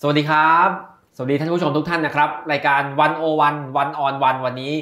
สวัสดีครับ สวัสดีท่านผู้ชมทุกท่านนะครับ รายการวันโอวันวันออนวันวันนี้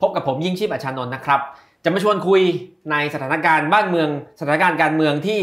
พบกับผมยิ่งชีพอัชานนท์นะครับ จะมาชวนคุยในสถานการณ์บ้านเมือง สถานการณ์การเมืองที่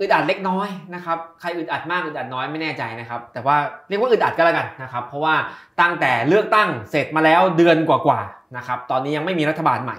อึดอัดเล็กน้อยนะครับ ใครอึดอัดมากอึดอัดน้อยไม่แน่ใจนะครับ แต่ว่าเรียกว่าอึดอัดก็แล้วกันนะครับ เพราะว่าตั้งแต่เลือกตั้งเสร็จมาแล้วเดือนกว่าๆนะครับ ตอนนี้ยังไม่มีรัฐบาลใหม่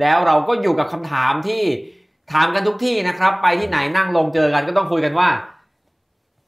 แล้วเราก็อยู่กับคำถามที่ถามกันทุกที่นะครับ ไปที่ไหนนั่งลงเจอกันก็ต้องคุยกันว่า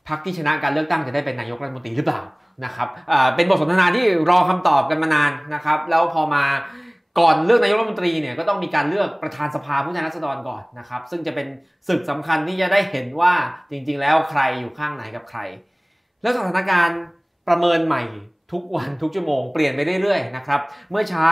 พรรคที่ชนะการเลือกตั้งจะได้เป็นนายกรัฐมนตรีหรือเปล่านะครับเป็นบทสนทนาที่รอคำตอบกันมานานนะครับ แล้วพอมาก่อนเลือกนายกรัฐมนตรีเนี่ยก็ต้องมีการเลือกประธานสภาผู้แทนราษฎรก่อนนะครับ ซึ่งจะเป็นศึกสำคัญที่จะได้เห็นว่าจริง ๆ แล้วใครอยู่ข้างไหนกับใคร แล้วสถานการณ์ประเมินใหม่ทุกวันทุกชั่วโมงเปลี่ยนไปเรื่อยๆนะครับเมื่อเช้า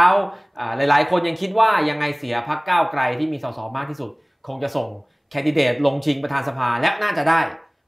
อ่าหลายๆ คนยังคิดว่ายังไงเสียพักก้าวไกลที่มีสสมากที่สุด คงจะส่งแคนดิเดตลงชิงประธานสภาและน่าจะได้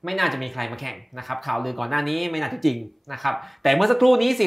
ไม่น่าจะมีใครมาแข่งนะครับข่าวลือก่อนหน้านี้ไม่น่าจะจริงนะครับแต่เมื่อสักครู่นี้สิ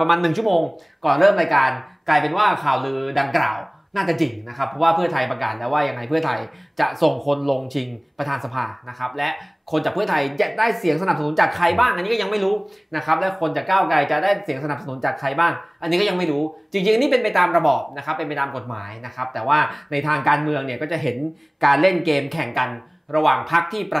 ประมาณ 1 ชั่วโมง ก่อนเริ่มรายการกลายเป็นว่าข่าวลือดังกล่าวน่าจะจริงนะครับเพราะว่าเพื่อไทยประกาศแล้วว่ายังไงเพื่อไทยจะส่งคนลงชิงประธานสภานะครับและคนจากเพื่อไทยจะได้เสียงสนับสนุนจากใครบ้าง อันนี้ก็ยังไม่รู้นะครับและคนจากก้าวไกลจะได้เสียงสนับสนุนจากใครบ้าง อันนี้ก็ยังไม่รู้ จริงๆนนี่เป็นไปตามระบอบนะครับเป็นไปตามกฎหมายนะครับแต่ว่าในทางการเมืองเนี่ยก็จะเห็นการเล่นเกมแข่งกันระหว่างพรรคที่ปร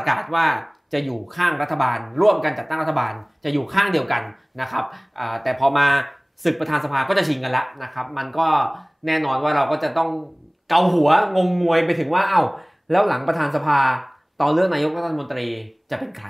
ะกาศว่า จะอยู่ข้างรัฐบาล ร่วมกันจัดตั้งรัฐบาลจะอยู่ข้างเดียวกันนะครับแต่พอมาศึกประธานสภาก็จะชิงกันละนะครับมันก็แน่นอนว่าเราก็จะต้องเกาหัวงงงวยไปถึงว่าเอ้าแล้วหลังประธานสภาตอนเลือกนายกรัฐมนตรีจะเป็นใคร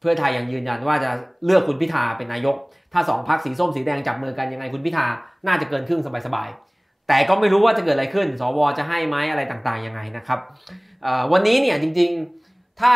เพื่อไทยยังยืนยันว่าจะเลือกคุณพิธาเป็นนายก ถ้าสองพักสีส้มสีแดงจับมือกันยังไงคุณพิธาน่าจะเกินครึ่งสบายๆแต่ก็ไม่รู้ว่าจะเกิดอะไรขึ้น สวจะให้ไหมอะไรต่างๆยังไงนะครับวันนี้เนี่ยจริงๆ ถ้า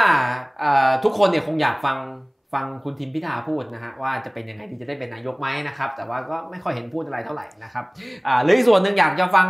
ทุกคนเนี่ยคงอยากฟังฟังคุณทิมพิธาพูดนะฮะว่าจะเป็นยังไงที่จะได้เป็นนายกไหมนะครับ แต่ว่าก็ไม่ค่อยเห็นพูดอะไรเท่าไหร่นะครับหรืออีกส่วนหนึ่งอยากจะฟัง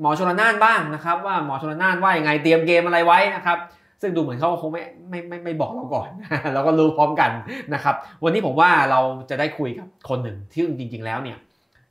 หมอชลนานบ้างนะครับ ว่าหมอชลนานว่ายังไงเตรียมเกมอะไรไว้นะครับ ซึ่งดูเหมือนเขาคงไม่ไม่ไม่ไม่บอกเราก่อน เราก็รู้พร้อมกันนะครับ วันนี้ผมว่าเราจะได้คุยกับคนหนึ่งที่จริง ๆ แล้วเนี่ย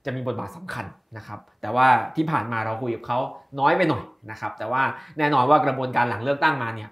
จะมีบทบาทสำคัญนะครับ แต่ว่าที่ผ่านมาเราคุยกับเขาน้อยไปหน่อยนะครับ แต่ว่าแน่นอนว่ากระบวนการหลังเลือกตั้งมาเนี่ย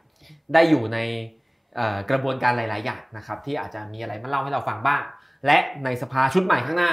ได้อยู่ในเอ่อกระบวนการหลาย ๆ อย่างนะครับที่อาจจะมีอะไรมาเล่าให้เราฟังบ้าง และในสภาชุดใหม่ข้างหน้า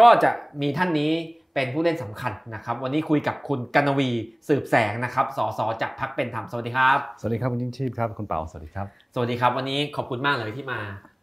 ก็จะมีท่านนี้เป็นผู้เล่นสำคัญนะครับ วันนี้คุยกับคุณกนวีสืบแสงนะครับสสจากพักเป็นธรรมสวัสดีครับ สวัสดีครับคุณยิ่งชีพครับคุณเป๋าสวัสดีครับ สวัสดีครับ วันนี้ขอบคุณมากเลยที่มา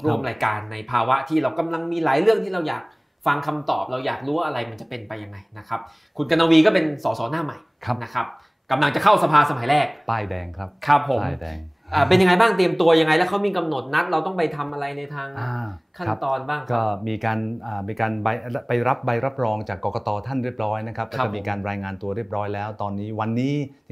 ร่วมรายการในภาวะที่เรากำลังมีหลายเรื่องที่เราอยากฟังคำตอบ เราอยากรู้ว่าอะไรมันจะเป็นไปยังไงนะครับ คุณกนวีก็เป็นสสหน้าใหม่ครับนะครับ กำลังจะเข้าสภาสมัยแรก ป้ายแดงครับ ครับผม ป้ายแดงอ่าเป็นยังไงบ้างเตรียมตัวยังไง แล้วเขามีกำหนดนัดเราต้องไปทำอะไรในทางอ่าขั้นครับตอนบ้างคก็รับมีการอ่ามีการใบไปรับใบรับรองจากกกตท่านเรียบร้อยนะครับครัแล้วบก็มีการรายงานตัวเรียบร้อยแล้ว ตอนนี้วันนี้จ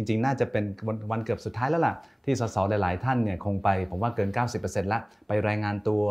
ริง ๆ น่าจะเป็นวันวันเกือบสุดท้ายแล้วล่ะ ที่สสหลาย ๆ ท่านเนี่ยคงไปผมว่าเกิน 90%ละไปรายงานตัว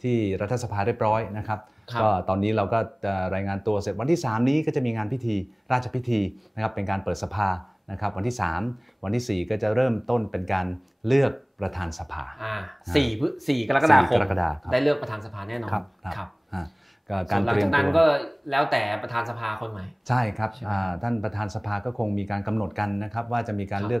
ที่รัฐสภาเรียบร้อยนะครับครับก็ตอนนี้เราก็จะรายงานตัวเสร็จวันที่ 3 นี้ก็จะมีงานพิธีราชพิธีนะครับเป็นการเปิดสภา นะครับวันที่ 3 วันทีสี่ 4 ก็จะเริ่มต้นเป็นการเลือกประธานสภาอ่าสี่พฤสี่กรกฎาคสี่มกรกฎาคมได้เลือกประธานสภาแน่นอนครับครับอ่าก็ส่การวนหลัเตงรียจามกตันั้นวก็แล้วแต่ประธานสภาคนใหม่ ใช่ครับใช่ไหมอ่าท่านประธานสภาก็คงมีการกำหนดกันนะครับ ว่าจะมีการครับเลือ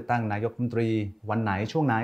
กตั้งนายกรัฐมนตรีวันไหนช่วงไหน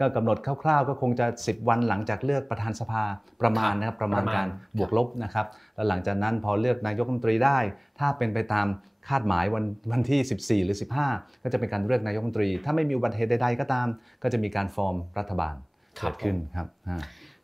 ก็กำหนดคร่าวๆ ก็คงจะ 10 วันหลังจากเลือกประธานสภาประมาณนะครับประมาณประมาณการบวกลบนะครับแล้วหลังจากนั้นพอเลือกนายกรัฐมนตรีได้ ถ้าเป็นไปตาม คาดหมายวันวันที่ 14 หรือ 15 ก็จะเป็นการเลือกนายกรัฐมนตรี ถ้าไม่มีอุบัติเหตุใดๆก็ตาม ก็จะมีการฟอร์มรัฐบาลครับเกิดขึ้นครับอ่า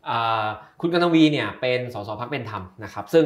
อ่าคุณกนวีเนี่ยเป็นสสพักเป็นธรรมนะครับ ซึ่ง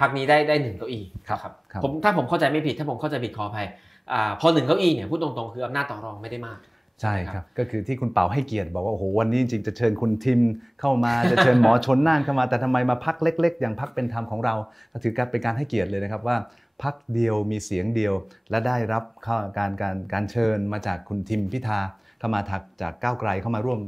พักนี้ได้ได้หนึ่งเก้าอี้ครับครับครับผมถ้าผมเข้าใจไม่ผิดถ้าผมเข้าใจผิดขออภัยอ่าพอหนึ่งเก้าอี้เนี่ยพูดตรงๆคืออำนาจต่อรองไม่ได้มากใช่คครัรับบก็คือที่คุณเป่าให้เกียรติบอกว่าโอ้โหวันนี้จริงๆจะเชิญคุณทิมเข้ามาจะเชิญหมอชนน่านเข้ามาแต่ทำไมมาพักเล็ก ๆ อย่างพักเป็นธรรมของเราก็ถือการเป็นการให้เกียรติเลยนะครับว่าพักเดียวมีเสียงเดียว และได้รับาการการการเชิญมาจากคุณทิมพิธาเข้ามาถักจากก้าวไกลเข้ามาร่วม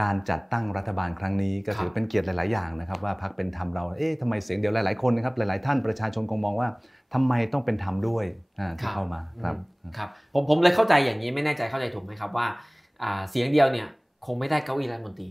การจัดตั้งรัฐบาลครั้งนี้ก็ถือเป็นเกียรติหลาย ๆ อย่างนะครับ ว่าพักเป็นธรรมเรา เอ๊ะทำไมเสียงเดียวหลาย ๆ คนนะครับหลาย ๆ ท่านประชาชนคงมองว่าทำไมต้องเป็นธรรมด้วยอ่าที่เข้ามาครับครับผมผมเลยเข้าใจอย่างนี้ไม่แน่ใจเข้าใจถูกไหมครับว่าอ่าเสียงเดียวเนี่ยคงไม่ได้เก้าอี้รัฐมนตรี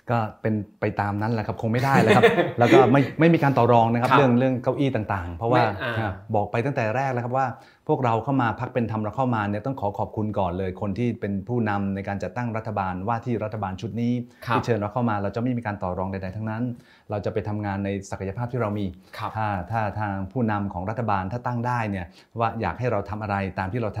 ก็เป็นไปตามนั้นแหละครับคงไม่ได้แล้วครับ แล้วก็ไม่ไม่มีการต่อรองนะครับครับเรื่องเรื่องเก้าอี้ต่างๆ เพราะว่าไม่อ่าครับบอกไปตั้งแต่แรกแล้วครับว่า พวกเราเข้ามาพักเป็นธรรมเราเข้ามาเนี่ยต้องขอขอบคุณก่อนเลย คนที่เป็นผู้นำในการจัดตั้งรัฐบาลว่าที่รัฐบาลชุดนี้ครับที่เชิญเราเข้ามาเราจะไม่มีการต่อรองใดๆทั้งนั้น เราจะไปทำงานในศักยภาพที่เรามีครับถ้าถ้าทางผู้นำของรัฐบาลถ้าตั้งได้เนี่ยว่าอยากให้เราทำอะไรตามที่เราถ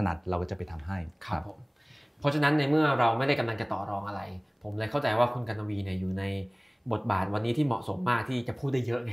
นัดเราก็จะไปทำให้ครับผมเพราะฉะนั้นในเมื่อเราไม่ได้กำลังจะต่อรองอะไร ผมเลยเข้าใจว่าคุณกันตวีเนี่ยอยู่ในบทบาทวันนี้ที่เหมาะสมมากที่จะพูดได้เยอะไง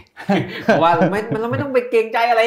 เพราะว่าไม่มันเราไม่ต้องไปเกรงใจอะไร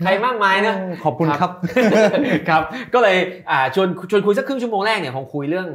ใครมากมายนะขอบคุณครับครับ ก็เลยอ่าชวนชวนคุยสักครึ่งชั่วโมงแรกเนี่ยคงคุยเรื่อง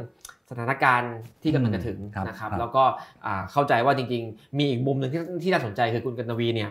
สถานการณ์ที่กำลังจะถึงครับนะครับครับ แล้วก็อ่าเข้าใจว่าจริงๆ มีอีกมุมหนึ่งที่ที่น่าสนใจคือคุณกันตวีเนี่ย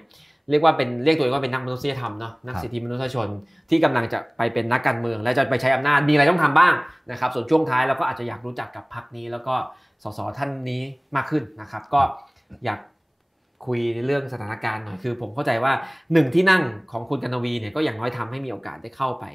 เรียกว่าเป็นเรียกตัวเองว่าเป็นนักมนุษยธรรมเนาะนักสิทธิมนุษยชนที่กำลังจะไปเป็นนักการเมือง และจะไปใช้อำนาจมีอะไรต้องทำบ้างนะครับ ส่วนช่วงท้ายเราก็อาจจะอยากรู้จักกับพรรคนี้ แล้วก็ สสท่านนี้มากขึ้นนะครับ ก็อยาก คุยในเรื่องสถานการณ์หน่อยคือ ผมเข้าใจว่าหนึ่งที่นั่งของคุณกันตวีเนี่ยก็อย่างน้อยทำให้มีโอกาสได้เข้าไป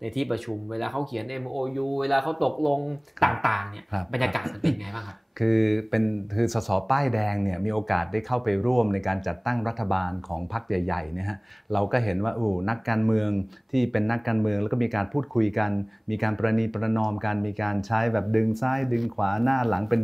ในที่ประชุมเวลาเขาเขียน MOU เวลาเขาตกลงต่างๆเนี่ยครับบรรยากาศมันเป็นไงบ้างครับคือเป็นคือสสป้ายแดงเนี่ยมีโอกาสได้เข้าไปร่วมในการจัดตั้งรัฐบาลของพรรคใหญ่ๆเนี่ยฮะเราก็เห็นว่าอู้นักการเมืองที่เป็นนักการเมืองแล้วก็มีการพูดคุยกัน มีการประนีประนอมกันมีการใช้แบบดึงซ้ายดึงขวาหน้าหลังเป็น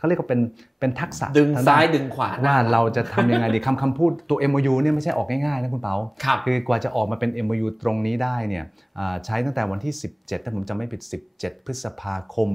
เขาเรียกว่าเป็นเป็นทักษะดึงทด้นซ้ายดึงขวาว่าเราจะทำยังไงดีคำคำพูดตัว MOU เนี่ยไม่ใช่ออกง่ายๆนะคุณเปาครับคือกว่าจะออกมาเป็น MOU ตรงนี้ได้เนี่ยอ่าใช้ตั้งแต่วันที่ 17 ถ้าผมจำไม่ผิด 17 พฤษภาคม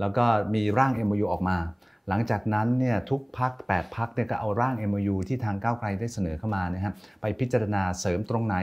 แล้วก็มีร่าง MOU ออกมาหลังจากนั้นเนี่ยทุกพัก8พักเนี่ยก็เอาร่าง MOU ที่ทางก้าวไกลได้เสนอเข้ามานะครับไปพิจารณาเสริมตรงไหน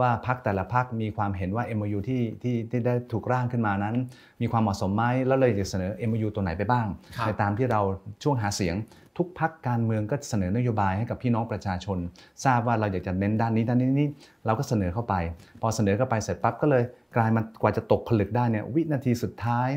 ว่าพักแต่ละพักมีความเห็นว่า MOU ที่ที่ที่ได้ถูกร่างขึ้นมานั้น มีความเหมาะสมไหมแล้วเลยจะเสนอ MOU ตัวไหนไปบ้างครับในตามที่เราช่วงหาเสียง ทุกพักการเมืองก็เสนอนโยบายให้กับพี่น้องประชาชน ทราบว่าเราอยากจะเน้นด้านนี้ด้านนี้นี่เราก็เสนอเข้าไป พอเสนอเข้าไปเสร็จปั๊บก็เลยกลายมากว่าจะตกผลึกได้เนี่ยวินาทีสุดท้าย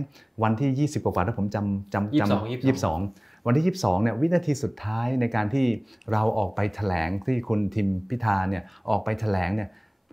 วันที่ 20 กว่าๆถ้าผมจำจำจำ22 22วันที่ 22 เนี่ย วินาทีสุดท้ายในการที่เราออกไปแถลงที่คุณทิมพิธาเนี่ย ออกไปแถลงเนี่ย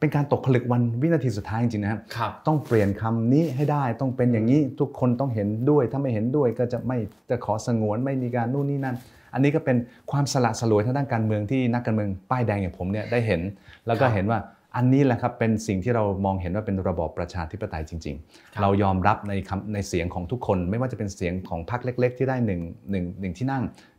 เป็นการตกผลึกวันวินาทีสุดท้ายจริงๆนะครับครับต้องเปลี่ยนคำนี้ให้ได้ต้องเป็นอย่างนี้ทุกคนต้องเห็นด้วย ถ้าไม่เห็นด้วยก็จะไม่จะขอสงวนไม่มีการนู่นนี่นั่น อันนี้ก็เป็นความสละสลวยทางด้านการเมืองที่นักการเมืองป้ายแดงอย่างผมเนี่ยได้เห็น แล้วก็ครับเห็นว่าอันนี้แหละครับเป็นสิ่งที่เรามองเห็นว่าเป็นระบอบประชาธิปไตยจริงครับๆเรายอมรับในคำในเสียงของทุกคน ไม่ว่าจะเป็นเสียงของพรรคเล็ก ๆ ที่ได้หนึ่งหนึ่งหนึ่งที่นั่ง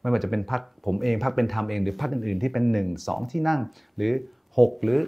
ไม่ว่าจะเป็นพรรคผมเองพรรคเป็นธรรมเองหรือพรรคอื่นๆที่เป็น1 2ที่นั่ง หรือ 6 หรือ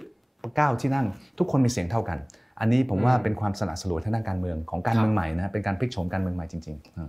9 ที่นั่ง ทุกคนมีเสียงเท่ากัน อันนี้ผมว่าอืมเป็นความสละสลวยทางด้านการเมืองของการครับเมืองใหม่นะเป็นการพลิกโฉมการเมืองใหม่จริงๆอืม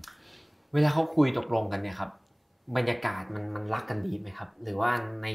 เวลาเขาคุยตกลงกันเนี่ยครับบรรยากาศมันมันรักกันดีไหมครับ หรือว่าใน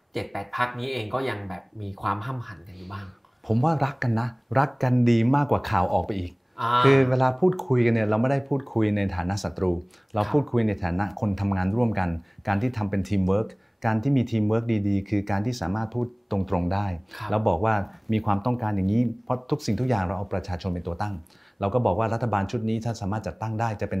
เจ็ดแปดพักนี้เองก็ยังแบบมีความห้ำหันกันอยู่บ้าง ผมว่ารักกันนะ รักกันดีมากกว่าข่าวออกไปอีกาคือเวลาพูดคุยกันเนี่ยเราไม่ได้พูดคุยในฐานะศัตรู เราครับพูดคุยในฐานะคนทำงานร่วมกัน การที่ทำเป็นทีมเวิร์ก การที่มีทีมเวิร์กดีๆ คือการที่สามารถพูดตรงๆได้ครับแล้วบอกว่ามีความต้องการอย่างนี้ เพราะทุกสิ่งทุกอย่างเราเอาประชาชนเป็นตัวตั้ง เราก็บอกว่ารัฐบาลชุดนี้ถ้าสามารถจัดตั้งได้จะเป็น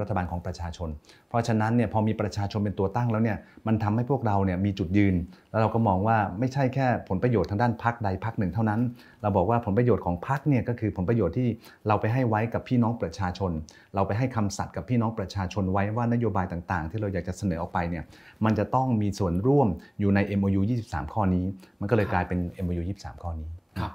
รัฐบาลของประชาชน เพราะฉะนั้นเนี่ยพอมีประชาชนเป็นตัวตั้งแล้วเนี่ยมันทำให้พวกเราเนี่ยมีจุดยืน แล้วเราก็มองว่าไม่ใช่แค่ผลประโยชน์ทางด้านพรรคใดพรรคหนึ่งเท่านั้น เราบอกว่าผลประโยชน์ของพรรคเนี่ยก็คือผลประโยชน์ที่เราไปให้ไว้กับพี่น้องประชาชน เราไปให้คำสัตย์กับพี่น้องประชาชนไว้ว่านโยบายต่างๆ ที่เราอยากจะเสนอออกไปเนี่ยมันจะต้องมีส่วนร่วมอยู่ใน MOU 23 ข้อนี้ มันก็เลยกลายเป็น MOU 23 ข้อนี้ครับ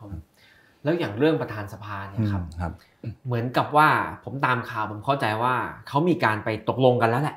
ผม แล้วอย่างเรื่องประธานสภาเนี่ยครับครับเหมือนกับว่าผมตามข่าวผมเข้าใจว่าเขามีการไปตกลงกันแล้วแหละ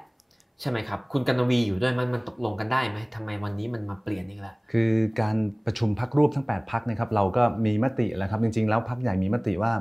ใช่ไหมครับ คุณกันวีอยู่ด้วยมันมันตกลงกันได้ไหมทำไมวันนี้มันมาเปลี่ยนอีกแล้วคือการประชุมพักร่วมทั้ง 8 พักนะครับเราก็มีมติแล้วครับจริง ๆ แล้วพักใหญ่มีมติว่า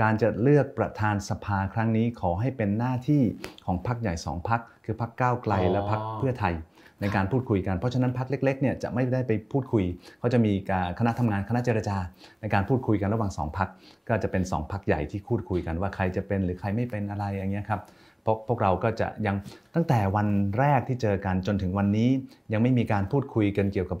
การจะเลือกประธานสภาครั้งนี้ขอให้เป็นหน้าที่ของพักใหญ่2พักคือพักก้าวไกลอ๋อและพักเพื่อไทย ในการพูดคุยกัน เพราะฉะนั้นพักเล็กๆเนี่ยจะไม่ได้ไปพูดคุยเขาจะมีการคณะทำงานคณะเจรจา ในการพูดคุยกันระหว่างสองพักก็จะเป็นสองพักใหญ่ที่พูดคุยกันว่าใครจะเป็นหรือใครไม่เป็นอะไรอย่างเงี้ยครับพวกพวกเราก็จะยังตั้งแต่วันแรกที่เจอกันจนถึงวันนี้ ยังไม่มีการพูดคุยกันเกี่ยวกับเ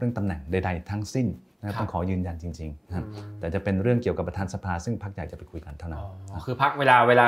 รื่องตำแหน่งใด ๆ ทั้งสิ้น นะครับครับต้องขอยืนยันจริงๆนะครับอืมแต่จะเป็นเรื่องเกี่ยวกับประธานสภา ซึ่งพักใหญ่จะไปคุยกันเท่านั้นอ๋อคือพักเวลาเวลา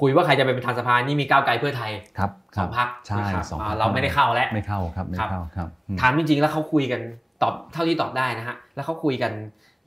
คุยว่าใครจะเป็นประธานสภานี่มีก้าวไกลเพื่อไทยครับคสรัอบงพักใช่สองพรรคเราไม่ได้เข้าแล้วไม่เข้าครับไม่ครับเข้าครับอืมถามจริงๆแล้วเขาคุยกันตอบเท่าที่ตอบได้นะฮะแล้วเขาคุยกัน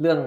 เรื่อง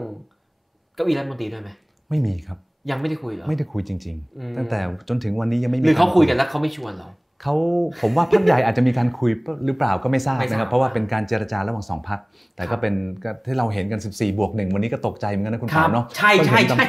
เก้าอี้รัฐมนตรีด้วยไหมไม่มีครับยังไม่ได้คุยเหรอไม่ได้คุยจริงอืมๆตั้งแต่จนถึงวันนี้ยังไม่มีหรือเขากคุยกันแล้วเขาไม่ชวนเรา เขาผมว่าพักใหญ่อาจจะมีการคุยหรือเปล่าก็ไม่ทราบไม่ทราบนะครับเพราะว่าเป็นการเจรจาระหว่างสองพักแต่ครัก็บเป็นก็ที่เราเห็นกัน 14 บวกหนึ่งวันนี้ก็ตกใจเหมือนกันนะคุณครัปาบเนาะใช่ใช่ใช่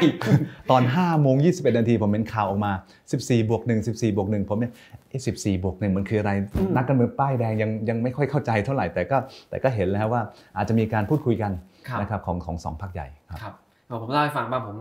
ตอน5โมง21 นาทีผมเห็นข่าวออกมา 14 บวก1 14 บวก1ผมเนี่ยเอ๊ะ14 บวก1มันคืออะไรอืมนักการเมืองป้ายแดงยังยังไม่ค่อยเข้าใจเท่าไหร่แต่ก็แต่ก็เห็นแล้วว่าอาจจะมีการพูดคุยกันครับนะครับของของสองพักใหญ่ครับครับเอาผมเล่าให้ฟังบ้างผม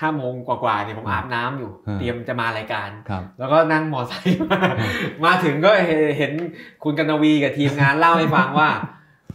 ห้าโมงกว่าๆเนี่ยผมอาบน้ำอยู่อืมเตรียมจะมารายการครับแล้วก็นั่งมอไซค์มามาถึงก็เห็นคุณกันวีกับทีมงานเล่าให้ฟังว่า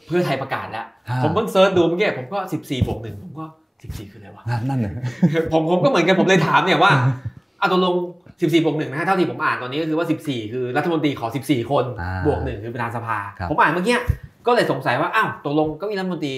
เพื่อไทยประกาศแล้วอ่าผมเพิ่งเซิร์ชดูเมื่อกี้ผมก็สิบสี่บวกหนึ่งผมก็สิบสี่คืออะไรวะนั่นนั่นเลยผมผมก็เหมือนกันผมเลยถามเนี่ยว่าเอาตกลงสิบสี่บวกหนึ่งนะฮะเท่าที่ผมอ่านตอนนี้ก็คือว่าสิบสี่คือรัฐมนตรีขอสิบสี่คนอ่าบวกหนึ่งคือประธานสภาครับผมอ่านเมื่อกี้ก็เลยสงสัยว่าอ้าวตกลงเก็มีรัฐมนตรี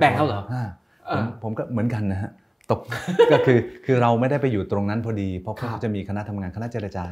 แบ่งเขาเหรอาเอผมอผมก็เหมือนกันนะฮะ ตกก็คือคือเราไม่ได้ไปอยู่ตรงนั้นพอดี เพราะครับเขาจะมีคณะทำงานคณะเจรจา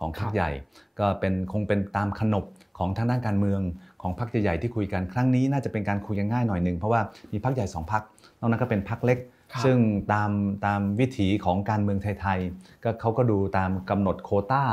ของพรรครัคบใหญ่ ก็เป็นคงเป็นตามขนบของทางด้านการเมืองของพรรคใหญ่ๆที่คุยกันครั้งนี้น่าจะเป็นการคุยกันง่ายหน่อยหนึ่งเพราะว่ามีพรรคใหญ่สองพรรคนอกนั้นก็เป็นพรรคเล็กครับซึ่งตามตามวิถีของการเมืองไทยๆก็เขาก็ดูตามกำหนดโควต้า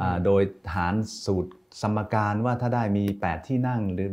อ่าอืมโดยหารสูตรสมการว่าถ้าได้มี 8 ที่นั่งหรือ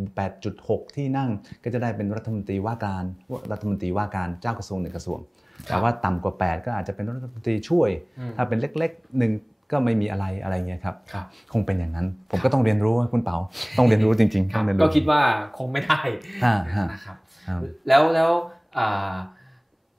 8.6 ที่นั่งก็จะได้เป็นรัฐมนตรีว่าการรัฐมนตรีว่าการเจ้ากระทรวงหนึ่งกระทรวง แต่ว่าต่ำกว่า 8 ก็อาจจะเป็นรัฐมนตรีช่วยอืมถ้าเป็นเล็กๆหนึ่งก็ไม่มีอะไรอะไรเงี้ยครับครับ คงเป็นอย่างนั้น ผมก็ต้องเรียนรู้คุณเปาต้องเรียนรู้จริงๆครัต้บองเรียนรู้ก็คิดว่าคงไม่ได้อ่าฮะนะครับครับแล้วแล้วอ่า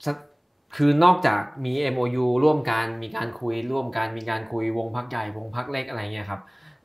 สักคือนอกจากมี MOU ร่วมกันมีการคุยร่วมกันมีการคุยวงพักใหญ่วงพักเล็กอะไรเงี้ยครับ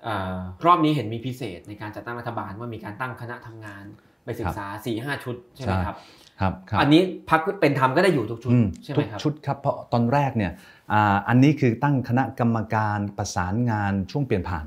อารอบนี้เห็นมีพิเศษในการจัดตั้งรัฐบาลว่ามีการตั้งคณะทำงานไปศึกษา4ี่ห้าชุดใช่ไหมครับ ครับครับอันนี้พักเป็นธรรมก็ได้อยู่ทุกชุดอืมใช่ไหทุมกครับชุดครับเพราะตอนแรกเนี่ยอ่าอันนี้คือตั้งคณะกรรมการประสานงานช่วงเปลี่ยนผ่าน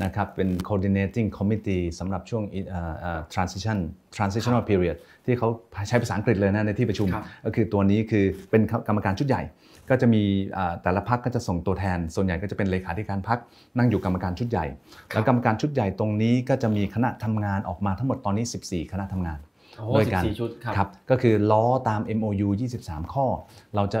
นะครับเป็น coordinating committee สำหรับช่วงเอ่อเอ่อ transition transitional period ที่เขาใช้ภาษาอังกฤษเลยนะในที่ประชุมครับก็คือตัวนี้คือเป็นกรรมการชุดใหญ่ ก็จะมีอ่าแต่ละพักก็จะส่งตัวแทน ส่วนใหญ่ก็จะเป็นเลขาธิการพักนั่งอยู่กรรมการชุดใหญ่ แล้วกรรมการชุดใหญ่ตรงนี้ก็จะมีคณะทำงานออกมาทั้งหมดตอนนี้ 14 คณะทำงานโอ้ ด้วยสิบกันสี่ชุดครับครับก็คือล้อตาม MOU 23 ข้อ เราจะ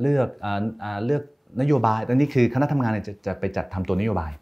เลือกอ่าอ่าเลือกนโยบายอันนี้คือคณะทำงานเนี่ยจะจะไปจัดทำตัวนโยบาย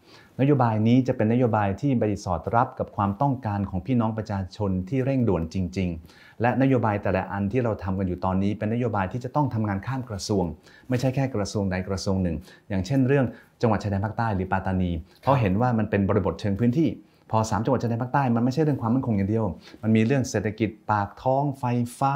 นโยบายนี้จะเป็นนโยบายที่ไปสอดรับกับความต้องการของพี่น้องประชาชนที่เร่งด่วนจริง ๆ และนโยบายแต่ละอันที่เราทำกันอยู่ตอนนี้ เป็นนโยบายที่จะต้องทำงานข้ามกระทรวง ไม่ใช่แค่กระทรวงใดกระทรวงหนึ่ง อย่างเช่น เรื่องจังหวัดชายแดนภาคใต้หรือปัตตานีเพราะเห็นว่ามันเป็นบริบทเชิงพื้นที่ พอสามจังหวัดชายแดนภาคใต้มันไม่ใช่เรื่องความมั่นคงอย่างเดียว มันมีเรื่องเศรษฐกิจปากท้องไฟฟ้า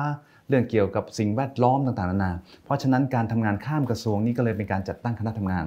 เรื่องเกี่ยวกับสิ่งแวดล้อมต่างๆนานา เพราะฉะนั้นการทำงานข้ามกระทรวงนี้ก็เลยเป็นการจัดตั้งคณะทำงาน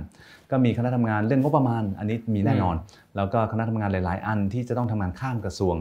ก็มีคณะทำงานเรื่องงบประมาณ อันนี้มีแน่นอน แล้วก็คณะทำงานหลาย ๆ อันที่จะต้องทำงานข้ามกระทรวง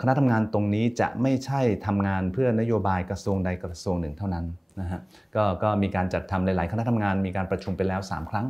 คณะทำงานตรงนี้จะไม่ใช่ทำงานเพื่อนโยบายกระทรวงใดกระทรวงหนึ่งเท่านั้นนะฮะก็ก็มีการจัดทำหลาย ๆ คณะทำงานมีการประชุมไปแล้ว 3 ครั้ง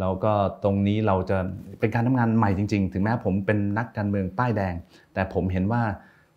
แล้วก็ตรงนี้เราจะเป็นการทำงานใหม่จริง ๆ ถึงแม้ผมเป็นนักการเมืองป้ายแดง แต่ผมเห็นว่า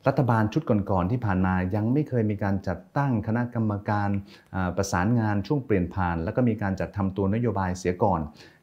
รัฐบาลชุดก่อนๆที่ผ่านมายังไม่เคยมีการจัดตั้งคณะกรรมการอ่าประสานงานช่วงเปลี่ยนผ่าน แล้วก็มีการจัดทำตัวนโยบายเสียก่อน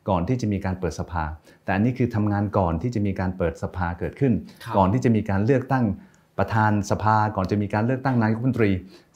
ก่อนที่จะมีการเปิดสภา แต่อันนี้คือทำงานก่อนที่จะมีการเปิดสภาเกิดขึ้นครับก่อนที่จะมีการเลือกตั้งประธานสภาก่อนจะมีการเลือกตั้งนายกรัฐมนตรี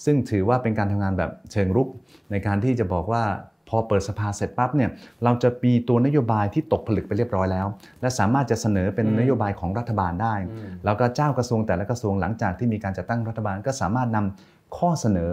ซึ่งถือว่าเป็นการทำงานแบบเชิงรุกในการที่จะบอกว่า พอเปิดสภาเสร็จปั๊บเนี่ยเราจะมีตัวนโยบายที่ตกผลึกไปเรียบร้อยแล้ว และสามารถจะเสนอเป็นอืมนโยบายของรัฐบาลได้อืมแล้วก็เจ้ากระทรวงแต่ละกระทรวงหลังจากที่มีการจัดตั้งรัฐบาลก็สามารถนำข้อเสนอ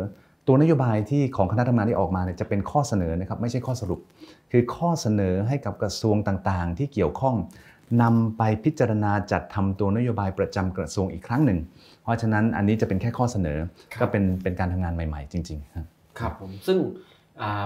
ตัวนโยบายที่ของคณะทำงานที่ออกมาเนี่ยจะเป็นข้อเสนอนะครับไม่ใช่ข้อสรุป คือข้อเสนอให้กับกระทรวงต่างๆ ที่เกี่ยวข้องนำไปพิจารณาจัดทำตัวนโยบายประจำกระทรวงอีกครั้งหนึ่ง เพราะฉะนั้นอันนี้จะเป็นแค่ข้อเสนอครับก็เป็นเป็นการทำงานใหม่ ๆ จริง ๆ ครับ ครับผม ซึ่งอ่า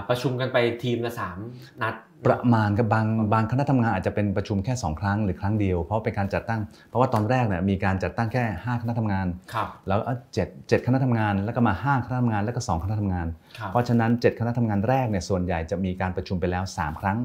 ประชุมกันไปทีมละสามนัด ประมาณกับบางบางคณะทำงานอาจจะเป็นประชุมแค่ 2 ครั้งหรือครั้งเดียว เพราะเป็นการจัดตั้ง เพราะว่าตอนแรกเนี่ยมีการจัดตั้งแค่ 5 คณะทำงานครับแล้วเจ็ดเจ็ดคณะทำงานแล้วก็มา 5 คณะทำงานแล้วก็ 2 คณะทำงานครับเพราะฉะนั้น 7 คณะทำงานแรกเนี่ยส่วนใหญ่จะมีการประชุมไปแล้ว 3 ครั้ง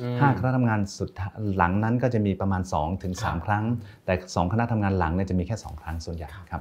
อืม5คณะทำงานสุดท้ายหลังนั้นก็จะมีประมาณ2ถึงครับ3ครั้ง แต่ 2 คณะทำงานหลังเนี่ยจะมีแค่ 2 ครั้งส่วนใหญ่ครับครั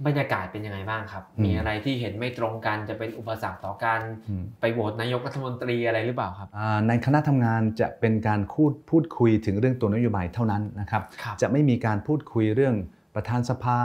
บบรรยากาศเป็นยังไงบ้างครับอืมมีอะไรที่เห็นไม่ตรงกันจะเป็นอุปสรรคต่อการอืมไปโหวตนายกรัฐมนตรีอะไรหรือเปล่าครับอ่าในคณะทำงานจะเป็นการพูดพูดคุยถึงเรื่องตัวนโยบายเท่านั้นนะครับครับจะไม่มีการพูดคุยเรื่องประธานสภา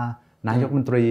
นายกรัฐมนตรี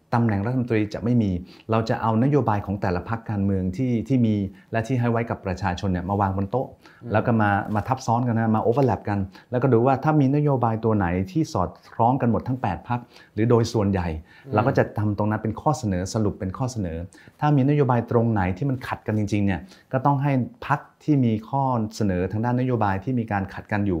ตำแหน่งรัฐมนตรีจะไม่มี เราจะเอานโยบายของแต่ละพรรคการเมืองที่ที่มีและที่ให้ไว้กับประชาชนเนี่ยมาวางบนโต๊ะ แล้วก็มามาทับซ้อนกันนะมาโอเวอร์แลปกัน แล้วก็ดูว่าถ้ามีนโยบายตัวไหนที่สอดคล้องกันหมดทั้ง 8พักหรือโดยส่วนใหญ่ เราก็จะทำตรงนั้นเป็นข้อเสนอสรุปเป็นข้อเสนอ ถ้ามีนโยบายตรงไหนที่มันขัดกันจริงๆเนี่ยก็ต้องให้พักที่มีข้อเสนอทางด้านนโยบายที่มีการขัดกันอยู่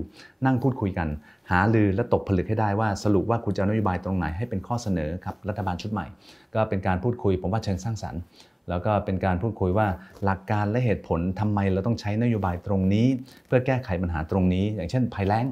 นั่งพูดคุยกัน หาลือและตกผลึกให้ได้ว่าสรุปว่าคุณจะนโยบายตรงไหนให้เป็นข้อเสนอครับรัฐบาลชุดใหม่ ก็เป็นการพูดคุยผมว่าเชิงสร้างสรรค์ แล้วก็เป็นการพูดคุยว่าหลักการและเหตุผลทำไมเราต้องใช้นโยบายตรงนี้ เพื่อแก้ไขปัญหาตรงนี้ อย่างเช่นภัยแล้ง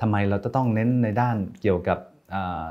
ทำไมเราจะต้องเน้นในด้านเกี่ยวกับ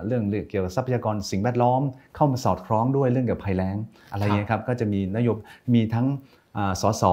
เรื่องเกี่ยวกับทรัพยากรสิ่งแวดล้อม เข้ามาสอดคล้องด้วยเรื่องเกี่ยวกับภัยแล้ง อะไรเงี้ยครับก็จะมีนโยบมีทั้งอ่าสส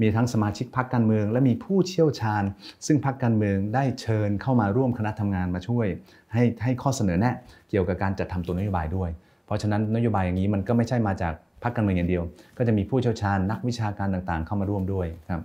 มีทั้งสมาชิกพรรคการเมือง และมีผู้เชี่ยวชาญ ซึ่งพรรคการเมืองได้เชิญเข้ามาร่วมคณะทำงานมาช่วย ให้ให้ข้อเสนอแนะเกี่ยวกับการจัดทำตัวนโยบายด้วย เพราะฉะนั้นนโยบายอย่างนี้มันก็ไม่ใช่มาจากพรรคการเมืองอย่างเดียว ก็จะมีผู้เชี่ยวชาญนักวิชาการต่างๆ เข้ามาร่วมด้วยครับ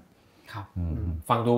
ครับอืมฟังดู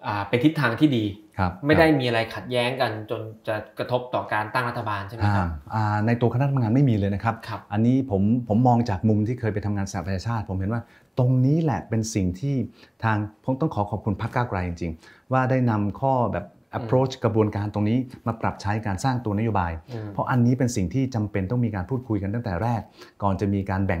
อ่าเป็นทิศทางที่ดีครับไม่ได้มีอะไรขัดแย้งกันจนจะกระทบต่อการตั้งรัฐบาลใช่ไหมอ่าครับอ่าในตัวคณะทำงานไม่มีเลยนะครับครับ อันนี้ผมผมมองจากมุมที่เคยไปทำงานสหประชาชาติ ผมเห็นว่า ตรงนี้แหละเป็นสิ่งที่ทางผมต้องขอขอบคุณพรรคก้าวไกลจริง ๆ ว่าได้นำข้อแบบ approach กระบวนการตรงนี้มาปรับใช้การสร้างตัวนโยบายอืมเพราะอันนี้เป็นสิ่งที่จำเป็นต้องมีการพูดคุยกันตั้งแต่แรก ก่อนจะมีการแบ่ง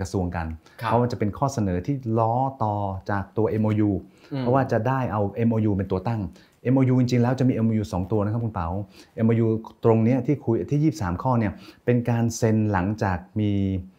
กระทรวงกันครับเพราะว่าจะเป็นข้อเสนอที่ล้อต่อจากตัว MOU อืมเพราะว่าจะได้เอา MOU เป็นตัวตั้ง MOU จริงๆแล้วจะมี MOU 2 ตัวนะครับคุณเปา MOU ตรงเนี้ยที่คุยที่ 23 ข้อเนี่ยเป็นการเซ็นหลังจากมีเอ่อ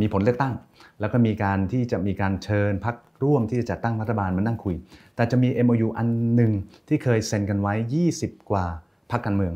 มีผลเลือกตั้ง แล้วก็มีการที่จะมีการเชิญพักร่วมที่จะจัดตั้งรัฐบาลมานั่งคุย แต่จะมี MOU อันหนึ่งที่เคยเซ็นกันไว้ 20 กว่าพักการเมือง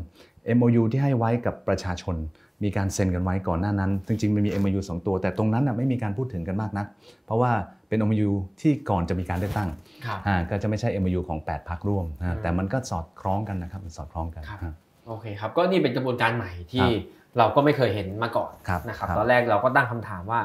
MOU ที่ให้ไว้กับประชาชน มีการเซ็นกันไว้ก่อนหน้านั้น จริงๆมันมี MOU สองตัว แต่ตรงนั้นน่ะไม่มีการพูดถึงกันมากนัก เพราะว่าเป็น MOU ที่ก่อนจะมีการเลือกตั้งครับอ่าก็จะไม่ใช่ MOU ของ 8พักร่วมนะอืมแต่มันก็สอดคล้องกันนะครับ มันสอดคล้องกันครับฮะโอเคครับ ก็นี่เป็นกระบวนการใหม่ที่ครับ เราก็ไม่เคยเห็นมาก่อนครับนะครับครับตอนแรกเราก็ตั้งคำถามว่า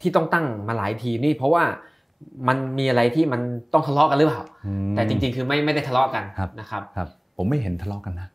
ที่ต้องตั้งมาหลายทีนี่เพราะว่ามันมีอะไรที่มันต้องทะเลาะกันหรือเปล่าอืมแต่จริง ๆ คือไม่ไม่ได้ทะเลาะกันครับนะครับครับผมไม่เห็นทะเลาะกันนะ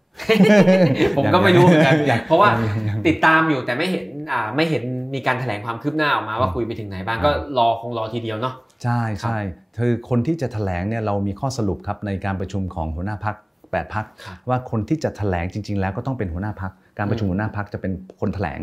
ผมก็ไม่รู้เหมือนกันยังเพราะว่ายังยังติดตามอยู่แต่ไม่เห็นอ่าไม่เห็นมีการแถลงความคืบหน้าออกมาว่าอืมคุยไปถึงไหนบ้างครับก็รอคงรอทีเดียวเนาะใช่ใช่คือคนที่จะแถลงเนี่ยเรามีข้อสรุปครับในการประชุมของหัวหน้าพัก8พักครับว่าคนที่จะแถลงจริง ๆ แล้วก็ต้องเป็นหัวหน้าพัก การประชุมหัวหน้าพักจะเป็นคนแถลง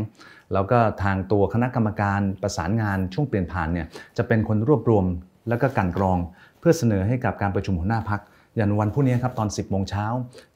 แล้วก็ทางตัวคณะกรรมการประสานงานช่วงเปลี่ยนผ่านเนี่ยจะเป็นคนรวบรวมแล้วก็กันกรอง เพื่อเสนอให้กับการประชุมหัวหน้าพักอย่างวันพรุ่งนี้ครับตอน 10โมงเช้า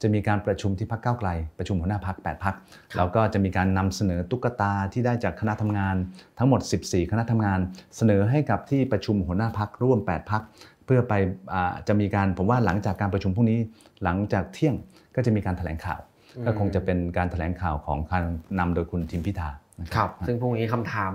จะมีการประชุมที่พักเก้าไกล ประชุมหัวหน้าพัก8พักแล้วก็จะมีการนำเสนอตุ๊กตาที่ได้จากคณะทำงาน ทั้งหมด 14 คณะทำงาน เสนอให้กับที่ประชุมหัวหน้าพักร่วม 8พักเพื่อไปอ่าจะมีการผมว่าหลังจากการประชุมพรุ่งนี้หลังจากเที่ยงก็จะมีการแถลงข่าว ก็คงจะเป็นการแถลงข่าวของการนำโดยคุณทิมพิธานะครับ ซึ่งพรุ่งนี้คำถาม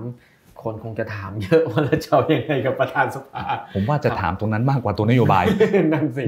คนคงจะถามเยอะว่าเราจะเอายังไงกับประธานสภา ผมว่าจะถามตรงนั้นมากกว่าตัวนโยบายนั่นสิ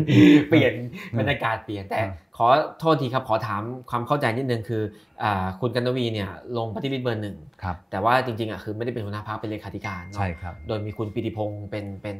เปลี่ยนบรรยากาศเปลี่ยนแต่อืมขอโทษทีครับขอถามความเข้าใจนิดนึงคืออ่าคุณกันนวีเนี่ยลงปฏิริษีเบอร์หนึ่งครับแต่ว่าจริงๆอะคือไม่ได้เป็นหัวหน้าพักเป็นเลขาธิการเนอะใช่ครับโดยมีคุณปิติพงศ์เป็นเป็น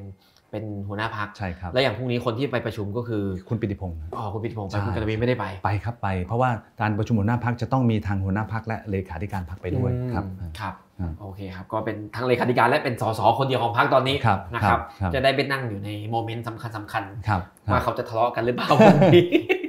เป็นหัวหน้าพรรคใช่ครับและอย่างพรุ่งนี้คนที่ไปประชุมก็คือคุณปิติพงศ์อ๋อคุณปิติพงศ์ไปใช่คุณกันนวีไม่ได้ไปไปครับไป เพราะว่าการประชุมหัวหน้าพรรคจะต้องมีทางหัวหน้าพรรคและเลขาธิการพรรคไปด้วยครับอืมครับอืมโอเคครับก็เป็นทั้งเลขาธิการและเป็นสสคนเดียวของพรรคตอนนี้ครับนะครับครับจะได้ไปนั่งอยู่ใน moment สำคัญสำคัญครับคว่ารับเขาจะทะเลาะกันหรือเปล่าวันนี้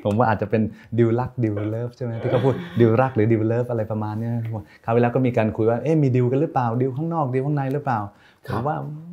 ผมว่าอาจจะเป็นดิวรัก deal love ใช่ไหมที่เขาพูดดิวรักหรือ deal love อะไรประมาณเนี้ยคราวที่แล้วก็มีการคุยว่าเอ๊ะมีดิวกันหรือเปล่าดิวข้างนอกดิวข้างในหรือเปล่าคผรับมว่าอืม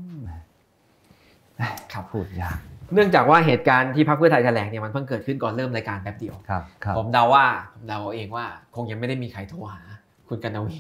ครับพูดยากเนื่องจากว่าเหตุการณ์ที่พรรคเพื่อไทยแถลงเนี่ยมันเพิ่งเกิดขึ้นก่อนเริ่มรายการแป๊บเดียวครับครับผมเดาว่าผมเดาเอาเองว่าคงยังไม่ได้มีใครโทรหา คุณกันนวี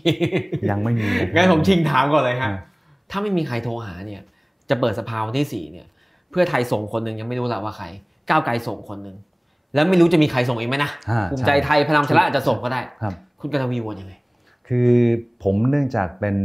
ยังไม่มีนะครับงั้นผมชิงถามก่อนเลยครับอ่าถ้าไม่มีใครโทรหาเนี่ย จะเปิดสภาวันที่สี่เนี่ยเพื่อไทยส่งคนหนึ่งยังไม่รู้ละว่าใคร ก้าวไกลส่งคนหนึ่งแล้วไม่รู้จะมีใครส่งอีกไหมนะอ่าภูมิใจไทยพลังประชารัฐอาจจะส่งก็ได้ครับ คุณกันนวีวนยังไงคือผมเนื่องจากเป็น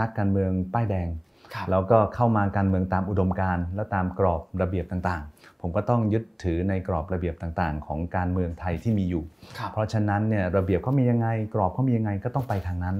นักการเมืองป้ายแดงครับ แล้วก็เข้ามาการเมืองตามอุดมการณ์และตามกรอบระเบียบต่างๆ ผมก็ต้องยึดถือในกรอบระเบียบต่างๆ ของการเมืองไทยที่มีอยู่ครับเพราะฉะนั้นเนี่ยระเบียบเขามียังไงกรอบเขามียังไงก็ต้องไปทางนั้น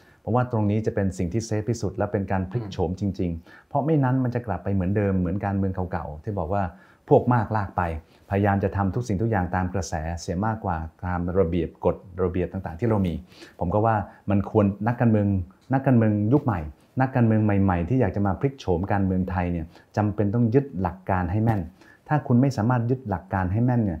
ผมว่าตรงนี้จะเป็นสิ่งที่เซฟที่สุดและเป็นการพลิกโฉมจริง ๆ เพราะไม่นั้นมันจะกลับไปเหมือนเดิมเหมือนการเมืองเก่าๆที่บอกว่าพวกมากลากไป พยายามจะทำทุกสิ่งทุกอย่างตามกระแสเสียมากกว่าตามระเบียบกฎระเบียบต่างๆ ที่เรามี ผมก็ว่ามันควรนักการเมืองนักการเมืองยุคใหม่ นักการเมืองใหม่ๆ ที่อยากจะมาพลิกโฉมการเมืองไทยเนี่ยจำเป็นต้องยึดหลักการให้แม่น ถ้าคุณไม่สามารถยึดหลักการให้แม่นเนี่ย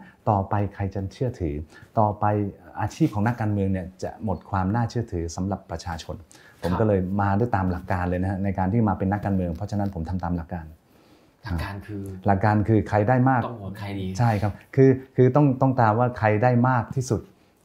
ต่อไปใครจะเชื่อถือ ต่อไปอาชีพของนักการเมืองเนี่ยจะหมดความน่าเชื่อถือสำหรับประชาชน ผมก็เลยมาด้วยตามหลักการเลยนะฮะในการที่มาเป็นนักการเมือง เพราะฉะนั้นผมทำตามหลักการหลักการคือหลักการคือใครได้มากต้องโหวตใครดีใช่ครับคือคือต้องต้องตามว่าใครได้มากที่สุด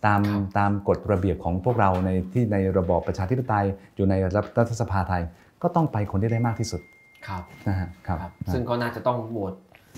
ตามครับตามกฎระเบียบของพวกเราในที่ในระบอบประชาธิปไตยอยู่ในรัฐสภาไทย ก็ต้องไปคนที่ได้มากที่สุดครับนะฮะครับครับ ซึ่งก็น่าจะต้องโหวต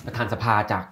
ประธานสภาจาก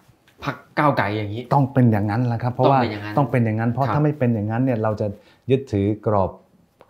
พรรคก้าวไกลอย่างนี้ ต้องเป็นอย่างนั้นแหละครับ เพราะว่าต้องเป็นอย่างนั้นต้องเป็นอย่างนั้นเพราะครับถ้าไม่เป็นอย่างนั้นเนี่ยเราจะยึดถือกรอบ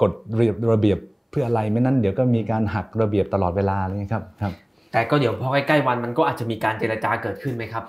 กฎระเบียบระเบียบเพื่ออะไรไม่นั้นเดี๋ยวก็มีการหักระเบียบตลอดเวลาเลยครับครับ แต่ก็เดี๋ยวพอใกล้ๆวันมันก็อาจจะมีการเจรจาเกิดขึ้นไหมครับ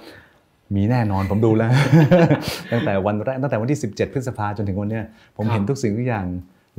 มีแน่นอนผมดูแล้ว ตั้งแต่วันแรกตั้งแต่วันที่ 17 พฤษภาจนถึงวันเนี้ยผมครับเห็นทุกสิ่งทุกอย่าง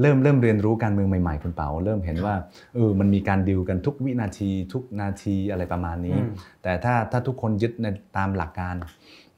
เริ่มเริ่มเรียนรู้การเมืองใหม่ๆคุณเปาเริ่มเห็นว่าเออมันมีการดิวกันทุกวินาทีทุกนาทีอะไรประมาณนี้อืมแต่ถ้าถ้าทุกคนยึดในตามหลักการ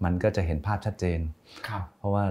มันก็จะเห็นภาพชัดเจนครับเพราะว่า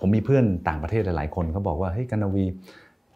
ผมมีเพื่อนต่างประเทศหลายๆคนเขาบอกว่าเฮ้ยกันนาวี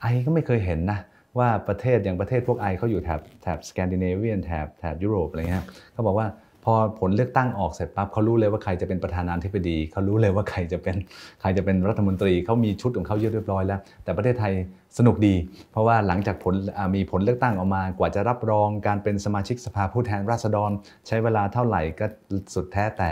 ไอก็ไม่เคยเห็นนะว่าประเทศอย่างประเทศพวกไอเขาอยู่แถบแถบสแกนดิเนเวียนแถบแถบยุโรปอะไรเงี้ยเขาบอกว่า พอผลเลือกตั้งออกเสร็จปั๊บเขารู้เลยว่าใครจะเป็นประธานาธิบดีเขารู้เลยว่าใครจะเป็นใครจะเป็นรัฐมนตรีเขามีชุดของเขาเยอะเรียบร้อยแล้ว แต่ประเทศไทยสนุกดี เพราะว่าหลังจากผลมีผลเลือกตั้งออกมากว่าจะรับรองการเป็นสมาชิกสภาผู้แทนราษฎร ใช้เวลาเท่าไหร่ก็สุดแท้แต่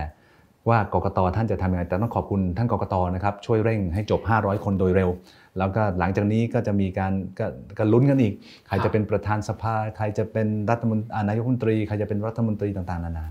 ว่ากกตท่านจะทำยังไงแต่ต้องขอบคุณท่านกกตนะครับช่วยเร่งให้จบ 500 คนโดยเร็ว แล้วก็หลังจากนี้ก็จะมีการก็กลุ้นกันอีก ใครจะเป็นประธานสภา ใครจะเป็นรัฐมนตรีนายกรัฐมนตรีใครจะเป็นรัฐมนตรีต่างๆนานา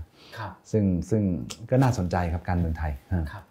ซึ่งซึ่งก็น่าสนใจครับการเมืองไทยฮะครับ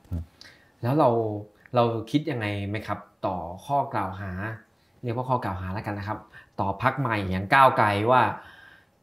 แล้วเราเราคิดยังไงไหมครับ ต่อข้อกล่าวหา เรียกว่าข้อกล่าวหาแล้วกันนะครับ ต่อพักใหม่อย่างก้าวไกลว่า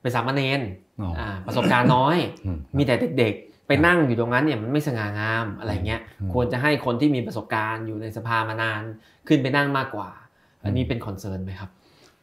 เป็นสามเณรอ๋ออ่าประสบการณ์น้อยอืมมีแต่เด็กๆ ไปนั่งอยู่ตรงนั้นเนี่ยมันไม่สง่างามอะไรเงี้ยอืมควรจะให้คนที่มีประสบการณ์อยู่ในสภามานานขึ้นไปนั่งมากกว่า อันนี้เป็น concern ไหมครับ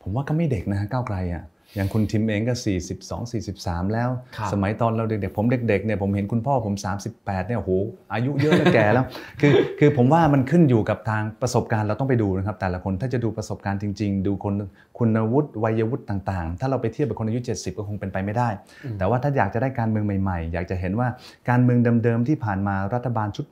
ผมว่าก็ไม่เด็กนะฮะก้าวไกลอะ อย่างคุณทิมเองก็ 42 43 แล้วครับสมัยตอนเราเด็กๆ ผมเด็กๆเนี่ยผมเห็นคุณพ่อผม 38เนี่ยโอ้โหอายุเยอะแล้วแก่แล้ว คือคือผมว่ามันขึ้นอยู่กับทางประสบการณ์เราต้องไปดูนะครับแต่ละคนถ้าจะดูประสบการณ์จริง ๆ ดูคนคุณวุฒิวัยวุฒิต่างๆ ถ้าเราไปเทียบกับคนอายุ 70 ก็คงเป็นไปไม่ได้อืมแต่ว่าถ้าอยากจะได้การเมืองใหม่ๆ อยากจะเห็นว่าการเมืองเดิมๆที่ผ่านมารัฐบาลชุด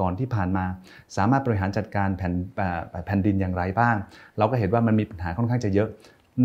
ก่อนๆที่ผ่านมา สามารถบริหารจัดการแผ่นเอ่อแผ่นดินอย่างไรบ้าง เราก็เห็นว่ามันมีปัญหาค่อนข้างจะเยอะ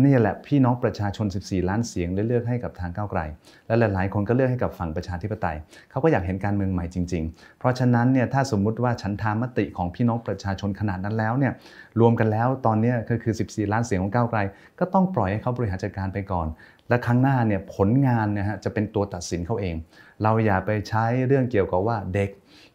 นี่แหละพี่น้องประชาชน 14 ล้านเสียงได้เลือกให้กับทางก้าวไกล และหลาย ๆ คนก็เลือกให้กับฝั่งประชาธิปไตย เขาก็อยากเห็นการเมืองใหม่จริง ๆ เพราะฉะนั้นเนี่ยถ้าสมมุติว่าฉันทามติของพี่น้องประชาชนขนาดนั้นแล้วเนี่ยรวมกันแล้วตอนนี้ก็คือ 14 ล้านเสียงของก้าวไกล ก็ต้องปล่อยให้เขาบริหารจัดการไปก่อน และครั้งหน้าเนี่ยผลงานเนี่ยฮะจะเป็นตัวตัดสินเขาเอง เราอย่าไปใช้เรื่องเกี่ยวกับว่าเด็ก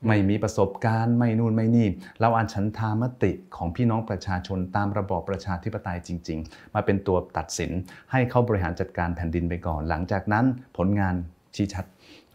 ไม่มีประสบการณ์ไม่นู่นไม่นี่ เราอันฉันทามติของพี่น้องประชาชนตามระบอบประชาธิปไตยจริง ๆ มาเป็นตัวตัดสินให้เขาบริหารจัดการแผ่นดินไปก่อน หลังจากนั้นผลงานชี้ชัด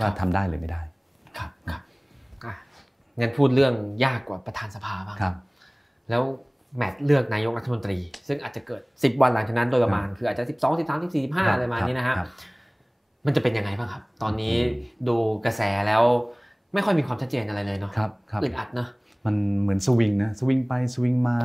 ว่าทำได้หรือไม่ได้ ครับครับอะงั้นพูดเรื่องยากกว่าประธานสภาบ้างครับ แล้วแมตช์เลือกนายกรัฐมนตรี ซึ่งอาจจะเกิด 10 วันหลังจากนั้นโดยประมาณ คืออาจจะ 12 13 14 15อะไรประมาณนี้นะฮะครับมันจะเป็นยังไงบ้างครับ ตอนนี้ดูกระแสแล้ว ไม่ค่อยมีความชัดเจนอะไรเลยเนาะครับครับอึดอัดเนาะมันเหมือนสวิงนะสวิงไปสวิงมา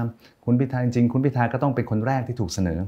คุณพิธาจริงๆคุณพิธาก็ต้องเป็นคนแรกที่ถูกเสนอ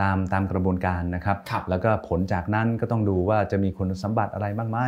ตามตามกระบวนการนะครับครับแล้วก็ผลจากนั้นก็ต้องดูว่าจะมีคุณสมบัติอะไรบ้างไหม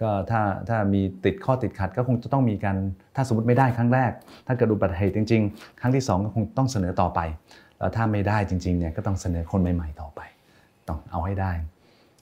ก็ถ้าถ้ามีติดข้อติดขัดก็คงจะต้องมีการถ้าสมมติไม่ได้ครั้งแรก ถ้าเกิดอุบัติเหตุจริง ๆ ครั้งที่สองก็คงต้องเสนอต่อไปแล้วถ้าไม่ได้จริงๆเนี่ยก็ต้องเสนอคนใหม่ ๆ ต่อไป ต้องเอาให้ได้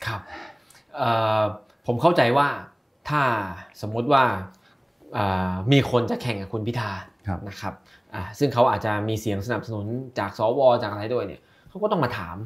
ครับเอ่อผมเข้าใจว่า ถ้าสมมุติว่าเอ่อมีคนจะแข่งกับคุณพิธาครับนะครับอ่าซึ่งเขาอาจจะมีเสียงสนับสนุนจากสวจากอะไรด้วยเนี่ยเขาก็ต้องมาถาม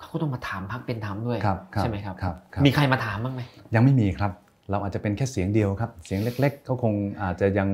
เขาก็ต้องมาถามพักเป็นธรรมด้วยครับครับใช่ไหมครับครับครับ มีใครมาถามบ้างไหมยังไม่มีครับ เราอาจจะเป็นแค่เสียงเดียวครับ เสียงเล็กๆเขาคงอาจจะยัง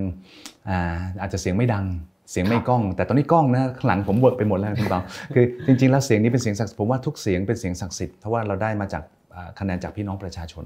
อ่าอาจจะเสียงไม่ดังเสียงไม่ครับก้อง แต่ตอนนี้ก้องนะข้างหลังผมเวิร์กไปหมดแล้วคุณเบาคือจริงๆแล้วเสียงนี้เป็นเสียงศักดิ์สิทธิ์ผมว่าทุกเสียงเป็นเสียงศักดิ์สิทธิ์เพราะว่าเราได้มาจากอ่า คะแนนจากพี่น้องประชาชน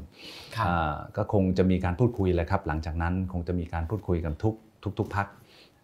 ครับอ่าก็คงจะมีการพูดคุยแหละครับ หลังจากนั้นคงจะมีการพูดคุยกันทุกทุกทุกพัก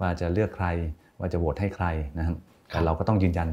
ว่าจะเลือกใครว่าจะโหวตให้ใครนะครับครัแต่บเราก็ต้องยืนยัน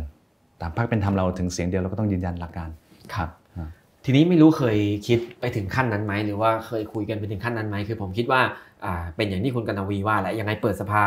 ตามพักเป็นธรรมเราถึงเสียงเดียวเราก็ต้องยืนยันหลักการครับอ่าทีนี้ไม่รู้เคยคิดไปถึงขั้นนั้นไหมหรือว่าเคยคุยกันไปถึงขั้นนั้นไหมคือผมคิดว่าอ่าเป็นอย่างที่คุณกนวีว่าแหละยังไงเปิดสภา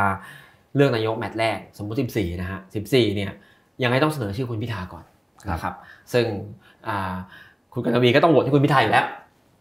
เรื่องนายกแมตช์แรกสมมุติ 14 นะฮะ 14 เนี่ยยังไงต้องเสนอชื่อคุณพิธาก่อนนะครับ ซึ่งอ่า คุณกนวีก็ต้องโหวตให้คุณพิธาอยู่แล้ว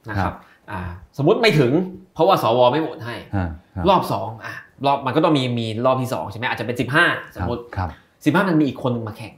นะครับอ่าสมมติไม่ถึง เพราะว่าสวไม่โหวตให้ฮะฮะรอบสองอะรอบมันก็ต้องมีมีรอบที่สองใช่ไหมอาจจะเป็น15สมมติครับ15มันมีอีกคนหนึงมาแข่ง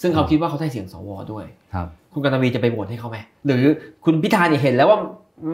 ซึ่งเขาคิดว่าเขาได้เสียงสวด้วยครับคุณกนวีจะไปโหวตให้เขาไหมหรือคุณพิธาเนี่ยเห็นแล้วว่า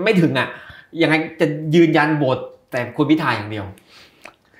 ไม่ถึงอะยังไงจะยืนยันโหวตแต่คุณพิธาอย่างเดียว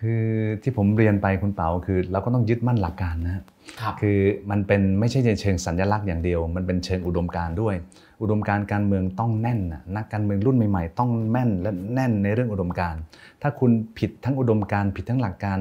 คือที่ผมเรียนไปคุณเปาคือเราก็ต้องยึดมั่นหลักการนะฮะครับคือมันเป็นไม่ใช่เชิงสัญลักษณ์อย่างเดียว มันเป็นเชิงอุดมการณ์ด้วย อุดมการณ์การเมืองต้องแน่นนะนักการเมืองรุ่นใหม่ๆ ต้องแม่นและแน่นในเรื่องอุดมการณ์ถ้าคุณผิดทั้งอุดมการณ์ผิดทั้งหลักการ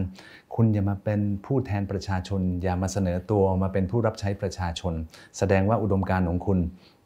คุณอย่ามาเป็นผู้แทนประชาชน อย่ามาเสนอตัวมาเป็นผู้รับใช้ประชาชน แสดงว่าอุดมการณ์ของคุณ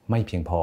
ไม่เพียงพอ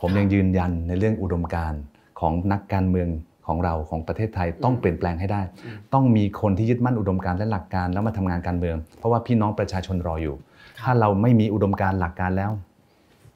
ผมยังยืนยันในเรื่องอุดมการณ์ของนักการเมือง ของเราของประเทศไทยต้องเปลี่ยนแปลงให้ได้อืมต้องมีคนที่ยึดมั่นอุดมการณ์และหลักการแล้วมาทำงานการเมือง เพราะว่าพี่น้องประชาชนรออยู่ ถ้าเราไม่มีอุดมการณ์หลักการแล้ว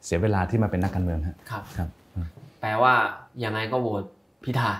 เสียเวลาที่มาเป็นนักการเมืองฮะครับครับ แปลว่ายังไงก็โหวตพิธา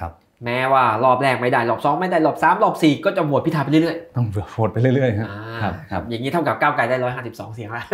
ครับ แม้ว่ารอบแรกไม่ได้รอบสองไม่ได้รอบสามรอบสี่ก็จะโหวตพิธาไปเรื่อยต้องโหวตไปเรื่อยๆๆฮะอ่าครับครับ อย่างนี้เท่ากับก้าวไกลได้ร้อยห้าสิบสองเสียงแล้ว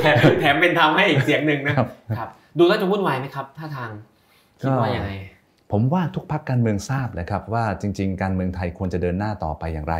แถมแถมเป็นธรรมให้อีกเสียงหนึ่งนะครับครับ ดูแล้วจะวุ่นวายไหมครับท่าทางคิดว่ายังไง ผมว่าทุกพักการเมืองทราบนะครับว่าจริง ๆ การเมืองไทยควรจะเดินหน้าต่อไปอย่างไร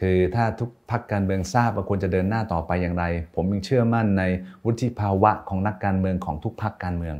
คือถ้าทุกพักการเมืองทราบว่าควรจะเดินหน้าต่อไปอย่างไร ผมยังเชื่อมั่นในวุฒิภาวะของนักการเมืองของทุกพักการเมือง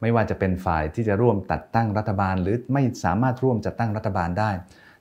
ไม่ว่าจะเป็นฝ่ายที่จะร่วมจัดตั้งรัฐบาล หรือไม่สามารถร่วมจัดตั้งรัฐบาลได้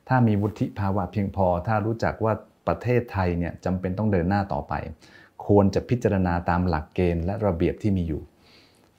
ถ้ามีวุฒิภาวะเพียงพอ ถ้ารู้จักว่าประเทศไทยเนี่ยจำเป็นต้องเดินหน้าต่อไป ควรจะพิจารณาตามหลักเกณฑ์และระเบียบที่มีอยู่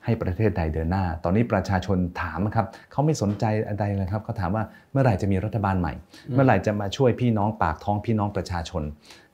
ให้ประเทศใดเดินหน้า ตอนนี้ประชาชนถามครับเขาไม่สนใจอะไรเลยครับเขาถามว่าเมื่อไหร่จะมีรัฐบาลใหม่อืมเมื่อไหร่จะมาช่วยพี่น้องปากท้องพี่น้องประชาชน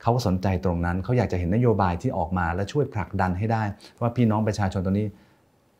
เขาก็สนใจตรงนั้นเขาอยากจะเห็นนโยบายที่ออกมาและช่วยผลักดันให้ได้ ว่าพี่น้องประชาชนตอนนี้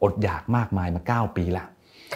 อดอยากมากมายมา 9 ปีละ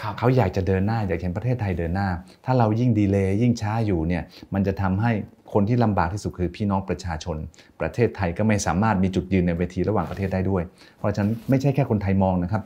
ครับเขาอยากจะเดินหน้าอยากเห็นประเทศไทยเดินหน้า ถ้าเรายิ่งดีเลย์ยิ่งช้าอยู่เนี่ยมันจะทำให้ คนที่ลำบากที่สุดคือพี่น้องประชาชน ประเทศไทยก็ไม่สามารถมีจุดยืนในเวทีระหว่างประเทศได้ด้วย เพราะฉะนั้นไม่ใช่แค่คนไทยมองนะครับ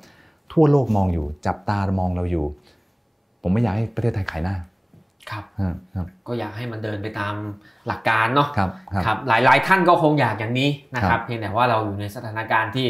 ทั่วโลกมองอยู่ จับตามองเราอยู่ ผมไม่อยากให้ประเทศไทยขายหน้าครับครับครับก็อยากให้มันเดินไปตามหลักการเนาะครับครับครับหลายหลายท่านก็คงอยากอย่างนี้นะคครัรับบเพียงแต่ว่าเราอยู่ในสถานการณ์ที่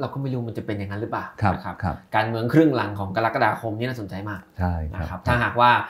เราก็ไม่รู้มันจะเป็นอย่างนั้นหรือเปล่าครับนะครับครับการเมืองครึ่งหลังของกรกฎาคมนี่น่าสนใจมากใช่คนะครัรับบถ้าหากว่าอ่า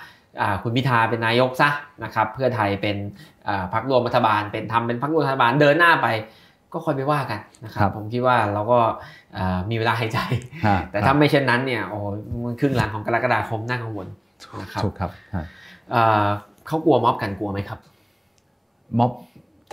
คุณพิธาเป็นนายกซะนะครับเพื่อไทยเป็นอ่าพรรคร่วมรัฐบาล เป็นทำเป็นพรรคร่วมรัฐบาลเดินหน้าไปก็ค่อยไปว่ากันนะครับผมคิดว่าเราก็อ่ามีเวลาหายใจฮะแต่ถ้าไม่เช่นนั้นเนี่ยโอ้โหมันครึ่งหลังของกรกฎาคมน่ากังวลนะครับถูกครับฮะอ่าเขากลัวม็อบกันกลัวไหมครับ ม็อบ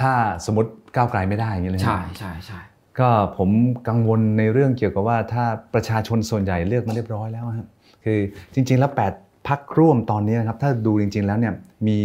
ถ้าสมมติก้าวไกลไม่ได้อย่างนี้เลยใช่ใช่ใช่ก็ผมกังวลในเรื่องเกี่ยวกับว่าถ้าประชาชนส่วนใหญ่เลือกมาเรียบร้อยแล้วครับคือจริงๆแล้ว8 พักร่วมตอนนี้นะครับถ้าดูจริง ๆ แล้วเนี่ยมี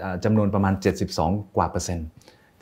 เอ่อจำนวนประมาณ 72 กว่าเปอร์เซ็นต์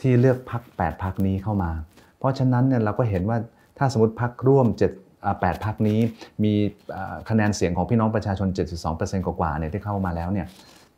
ที่เลือกพัก8พักนี้เข้ามา เพราะฉะนั้นเนี่ยเราก็เห็นว่าถ้าสมมติพักร่วม7อ่า8พักนี้มีอ่าคะแนนเสียงของพี่น้องประชาชน 72%กว่าๆเนี่ยที่เข้ามาแล้วเนี่ย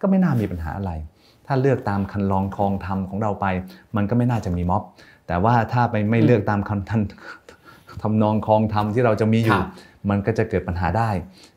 ก็ไม่น่ามีปัญหาอะไร ถ้าเลือกตามคันลองคลองธรรมของเราไป มันก็ไม่น่าจะมีม็อบ แต่ว่าถ้าไปไม่เลือกตามคันทันทำนองคลองธรรมที่เราจะมีอยู่ มันก็จะเกิดปัญหาได้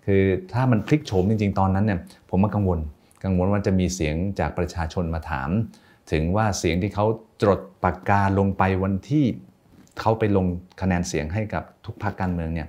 คือถ้ามันพลิกโฉมจริง ๆ ตอนนั้นเนี่ยผมก็กังวล กังวลว่าจะมีเสียงจากประชาชนมาถาม ถึงว่าเสียงที่เขาจดปากกาลงไปวันที่เขาไปลงคะแนนเสียงให้กับทุกพรรคการเมืองเนี่ย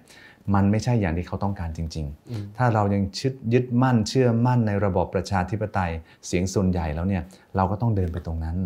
มันไม่ใช่อย่างที่เขาต้องการจริง ๆ ถ้าเรายังชึดยึดมั่นเชื่อมั่นในระบอบประชาธิปไตยเสียงส่วนใหญ่แล้วเนี่ยเราก็ต้องเดินไปตรงนั้น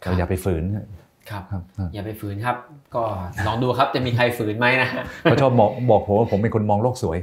เราอย่าไปฝืน ครับครับอย่าไปฝืนครับ ก็ลองดูครับจะมีใครฝืนไหมนะเขาชอบบอกบอกผมว่าผมเป็นคนมองโลกสวย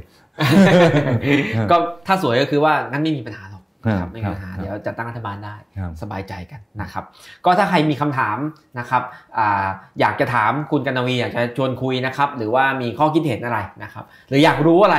ก็ถ้าสวยก็คือว่างั้นไม่มีปัญหาหรอกนะครับครับไม่มีปัญหาครับเดี๋ยวจะตั้งรัฐบาลได้ครับสบายใจกันนะครับ ก็ถ้าใครมีคำถามนะครับอาอยากจะถามคุณกันวีอยากจะชวนคุยนะครับ หรือว่ามีข้อคิดเห็นอะไรนะครับ หรืออยากรู้อะไร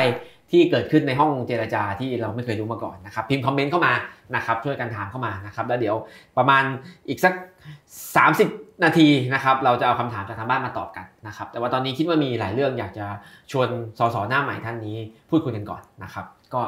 ที่เกิดขึ้นในห้องเจรจาที่เราไม่เคยรู้มาก่อนนะครับ พิมพ์คอมเมนต์เข้ามานะครับ ช่วยกันถามเข้ามานะครับ แล้วเดี๋ยวประมาณอีกสัก 30 นาทีนะครับเราจะเอาคำถามจากทางบ้านมาตอบกันนะครับแต่ว่าตอนนี้คิดว่ามีหลายเรื่องอยากจะชวนสสหน้าใหม่ท่านนี้พูดคุยกันก่อนนะครับก็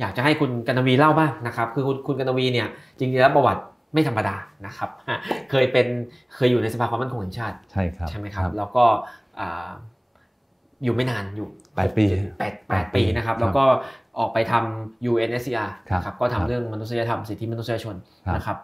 อยากจะให้คุณกันวีเล่าบ้างนะครับคือคุณคุณกันวีเนี่ยจริงๆแล้วประวัติไม่ธรรมดานะครับ เคยเป็นเคยอยู่ในสภาความมั่นคงแห่งชาติใช่ครับใช่ไหมครับ แล้วก็ อ่าอยู่ไม่นานอยู่แปดปีแปดแปดปีนะครับ แล้วก็ออกไปทำ UNSCR ครับนะครับก็ทำเรื่องมนุษยธรรมสิทธิมนุษยชนครับนะครับ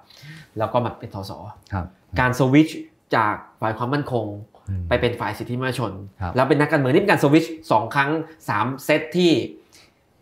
แล้วก็มาเป็นทศครับการสวิตช์จากฝ่ายความมั่นคงอืมไปเป็นฝ่ายสิทธิมนุษยชนครับแล้วเป็นนักการเมืองนี่เป็นการสวิตช์สองครั้งสามเซตที่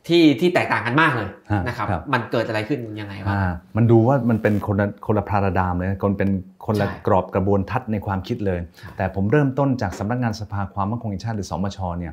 ที่ที่แตกต่างกันมากเลยฮะนะครับครับ มันเกิดอะไรขึ้นยังไงบ้างอ่ามันดูว่ามันเป็นคนละคนละพาราดามเลยนะคนเป็นคนละใช่กรอบกระบวนทัศน์ในความคิดเลยครับแต่ผมเริ่มต้นจากสำนักงานสภาความมั่นคงแห่งชาติหรือสมชเนี่ย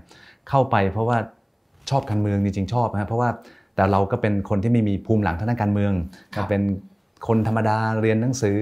เข้าไปเพราะว่าชอบการเมืองจริงๆชอบนะเพราะว่าแต่เราก็เป็นคนที่ไม่มีภูมิหลังทางด้านการเมืองครับก็เป็นคนธรรมดาเรียนหนังสือ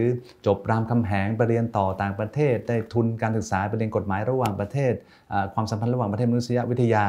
จบรามคำแหงไปเรียนต่อต่างประเทศ ได้ทุนการศึกษาไปเรียนกฎหมายระหว่างประเทศอ่าความสัมพันธ์ระหว่างประเทศมนุษยวิทยา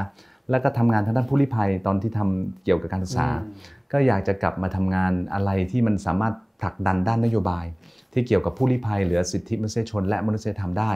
แล้วก็ทำงานทางด้านผู้ลี้ภัยตอนที่ทำเกี่ยวกับการศึกษาอืมก็อยากจะกลับมาทำงานอะไรที่มันสามารถผลักดันด้านนโยบาย ที่เกี่ยวกับผู้ลี้ภัยเหลือสิทธิมนุษยชน และมนุษยธรรมได้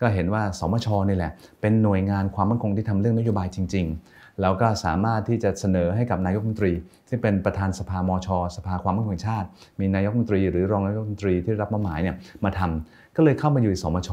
ก็เห็นว่าสมชนี่แหละ เป็นหน่วยงานความมั่นคงที่ทำเรื่องนโยบายจริง ๆ แล้วก็สามารถที่จะเสนอให้กับนายกรัฐมนตรี ซึ่งเป็นประธานสภามช สภาความมั่นคงแห่งชาติ มีนายกรัฐมนตรี หรือรองนายกรัฐมนตรีที่ได้รับมอบหมายเนี่ยมาทำก็เลยเข้ามาอยู่ในสมช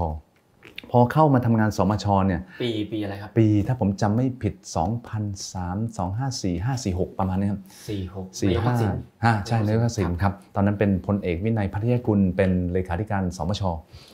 พอเข้ามาทำงานสมชเนี่ยปีปีอะไรครับ ปีถ้าผมจำไม่ผิด 2003 254 546 ประมาณนี้ครับสี่หกสี่นายกห้าทักษิณอ่าใช่นายกทักษิณครับครับตอนนั้นเป็นพลเอกวินัยพัทยกุลเป็นเลขาธิการสมช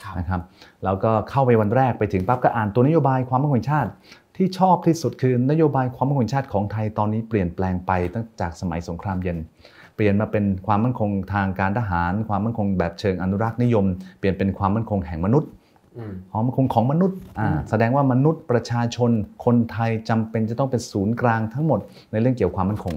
ครับนะครับแล้วก็เข้าไปวันแรกไปถึงปั๊บก็อ่านตัวนโยบายความมั่นคงแห่งชาติที่ชอบที่สุดคือนโยบายความมั่นคงแห่งชาติของไทยตอนนี้เปลี่ยนแปลงไปตั้งจากสมัยสงครามเย็นเปลี่ยนมาเป็นความมั่นคงทางการทหาร ความมั่นคงแบบเชิงอนุรักษ์นิยม เปลี่ยนเป็นความมั่นคงแห่งมนุษย์ หอมความมั่นคงของมนุษย์แสดงว่ามนุษย์ประชาชนคนไทยจำเป็นจะต้องเป็นศูนย์กลางทั้งหมดในเรื่องเกี่ยวกับความมั่นคง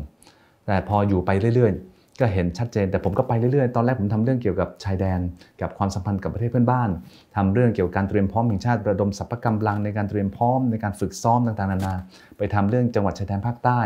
แต่พออยู่ไปเรื่อยๆ ก็เห็นชัดเจน แต่ผมก็ไปเรื่อยๆ ตอนแรกผมทำเรื่องเกี่ยวกับชายแดน กับความสัมพันธ์กับประเทศเพื่อนบ้านทำเรื่องเกี่ยวกับการเตรียมพร้อมแห่งชาติระดมสรรพกำลังในการเตรียมพร้อมในการฝึกซ้อมต่างๆนานา ไปทำเรื่องจังหวัดชายแดนภาคใต้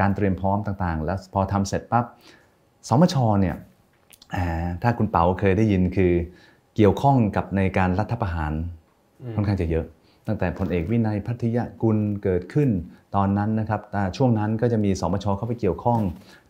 การเตรียมพร้อมต่างๆ แล้วพอทำเสร็จปั๊บสมชเนี่ยถ้าคุณเปาเคยได้ยินคือ เกี่ยวข้องกับในการรัฐประหารอืมค่อนข้างจะเยอะ ตั้งแต่พลเอกวินัยพัทยกุลเกิดขึ้นตอนนั้นนะครับอ่าช่วงนั้นก็จะมีสมชเข้าไปเกี่ยวข้อง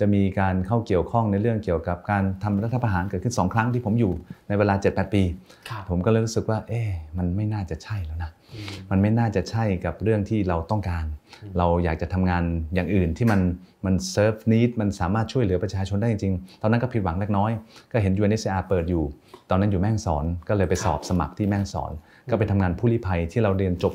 จะมีการเข้าเกี่ยวข้องในเรื่องเกี่ยวกับการทำรัฐประหารเกิดขึ้นสองครั้งที่ผมอยู่ในเวลา 7-8 ปีครับผมก็เลยรู้สึกว่า เอ๊ะมันไม่น่าจะใช่แล้วนะอื มมันไม่น่าจะใช่กับเรื่องที่เราต้องการอืมเราอยากจะทำงานอย่างอื่นที่มันมันเซิร์ฟนิดมันสามารถช่วยเหลือประชาชนได้จริงๆ ตอนนั้นก็ผิดหวังเล็กน้อย ก็เห็น UNHCR เปิดอยู่ ตอนนั้นอยู่แม่ฮ่องสอนก็เลยไปสอบสมัครที่แม่ฮ่องสอน ก็ไปทำงานผู้ลี้ภัยที่เราเรียนจบ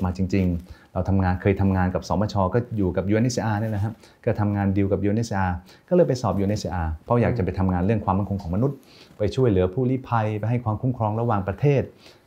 มาจริง ๆ เราทำงานเคยทำงานกับสมชก็อยู่กับ UNHCR เนี่ยนะครับก็ทำงานดีลกับ UNHCR ก็เลยไปสอบ UNHCR เพราะอยากจะไปทำงานเรื่องความมั่นคงของมนุษย์ ไปช่วยเหลือผู้ลี้ภัยไปให้ความคุ้มครองระหว่างประเทศ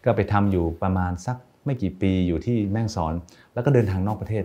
ก็ไปทำอยู่ประมาณสัก ไม่กี่ปีอยู่ที่แม่ฮ่องสอน แล้วก็เดินทางนอกประเทศ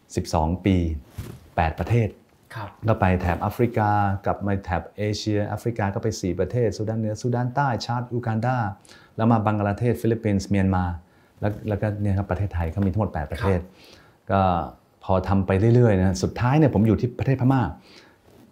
12 ปี 8 ประเทศครับก็ไปแถบแอฟริกากลับมาแถบเอเชียแอฟริกาก็ไป 4 ประเทศสุดานเหนือสุดานใต้ชาติอูกันดาแล้วมาบังกลาเทศฟิลิปปินส์เมียนมา แล้วแล้วก็เนี่ยครับประเทศไทยเขามีทั้งหมด 8 ประเทศ ก็พอทำไปเรื่อยๆนะสุดท้ายเนี่ยผมอยู่ที่ประเทศพม่า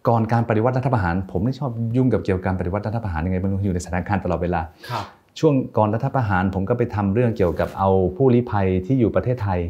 ก่อนการปฏิวัติรัฐประหาร ผมไม่ชอบยุ่งกับเกี่ยวกับการปฏิวัติรัฐประหารยังไงไม่รู้อยู่ในสถานการณ์ตลอดเวลาครับ ช่วงก่อนรัฐประหารผมก็ไปทำเรื่องเกี่ยวกับเอาผู้ลี้ภัยที่อยู่ประเทศไทย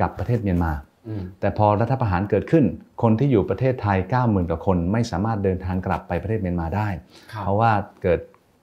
กับประเทศเมียนมาอืมแต่พอรัฐประหารเกิดขึ้น คนที่อยู่ประเทศไทย 90,000กว่าคนไม่สามารถเดินทางกลับไปประเทศเมียนมาได้ครับเพราะว่าเกิด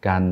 การ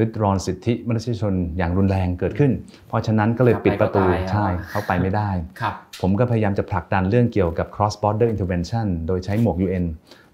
ริดรอนสิทธิมนุษยชนอย่างรุนแรงเกิดขึ้น เพราะฉะนั้นก็เลยปิดประตูกลับไปก็ตายใช่อะเขาไปไม่ได้ครับผมก็พยายามจะผลักดันเรื่องเกี่ยวกับ cross border intervention โดยใช้หมวก UN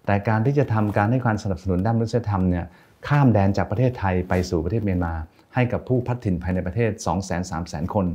แต่การที่จะทำการให้ความสนับสนุนด้านมนุษยธรรมเนี่ย ข้ามแดนจากประเทศไทยไปสู่ประเทศเมียนมา ให้กับผู้พัดถิ่นภายในประเทศ2-300,000 คน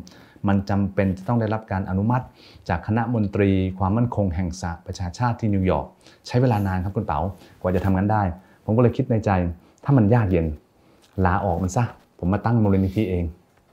มันจำเป็นจะต้องได้รับการอนุมัติ จากคณะมนตรีความมั่นคงแห่งสหประชาชาติที่นิวยอร์กใช้เวลานานครับคุณเป๋ากว่าจะทำกันได้ ผมก็เลยคิดในใจ ถ้ามันยากเย็นลาออกมันซะผมมาตั้งมูลนิธิเอง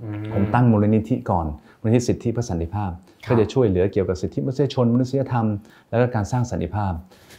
อืผมตั้งมูลนิธิก่อนมูลนิธิสิทธิเพื่อสันติภาพครับก็จะช่วยเหลือเกี่ยวกับสิทธิมนุษยชนมนุษยธรรม แล้วก็การสร้างสันติภาพ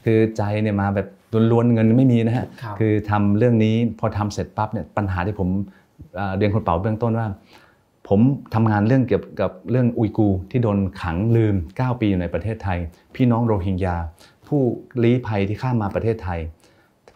คือใจเนี่ยมาแบบล้วนๆเงินไม่มีนะฮะครับคือทำเรื่องนี้พอทำเสร็จปั๊บเนี่ยปัญหาที่ผมเอ่อเรียนคนเป๋าเบื้องต้นว่า ผมทำงานเรื่องเกี่ยวกับเรื่องอุยกูร์ที่โดนขังลืม 9 ปีอยู่ในประเทศไทย พี่น้องโรฮิงญา ผู้ลี้ภัยที่ข้ามมาประเทศไทย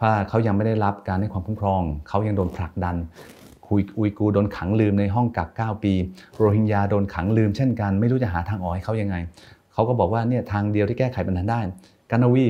ถ้าเขายังไม่ได้รับการให้ความคุ้มครอง เขายังโดนผลักดันคุยอุยกูร์โดนขังลืมในห้องกัก 9 ปี โรฮิงญาโดนขังลืมเช่นกัน ไม่รู้จะหาทางออกให้เขายังไง เขาก็บอกว่าเนี่ยทางเดียวที่แก้ไขปัญหาได้กานาวี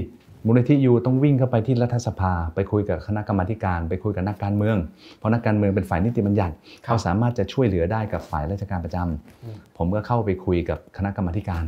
มูลนิธิยูต้องวิ่งเข้าไปที่รัฐสภา ไปคุยกับคณะกรรมาการไปคุยกับนักการเมือง เพราะนักการเมืองเป็นฝ่ายนิติบัญญัติเขาสามารถจะช่วยเหลือได้กับฝ่ายราชการประจำผมก็เข้าไปคุยกับคณะกรรมาการ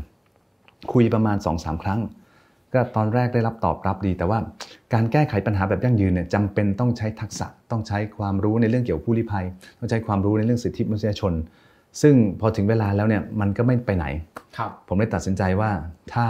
คุยประมาณ2อสาครั้ง ก็ตอนแรกได้รับตอบรับดี แต่ว่าการแก้ไขปัญหาแบบยั่งยืนเนี่ยจำเป็นต้องใช้ทักษะต้องใช้ความรู้ในเรื่องเกี่ยวกับผู้ลี้ภัย ต้องใช้ความรู้ในเรื่องสิทธิมนุษยชน ซึ่งพอถึงเวลาแล้วเนี่ยมันก็ไม่ไปไหนครับผมได้ตัดสินใจว่าถ้า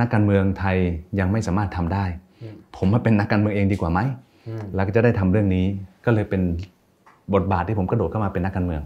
นักการเมืองไทยยังไม่สามารถทำได้อืมผมมาเป็นนักการเมืองเองดีกว่าไหมอืมแล้วก็จะได้ทำเรื่องนี้ก็เลยเป็นบทบาทที่ผมกระโดดเข้ามาเป็นนักการเมือง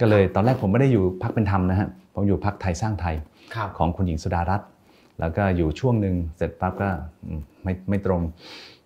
ก็เลยตอนแรกผมไม่ได้อยู่พักเป็นธรรมนะฮะผมอยู่พักไทยสร้างไทยครับของคุณหญิงสุดารัตน์แล้วก็อยู่ช่วงหนึ่งเสร็จปั๊บก็อืมไม่ไม่ตรง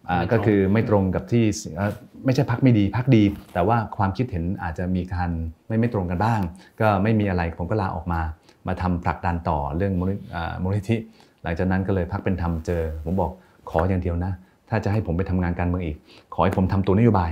อ่าไม่ตรงก็คือไม่ตรงกับที่เอ่อไม่ใช่พักไม่ดีพักดี แต่ว่าความคิดเห็นอาจจะมีการไม่ไม่ตรงกันบ้าง ก็ไม่มีอะไรผมก็ลาออกมา มาทำผลักดันต่อเรื่องมูลนิอ่ามูลนิธิ หลังจากนั้นก็เลยพักเป็นธรรมเจอ ผมบอกขออย่างเดียวนะ ถ้าจะให้ผมไปทำงานการเมืองอีก ขอให้ผมทำตัวนโยบาย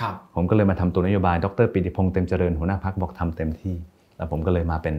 ครับผมก็เลยมาทำตัวนโยบาย ดรปิติพงษ์เต็มเจริญหัวหน้าพักบอกทำเต็มที่ แล้วผมก็เลยมาเป็น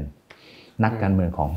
นักการเมืองของ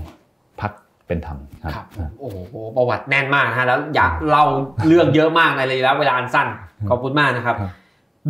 พักเป็นธรรมครับครับโอ้โหประวัติแน่นมากนะฮะแล้วอยากเล่าเรื่องเยอะมากในระยะเวลาอันสั้นขอบคุณมากนะครับครับ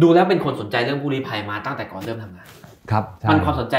ดูแล้วเป็นคนสนใจเรื่องผู้ลี้ภัยมาตั้งแต่ก่อนเริ่มทำงาน ครับใช่มันความสนใจ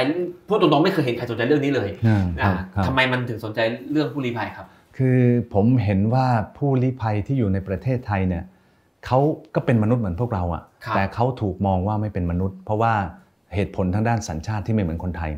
พูดตรงๆไม่เคยเห็นใครสนใจเรื่องนี้เลยอ่าคอ่ารับครับทำไมมันถึงสนใจเรื่องผู้ลี้ภัยครับ คือผมเห็นว่าผู้ลี้ภัยที่อยู่ในประเทศไทยเนี่ยเขาก็เป็นมนุษย์เหมือนพวกเราอะครับแต่เขาถูกมองว่าไม่เป็นมนุษย์ เพราะว่าเหตุผลทางด้านสัญชาติที่ไม่เหมือนคนไทย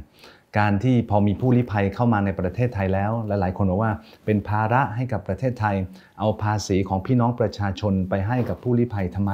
การที่พอมีผู้ลี้ภัยเข้ามาในประเทศไทยแล้ว หลาย ๆ คนบอกว่าเป็นภาระให้กับประเทศไทย เอาภาษีของพี่น้องประชาชนไปให้กับผู้ลี้ภัยทำไม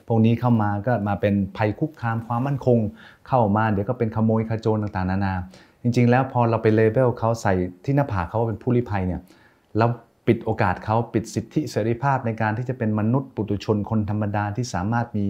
พ วกนี้เข้ามาก็มาเป็นภัยคุกคามความมั่นคง เข้ามาเดี๋ยวก็เป็นขโมยขโจรต่างๆนานา จริง ๆ แล้วพอเราไปเลเบลเขาใส่ที่หน้าผากเขาว่าเป็นผู้ลี้ภัยเนี่ยเราปิดโอกาสเขาปิดสิทธิเสรีภาพในการที่จะเป็นมนุษย์ปุถุชนคนธรรมดาที่สามารถมี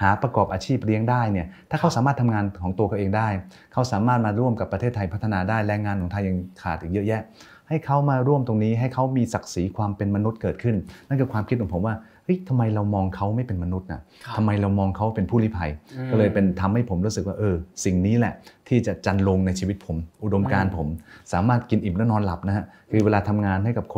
หาประกอบอาชีพเลี้ยงได้เนี่ยถ้าเขาสามารถทำงานของตัวเขาเองได้ เขาสามารถมาร่วมกับประเทศไทยพัฒนาได้แรงงานของไทยยังขาดอีกเยอะแยะ ให้เขามาร่วมตรงนี้ให้เขามีศักดิ์ศรีความเป็นมนุษย์เกิดขึ้น นั่นคือความคิดของผมว่า เฮ้ยทำไมเรามองเขาไม่เป็นมนุษย์นะครับทำไมเรามองเขาเป็นผู้ลี้ภัยอืมก็เลยเป็นทำให้ผมรู้สึกว่าเออ สิ่งนี้แหละ ที่จะจันลงในชีวิตผม อุดมการณ์ผม สามารถกินอิ่มและนอนหลับนะฮะคือเวลาทำงานให้กับค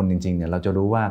นจริงๆเนี่ยเราจะรู้ว่า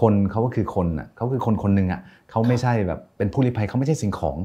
คนเขาก็คือคนอะเขาคือคนคนหนึ่งอะเขาไม่ใช่แบบเป็นผู้ลี้ภัยเขาไม่ใช่สิ่งของ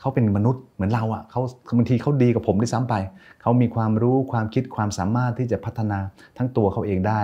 เขาเป็นมนุษย์เหมือนเราอะเขาบางทีเขาดีกับผมด้วยซ้ำไปเขามีความรู้ความคิดความสามารถที่จะพัฒนาทั้งตัวเขาเองได้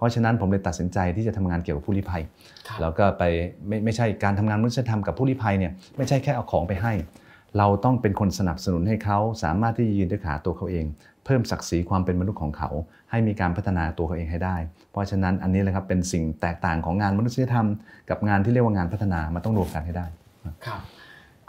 เพราะฉะนั้นผมเลยตัดสินใจที่จะทำงานเกี่ยวกับผู้ลี้ภัยครับแล้วก็ไปไม่ไม่ใช่การทำงานมนุษยธรรมกับผู้ลี้ภัยเนี่ยไม่ใช่แค่เอาของไปให้ เราต้องเป็นคนสนับสนุนให้เขาสามารถที่จะยืนด้วยขาตัวเขาเอง เพิ่มศักดิ์ศรีความเป็นมนุษย์ของเขา ให้มีการพัฒนาตัวเขาเองให้ได้ เพราะฉะนั้นอันนี้แหละครับเป็นสิ่งแตกต่างของงานมนุษยธรรม กับงานที่เรียกว่างานพัฒนามันต้องรวมกันให้ได้ครับ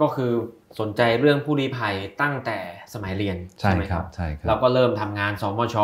ก็คือสนใจเรื่องผู้ลี้ภัยตั้งแต่สมัยเรียนใช่ไหมครับใช่ครับเราก็เริ่มทำงานสมช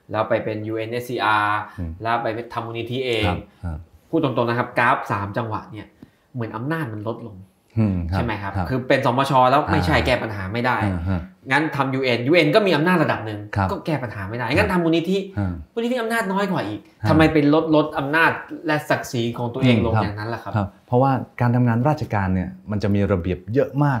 แล้วไปเป็น UNSCR อืมแล้วไปทำมูลนิธิเอคงรับครับพูดตรงๆนะครับกราฟสามจังหวะเนี่ยเหมือนอำนาจมันลดลงอืใช่ไหมครับครับ คือเป็นสมชแล้วไม่ใช่อ่าแก้ปัญหาไม่ได้อ่าฮะงั้นทำ UN UN ก็มีอำนาจระดับหนึ่งครับก็แก้ปัญหาไม่ได้ งั้นทำมูลนิธิอ่ามูลนิธิอำนาจน้อยกว่าอีกครับทำไมเป็นลดลดอำนาจและศักดิ์ศรีของตัวเองอืมลงครับอย่างนั้นล่ะครับครับ เพราะว่าการทำงานราชการเนี่ยมันจะมีระเบียบเยอะมาก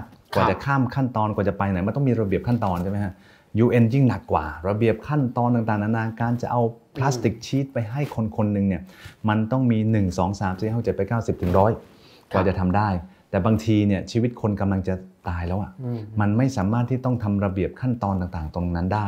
กว่าครับจะข้ามขั้นตอนกว่าจะไปไหนมันต้องมีระเบียบขั้นตอนใช่ไหมฮะ UN ยิ่งหนักกว่า ระเบียบขั้นตอนต่างๆ นานาการจะเอาพลาสติกชีตไปให้คนคนหนึ่งเนี่ยมันต้องมี 1 2 3 4 5 7 8 9 10ถึงร้อยกว่าจะทำได้ แต่บางทีเนี่ยชีวิตคนกำลังจะตายแล้วอะอืมมันไม่สามารถที่ต้องทำระเบียบขั้นตอนต่างๆ ตรงนั้นได้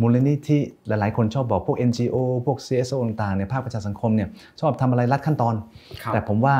มูลนิธิหลายๆ คนชอบบอกพวก NGO พวก CSO ต่างๆเนี่ยภาคประชาสังคมเนี่ยชอบทำอะไรลัดขั้นตอนครับแต่ผมว่า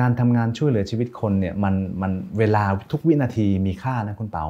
การทำงานช่วยเหลือชีวิตคนเนี่ยมันมันเวลาทุกวินาทีมีค่านะคุณเปา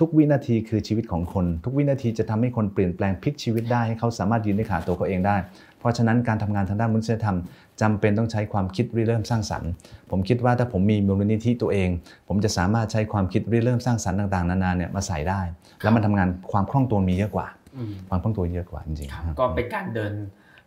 ทุกวินาทีคือชีวิตของคน ทุกวินาทีจะทำให้คนเปลี่ยนแปลงพลิกชีวิตได้ให้เขาสามารถยืนด้วยขาตัวเขาเองได้ เพราะฉะนั้นการทำงานทางด้านมนุษยธรรมจำเป็นต้องใช้ความคิดริเริ่มสร้างสรรค์ ผมคิดว่าถ้าผมมีมูลนิธิตัวเอง ผมจะสามารถใช้ความคิดริเริ่มสร้างสรรค์ต่างๆ นานาเนี่ยมาใส่ได้ แล้วมันทำงานความคล่องตัวมีเยอะกว่าอืมความคล่องตัวเยอะกว่าจริงๆครับครับก็เป็นการเดิน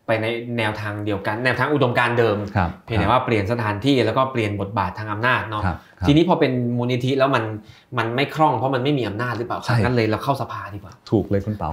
ไปในแนวทางเดียวกัน แนวทางอุดมการณ์เดิมครับเพียงแต่ว่าเปลี่ยนสถานที่แล้วก็เปลี่ยนบทบาททางอำนาจเนาะครับครับทีนี้พอเป็นมูลนิธิแล้วมันมันไม่คล่องเพราะมันไม่มีอำนาจหรือเปล่าใช่งั้นเลยเราเข้าสภาดีกว่า ถูกเลยคุณเปา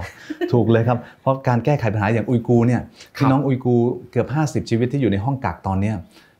ถูกเลยครับเพราะการแก้ไขปัญหาอย่างอุยกูร์เนี่ยครับพี่น้องอุยกูร์เกือบ 50 ชีวิตที่อยู่ในห้องกักตอนเนี้ย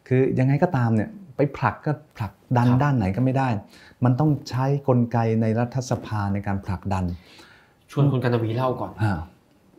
คือยังไงก็ตามเนี่ยไปผลักก็ผลักดันครับด้านไหนก็ไม่ได้ มันต้องใช้กลไกในรัฐสภาในการผลักดัน ชวนคุณกันวีเล่าก่อนอ่า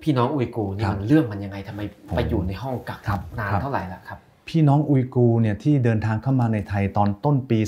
พี่น้องอุยกูร์นี่ครับมันเรื่องมันยังไงทำไมไปผมอยู่ในห้องกักครับนานครับเท่าไหร่ละครับ พี่น้องอุยกูร์เนี่ยที่เดินทางเข้ามาในไทยตอนต้นปี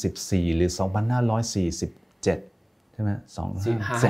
2014 หรือ 2547 ใช่ไหมสอง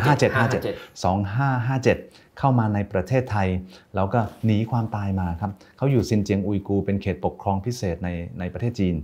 ห้าเจ็ดห้าเจ็ดสองห้าห้าเจ็ดเข้ามาในประเทศไทย แล้วก็หนีความตายมาครับเขาอยู่ซินเจียงอุยกู เป็นเขตปกครองพิเศษในในประเทศจีน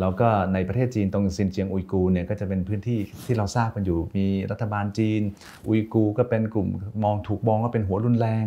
แล้วก็ในประเทศจีนตรงซินเจียงอุยกูเนี่ยก็จะเป็นพื้นที่ที่เราทราบกันอยู่ มีรัฐบาลจีน อุยกูก็เป็นกลุ่มมองถูกมองว่าเป็นหัวรุนแรง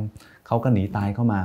เขาก็หนีตายเข้ามา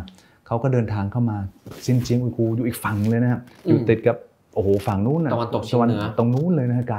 เขาก็เดินทางเข้ามาซินเจียงอุยกูอยู่อีกฝั่งเลยนะครับอยู่ติดกับโอ้โหฝั่งนู้นนะตะวันตกเฉียงเหนือตรงนู้นเลยนะไกล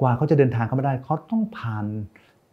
กว่าเขาจะเดินทางเข้ามาได้เขาต้องผ่าน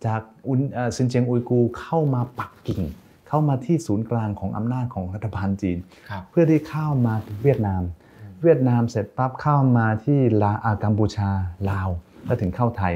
จากอุนซินเจียงอุยกูเข้ามาปักกิ่ง เข้ามาที่ศูนย์กลางของอำนาจของรัฐบาลจีน เพื่อที่เข้ามาเวียดนาม เวียดนามเสร็จปั๊บเข้ามาที่ลาอากัมพูชาลาวแล้วถึงเข้าไทย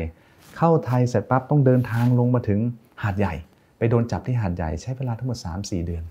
เข้าไทยเสร็จปั๊บต้องเดินทางลงมาถึงหาดใหญ่ ไปโดนจับที่หาดใหญ่ใช้เวลาทั้งหมด3-4 เดือน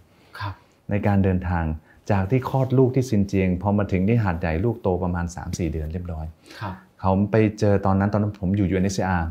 ในการเดินทาง จากที่คลอดลูกที่ซินเจียง พอมาถึงที่หาดใหญ่ลูกโตประมาณ 3-4 เดือนเรียบร้อยเขาไปเจอตอนนั้นตอนนั้นผมอยู่ยูเอ็นเออาร์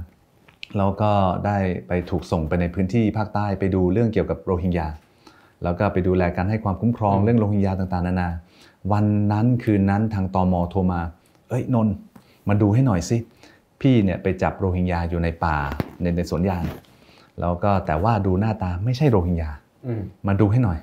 แล้วก็ได้ไปถูกส่งไปในพื้นที่ภาคใต้ไปดูเรื่องเกี่ยวกับโรฮิงญาแล้วก็ไปดูแลการให้ความคุ้มครองเรื่องโรฮิงญาต่างๆนานาวันนั้นคืนนั้นทางตอมโทรมา เอ้ยนนมาดูให้หน่อยสิพี่เนี่ยไปจับโรฮิงญาอยู่ในป่าในในสวนยางแล้วก็แต่ว่าดูหน้าตาไม่ใช่โรฮิงญามาดูให้หน่อย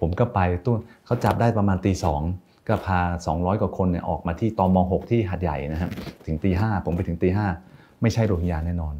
ผมก็ไปตู้เขาจับได้ประมาณตีสองก็พา 200 กว่าคนเนี่ยออกมาที่ตอมหกที่หัดใหญ่นะครับถึงตีห้าผมไปถึงตีห้าไม่ใช่โรฮิงญาแน่นอน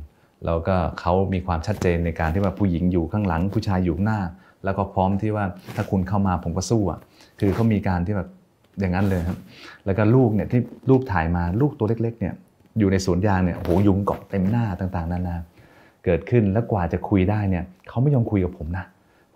แล้วก็เขามีความชัดเจนในการที่ว่าผู้หญิงอยู่ข้างหลังผู้ชายอยู่หน้า แล้วก็พร้อมที่ว่าถ้าคุณเข้ามาผมก็สู้อะคือเขามีการที่แบบอย่างนั้นเลยครับแล้วก็ลูกเนี่ยที่รูปถ่ายมาลูกตัวเล็กๆเนี่ยอยู่ในสวนยางเนี่ยโหยุงเกาะเต็มหน้าต่างๆนานาเกิดขึ้นแล้วกว่าจะคุยได้เนี่ยเขาไม่ยอมคุยกับผมนะ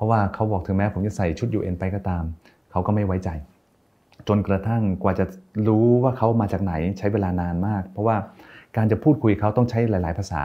ราะว่าเขาบอกถึงแม้ผมจะใส่ชุด UN ไปก็ตาม เขาก็ไม่ไว้ใจ จนกระทั่งกว่าจะรู้ว่าเขามาจากไหนใช้เวลานานมาก เพราะว่าการจะพูดคุยเขาต้องใช้หลาย ๆ ภาษา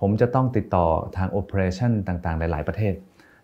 ผมจะต้องติดต่อทาง operation ต่าง ๆ หลาย ๆ ประเทศ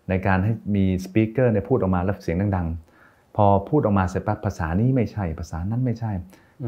ในการให้มี speaker ในพูดออกมาแล้วเสียงดัง ๆ พอพูดออกมาเสร็จปั๊บภาษานี้ไม่ใช่ภาษานั้นไม่ใช่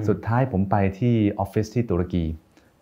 สุดท้ายผมไปที่ออฟฟิศที่ตุรกี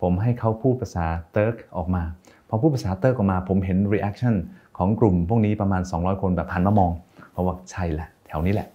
ผมให้เขาพูดภาษาเติร์กออกมาพอพูดภาษาเติร์กออกมา ผมเห็น reaction ของกลุ่มพวกนี้ประมาณ 200 คนแบบหันมามองเพราะว่าใช่แหละแถวนี้แหละ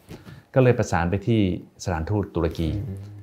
ก็เลยประสานไปที่สถานทูตตุรกี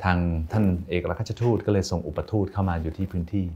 ทางท่านเอกอัครราชทูตก็เลยส่งอุปทูตเข้ามาอยู่ที่พื้นที่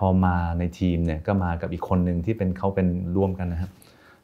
พอมาในทีมเนี่ยก็มากับอีกคนหนึ่งที่เป็นเขาเป็นร่วมกันนะครับ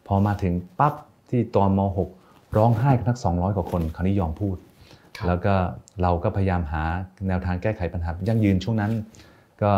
พอมาถึงปั๊บที่ตอนม .6 ร้องไห้กันทั้ง200 กว่าคนคราวนี้ยอมพูด แล้วก็เราก็พยายามหาแนวทางแก้ไขปัญหายั่งยืนช่วงนั้น ก็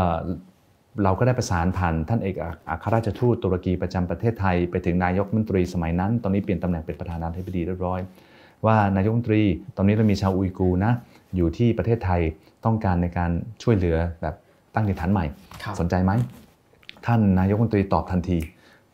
เราก็ได้ประสานผ่านท่านเอกอัครราชทูตตุรกีประจำประเทศไทย ไปถึงนายกรัฐมนตรีสมัยนั้น ตอนนี้เปลี่ยนตำแหน่งเป็นประธานาธิบดีเรียบร้อย ว่านายกรัฐมนตรี ตอนนี้เรามีชาวอุยกูนะอยู่ที่ประเทศไทยต้องการในการช่วยเหลือแบบตั้งถิ่นฐานใหม่ สนใจไหมท่านนายกรัฐมนตรีตอบทันที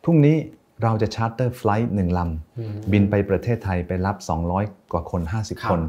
พรุ่งนี้เราจะชาร์เตอร์ไฟล์หนึ่งลำบินไปประเทศไทยไปรับ 200 กว่าคน 50 คน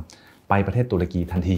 ไปประเทศตุรกีทันที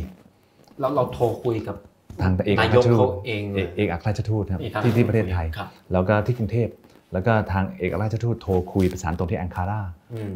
แล้วเราโทรคุยกับ ทางเอกอัครราชทูตเองเอกอัครราชทูตครับที่ที่ประเทศไทย แล้วก็ที่กรุงเทพแล้วก็ทางเอกอัครราชทูตโทรคุยประสานตรงที่แองคารา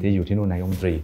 ที่อยู่ที่นู่นนายกรัฐมนตรี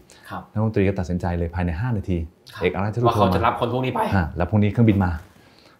นายกรัฐมนตรีก็ตัดสินใจเลยภายใน 5 นาที เอกอัครราชทูตว่าเขาจะรับคนพวกนี้ไปแล้วพรุ่งนี้เครื่องบินมา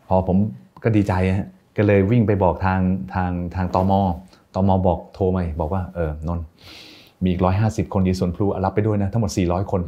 พอผมก็ดีใจฮะก็เลยวิ่งไปบอกทางทางทางตมตมบอกโทรมาบอกว่าเออนนมีอีกร้อยห้าสิบคนยีสวนพลูรับไปด้วยนะทั้งหมด 400 คน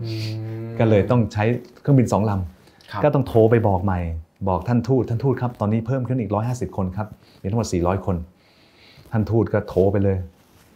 ก็เลยต้องใช้เครื่องบินสองลำก็ต้องโทรไปบอกใหม่ บอกท่านทูตท่านทูตครับตอนนี้เพิ่มขึ้นอีก 150 คนครับมีทั้งหมด 400 คน ท่านทูตก็โทรไปเลย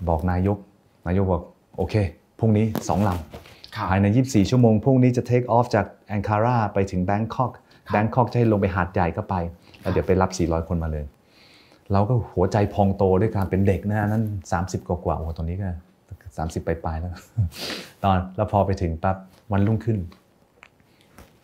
บอกนายก นายกบอกโอเคพรุ่งนี้2ลำภายใน 24 ชั่วโมงพรุ่งนี้จะเทคออฟจากแองการาไปถึงแบงคอกแบงคอกจะให้ลงไปหาดใหญ่ก็ไปแล้วเดี๋ยวไปรับ 400 คนมาเลย เราก็หัวใจพองโตด้วยการเป็นเด็กนะนั้น 30 กว่ากว่าโอ้ตอนนี้ก็ 30 ปลายๆแล้วตอนแล้วพอไปถึงปั๊บวันรุ่งขึ้น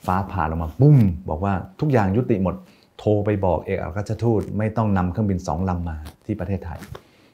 ฟ้าผ่าลงมาปุ้ม บอกว่าทุกอย่างยุติหมด โทรไปบอกเอกอัครราชทูตไม่ต้องนำเครื่องบินสองลำมาที่ประเทศไทย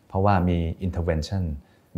เพราะว่ามี intervention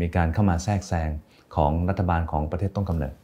มีการเข้ามาแทรกแซงของรัฐบาลของประเทศต้นกำเนิด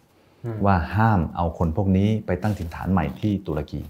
ว่าห้ามเอาคนพวกนี้ไปตั้งถิ่นฐานใหม่ที่ตุรกี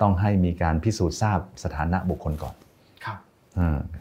ต้องให้มีการพิสูจน์ทราบสถานะบุคคลก่อน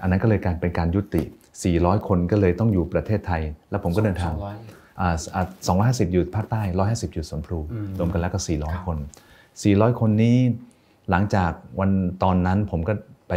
อันนั้นก็เลยการเป็นการยุติ 400 คนก็เลยต้องอยู่ประเทศไทย แล้วผมก็เดินทาง สองร้อยห้าสิบอยู่ภาคใต้ร้อยห้าสิบอยู่สวนพลูรวมกันแล้วก็สี่ร้อยคนสี่ร้อยคนนี้หลังจากวันตอนนั้นผมก็ไป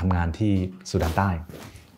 ทำงานที่สุดานใต้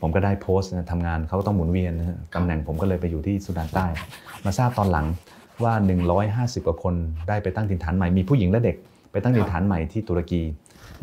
ผมก็ได้โพสต์ทำงานเขาก็ต้องหมุนเวียนตำแหน่งผมก็เลยไปอยู่ที่สุดานใต้ มาทราบตอนหลังว่า 150 กว่าคนได้ไปตั้งถิ่นฐานใหม่ มีผู้หญิงและเด็ก ไปตั้งถิ่นฐานใหม่ที่ตุรกี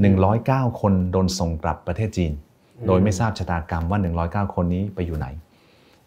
109 คนโดนส่งกลับประเทศจีน โดยไม่ทราบชะตากรรมว่า 109 คนนี้ไปอยู่ไหน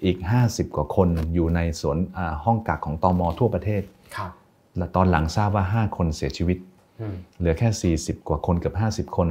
อีก 50 กว่าคนอยู่ในสวนห้องกักของตอมอทั่วประเทศครับและตอนหลังทราบว่า 5 คนเสียชีวิตอืมเหลือแค่ 40 กว่าคนเกือบ50 คน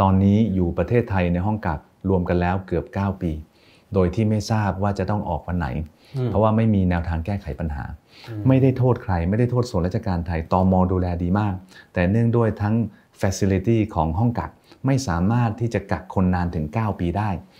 ตอนนี้อยู่ประเทศไทยในห้องกักรวมกันแล้วเกือบ 9 ปี โดยที่ไม่ทราบว่าจะต้องออกวันไหนอืมเพราะว่าไม่มีแนวทางแก้ไขปัญหาอืมไม่ได้โทษใคร ไม่ได้โทษส่วนราชการไทยตอมดูแลดีมาก แต่เนื่องด้วยทั้ง Facility ของห้องกักไม่สามารถที่จะกักคนนานถึง 9 ปีได้ครับ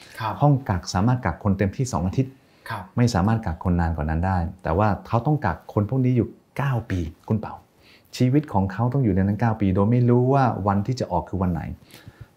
ห้องกักสามารถกักคนเต็มที่ 2 อาทิตย์ครับไม่สามารถกักคนนานกว่านั้นได้ แต่ว่าเขาต้องกักคนพวกนี้อยู่ 9 ปี คุณเป่า ชีวิตของเขาต้องอยู่ในนั้น 9 ปี โดยไม่รู้ว่าวันที่จะออกคือวันไหน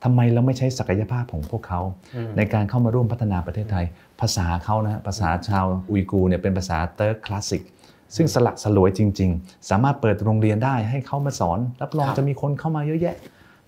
ทำไมเราไม่ใช้ศักยภาพของพวกเขาอืมในการเข้ามาร่วมพัฒนาประเทศไทย ภาษาเขานะฮะภาษาชาวอุยกูร์เนี่ยเป็นภาษาเติร์กคลาสสิกซึ่งสลักสลวยจริง ๆ สามารถเปิดโรงเรียนได้ให้เขามาสอน รับรองครับจะมีคนเข้ามาเยอะแยะ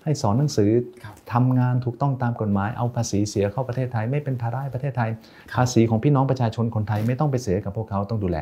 ให้สอนหนังสือครับทำงานถูกต้องตามกฎหมายเอาภาษีเสียเข้าประเทศไทย ไม่เป็นภาระให้ประเทศไทยครับภาษีของพี่น้องประชาชนคนไทยไม่ต้องไปเสียกับพวกเขาต้องดูแล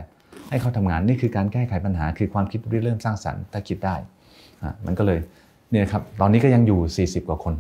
ให้เขาทำงานนี่คือการแก้ไขปัญหา คือความคิดริเริ่มสร้างสรรค์ถ้าคิดได้อะมันก็เลยเนี่ยครับตอนนี้ก็ยังอยู่ 40 กว่าคน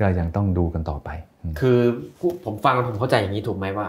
ก็ยังต้องดูกันต่อไปอืมคือผู้ผมฟังแล้วผมเข้าใจอย่างนี้ถูกไหมว่า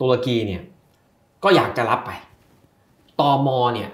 ตุรกีเนี่ยก็อยากจะรับไปตอมเนี่ย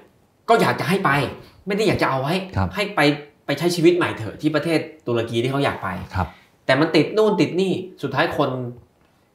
ก็อยากจะให้ไป ไม่ได้อยากจะเอาไว้ครับให้ไป ไปใช้ชีวิตใหม่เถอะที่ประเทศตุรกีที่เขาอยากไปครับ แต่มันติดนู่นติดนี่สุดท้ายคน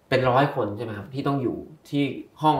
เป็นร้อยคนใช่ไหมครับที่ต้องอยู่ที่ห้อง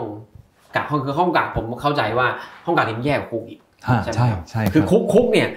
กักห้องคือห้องกักผมเข้าใจว่าห้องกักนี่มันแย่กว่าคุกอีกอ่าใช่ไหมใช่ครับใช่คือรับคุกคุกเนี่ย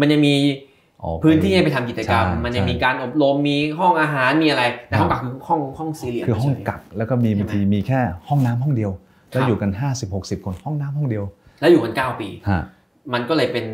มันจะมีออกพื้นที่ให้ไปทำกิจกรรมใช่มันจะใช่มีการอบรมมีห้องอาหารมีอะไรแต่ครับห้องกักคือห้องห้องสี่เหลี่ยมคือห้องเฉยๆกักแล้วก็มีใช่ไหมบางทีมีแค่ห้องน้ำห้องเดียวแล้วครับอยู่กัน50 60คนห้องน้ำห้องเดียวแล้วอยู่กันเก้าปีฮะมันก็เลยเป็น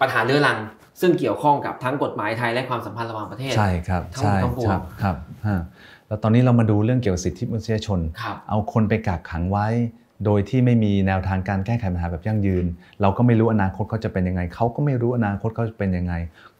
ปัญหาเรื้อรัง ซึ่งเกี่ยวข้องกับทั้งกฎหมายไทยและความสัมพันธ์ระหว่างประเทศ ใช่ครับทั้งใช่ทั้งปวงครับครับฮะแล้วตอนนี้เรามาดูเรื่องเกี่ยวกับสิทธิมนุษยชนครับเอาคนไปกักขังไว้ โดยที่ไม่มีแนวทางการแก้ไขปัญหาแบบยั่งยืน เราก็ไม่รู้อนาคตเขาจะเป็นยังไง เขาก็ไม่รู้อนาคตเขาจะเป็นยังไง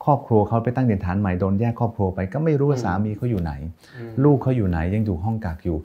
ครอบครัวเขาไปตั้งเด่นฐานใหม่โดนแยกครอบครัวไป ก็ไม่รู้ว่าอืมสามีเขาอยู่ไหนอืมลูกเขาอยู่ไหนยังอยู่ห้องกักอยู่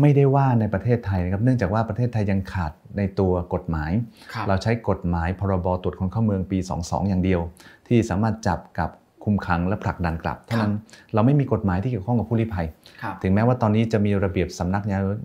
ไม่ได้ว่าในประเทศไทยนะครับ เนื่องจากว่าประเทศไทยยังขาดในตัวกฎหมายครับเราใช้กฎหมายพรบตรวจคนเข้าเมืองปี 22 อย่างเดียว ที่สามารถจับกับคุมขังและผลักดันกลับเท่านั้นเราไม่มีกฎหมายที่เกี่ยวข้องกับผู้ลี้ภัยครับถึงแม้ว่าตอนนี้จะมีระเบียบสำนัก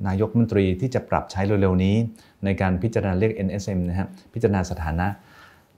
นายกรัฐมนตรีที่จะปรับใช้เร็วๆนี้ ในการพิจารณาเรียก NSM นะฮะพิจารณาสถานะ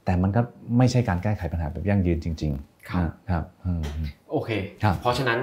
แต่มันก็ไม่ใช่การแก้ไขปัญหาแบบยั่งยืนจริงๆครับนะครับอืมโอเคครับเพราะฉะนั้น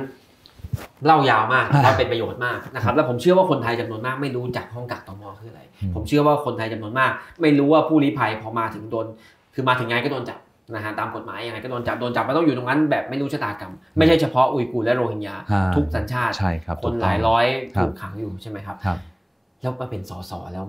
เล่ายาวมากอ่าแล้วเป็นประโยชน์มากนะครับแล้วผมเชื่อว่าคนไทยจำนวนมากไม่รู้จักห้องกักตมคืออะไรอืมผมเชื่อว่าคนไทยจำนวนมาก ไม่รู้ว่าผู้ลี้ภัยพอมาถึงโดนคือมาถึงไงก็โดนจับ นะฮะตามกฎหมายยังไงก็โดนจับโดนจับมันต้องอยู่ตรงนั้นแบบไม่รู้ชะตากรรม ไม่ใช่เฉพาะอุยกูร์และโรฮิงญาอ่าทุกสัญชาติใช่ครับคนถูกหต้ลางยร้อยครับถูกขังอยู่ใช่ไหมครับครับ แล้วมาเป็นสสแล้ว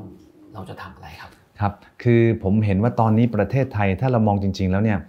เราจะทำอะไรครับ ครับคือผมเห็นว่าตอนนี้ประเทศไทยถ้าเรามองจริง ๆ แล้วเนี่ย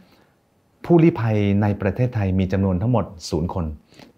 ผู้ลี้ภัยในประเทศไทยมีจำนวนทั้งหมดศูนย์คน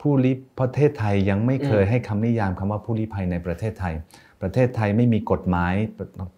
ผู้ลี้ประเทศไทยยังไม่เคยอืมให้คำนิยามคำว่าผู้ลี้ภัยในประเทศไทย ประเทศไทยไม่มีกฎหมาย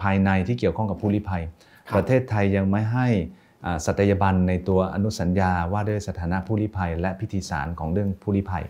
ภายในที่เกี่ยวข้องกับผู้ลี้ภัยครับประเทศไทยยังไม่ให้อ่า สัตยาบันในตัวอนุสัญญาว่าด้วยสถานะผู้ลี้ภัย และพิธีสารของเรื่องผู้ลี้ภัย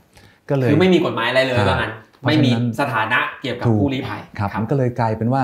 ก็เลยคือไม่มีกฎหมายอะไรเลยครับว่างั้นเพราะไม่มีฉะนั้นสถานะเกี่ยวกับถูกผู้ลี้ภัยครับมันก็เลยกลายเป็นว่า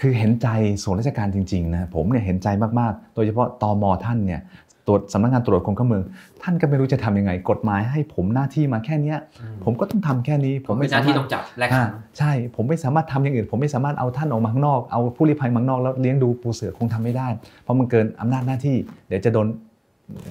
คือเห็นใจส่วนราชการจริงๆนะผมเนี่ยเห็นใจมากๆ โดยเฉพาะตมท่านเนี่ย ตรวจสำนักงานตรวจคนเข้าเมือง ท่านก็ไม่รู้จะทำยังไง กฎหมายให้ผมหน้าที่มาแค่เนี้ยอืมผมก็ต้องทำแค่นี้ผผมมเป็ไม่นหสาน้าที่มารถต้องจับและอ่าขังใช่ ผมไม่สามารถทำอย่างอื่น ผมไม่สามารถเอาท่านออกมาข้างนอก เอาผู้ลี้ภัยมาข้างนอกแล้วเลี้ยงดูปูเสือคงทำไม่ได้ เพราะมันเกินอำนาจหน้าที่ เดี๋ยวจะโดน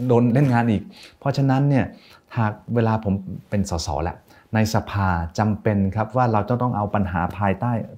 โดนเล่นงานอีก เพราะฉะนั้นเนี่ยหากเวลาผมเป็นสสแหละในสภาจำเป็นครับว่าเราจะต้องเอาปัญหาภายใต้เอ่อ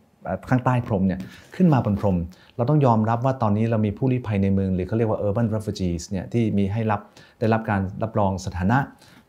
ข้างใต้พรมเนี่ยขึ้นมาบนพรม เราต้องยอมรับว่าตอนนี้เรามีผู้ลี้ภัยในเมือง หรือเขาเรียกว่า urban refugees เนี่ยที่มีให้รับได้รับการรับรองสถานะ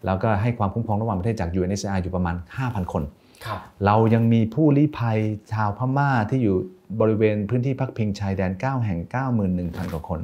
แล้วก็ให้ความคุ้มครองระหว่างประเทศจาก UNHCR อยู่ประมาณ 5,000 คนครับเรายังมีผู้ลี้ภัยชาวพม่าที่อยู่บริเวณพื้นที่พักพิงชายแดน 9 แห่ง 91,000 กว่าคน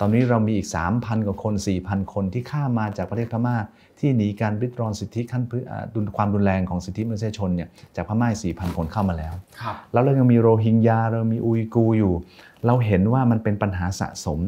ตอนนี้เรามีอีก 3,000 กว่าคน 4,000 คนที่ข้ามมาจากประเทศพม่า ที่หนีการริดรอนสิทธิขั้นพื้นอ่าดุลความรุนแรงของสิทธิมนุษยชนเนี่ยจากพม่า4,000คนเข้ามาแล้วครับแล้วเรายังมีโรฮิงญาเรามีอุยกูร์อยู่ เราเห็นว่ามันเป็นปัญหาสะสม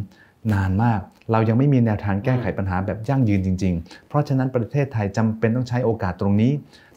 นานมาก เรายังไม่มีแนวทางแก้ไขปัญหาแบบยั่งยืนจริง ๆ เพราะฉะนั้นประเทศไทยจำเป็นต้องใช้โอกาสตรงนี้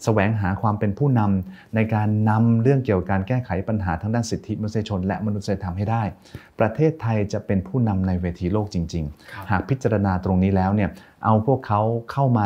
แสวงหาความเป็นผู้นำในการนำเรื่องเกี่ยวกับการแก้ไขปัญหาทางด้านสิทธิมนุษยชน และมนุษยธรรมให้ได้ ประเทศไทยจะเป็นผู้นำในเวทีโลกจริงครับๆหากพิจารณาตรงนี้แล้วเนี่ยเอาพวกเขาเข้ามา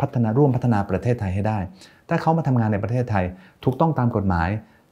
พัฒนาร่วมพัฒนาประเทศไทยให้ได้ ถ้าเขามาทำงานในประเทศไทยถูกต้องตามกฎหมาย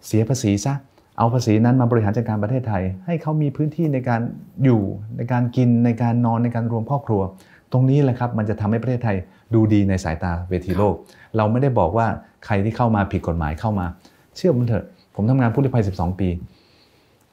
เสียภาษีซะเอาภาษีนั้นมาบริหารจัดการประเทศไทย ให้เขามีพื้นที่ในการอยู่ในการกินในการนอนในการรวมครอบครัว ตรงนี้แหละครับมันจะทำให้ประเทศไทยดูดีในสายตาเวทีโลก เราไม่ได้บอกว่าใครที่เข้ามาผิดกฎหมายเข้ามา เชื่อผมเถอะผมทำงานผู้ลี้ภัย 12 ปี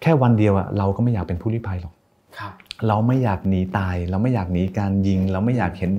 แค่วันเดียวอะเราก็ไม่อยากเป็นผู้ลี้ภัยหรอกครับเราไม่อยากหนีตาย เราไม่อยากหนีการยิง เราไม่อยากเห็น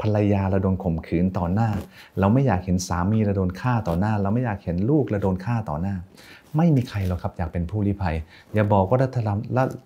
ภรรยาเราโดนข่มขืนต่อหน้า เราไม่อยากเห็นสามีเราโดนฆ่าต่อหน้า เราไม่อยากเห็นลูกเราโดนฆ่าต่อหน้า ไม่มีใครหรอกครับอยากเป็นผู้ลี้ภัย อย่าบอกว่าถ้าเรา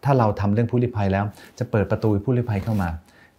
ถ้าเราทำเรื่องผู้ลี้ภัยแล้ว จะเปิดประตูให้ผู้ลี้ภัยเข้ามา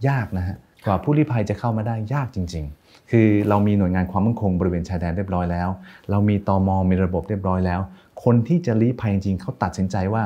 ยากนะฮะกว่าผู้ลี้ภัยจะเข้ามาได้ยากจริง ๆ คือเรามีหน่วยงานความมั่นคงบริเวณชายแดนเรียบร้อยแล้ว เรามีตมมีระบบเรียบร้อยแล้ว คนที่จะลี้ภัยจริงๆเขาตัดสินใจว่า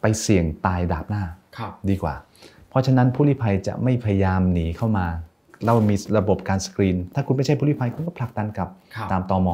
ไปเสี่ยงตายดาบหน้าครับดีกว่า เพราะฉะนั้นผู้ลี้ภัยจะไม่พยายามหนีเข้ามา เรามีระบบการสกรีน ถ้าคุณไม่ใช่ผู้ลี้ภัยคุณก็ผลักดันกลับครับตามตอม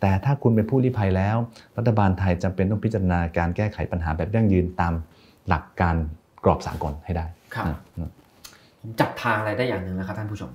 แต่ถ้าคุณเป็นผู้ลี้ภัยแล้ว รัฐบาลไทยจำเป็นต้องพิจารณาการแก้ไขปัญหาแบบยั่งยืนตามหลักการกรอบสากลให้ได้ครับอืมผมจับทางอะไรได้อย่างหนึ่งนะครับท่านผู้ชม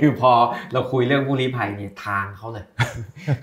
คือพอเราคุยเรื่องผู้ลี้ภัยเนี่ยทางเขาเลย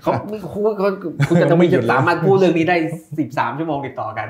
เขาไม่คุณเขาคุณจะไม่หยุดสามารถพูดเรื่องนี้ได้13ชั่วโมงติดต่อกัน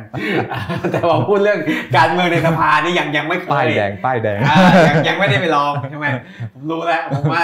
แต่พอพูดเรื่องการเมืองในสภานี่ยังยังไม่เคยป้ายแดงป้ายแดงอ่ายังยังไม่ได้ไปลองใช่ไหมผมรู้แล้วผมว่า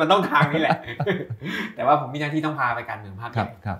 มันต้องทางนี้แหละ แต่ว่าผมมีหน้าที่ต้องพาไปการเมืองภาคคใหรับญ่ครับ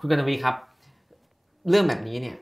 คุณกนวีครับ เรื่องแบบนี้เนี่ย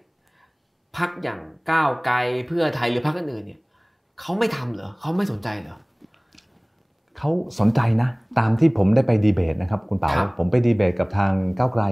พักอย่างก้าวไกลเพื่อไทยหรือพักอื่นๆเนี่ยเขาไม่ทำเหรอเขาไม่สนใจเหรอ เขาสนใจนะ ตามที่ผมได้ไปดีเบตนะครับคุณเป๋าครับผมไปดีเบตกับทางก้าวไกล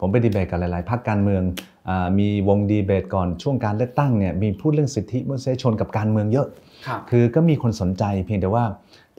ผมไปดีเบตกับหลาย ๆพรรคการเมืองอามีวงดีเบตก่อนช่วงการเลือกตั้งเนี่ยมีพูดเรื่องสิทธิมนุษยชนกับการเมืองเยอะครับคือก็มีคนสนใจเพียงแต่ว่า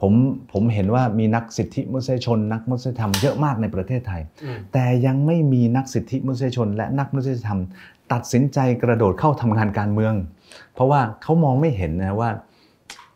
ผมผมเห็นว่ามีนักสิทธิมนุษยชน นักมนุษยธรรมเยอะมากในประเทศไทยอืมแต่ยังไม่มีนักสิทธิมนุษยชน และนักมนุษยธรรม ตัดสินใจกระโดดเข้าทำงานการเมือง เพราะว่าเขามองไม่เห็นนะว่า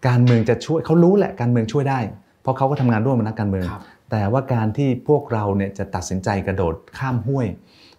การเมืองจะช่วยเขารู้แหละการเมืองช่วยได้ เพราะเขาก็ทำงานร่วมกับนักการเมืองครับแต่ว่าการที่พวกเราเนี่ยจะตัดสินใจกระโดดข้ามห้วย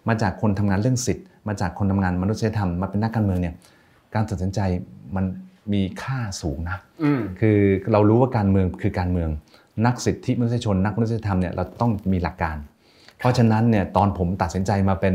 มาจากคนทำงานเรื่องสิทธิ์ มาจากคนทำงานมนุษยธรรมมาเป็นนักการเมืองเนี่ยการตัดสินใจมันมีค่าสูงนะอืมคือเรารู้ว่าการเมืองคือการเมือง นักสิทธิมนุษยชน นักมนุษยธรรมเนี่ยเราต้องมีหลักการ เพราะฉะนั้นเนี่ยตอนผมตัดสินใจมาเป็น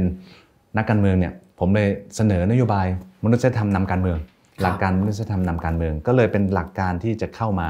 นักการเมืองเนี่ยผมเลยเสนอนโยบายมนุษยธรรมนำการเมือง หลักการมนุษยธรรมนำการเมือง ก็เลยเป็นหลักการที่จะเข้ามา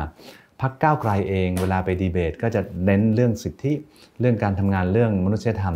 พักก้าวไกลเองเวลาไปดีเบต ก็จะเน้นเรื่องสิทธิเรื่องการทำงานเรื่องมนุษยธรรม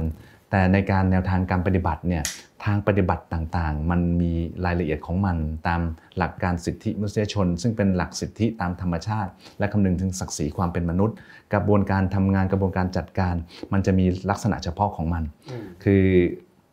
แต่ในการแนวทางการปฏิบัติเนี่ยทางปฏิบัติต่างๆ มันมีรายละเอียดของมันตามหลักการสิทธิมนุษยชน ซึ่งเป็นหลักสิทธิตามธรรมชาติ และคำนึงถึงศักดิ์ศรีความเป็นมนุษย์ กระบวนการทำงานกระบวนการจัดการ มันจะมีลักษณะเฉพาะของมันอืมคือ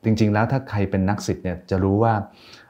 จริงๆแล้วถ้าใครเป็นนักสิทธิ์เนี่ยจะรู้ว่า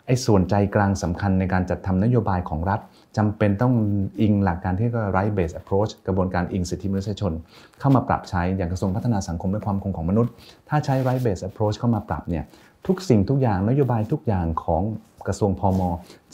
ไอ้ส่วนใจกลางสำคัญในการจัดทำนโยบายของรัฐ จำเป็นต้องอิงหลักการที่เรียก็ right based approach กระบวนการอิงสิทธิมนุษยชน เข้ามาปรับใช้อย่างกระทรวงพัฒนาสังคมและความมั่นคงของมนุษย์ ถ้าใช้ right based approach เข้ามาปรับเนี่ยทุกสิ่งทุกอย่างนโยบายทุกอย่างของกระทรวงพม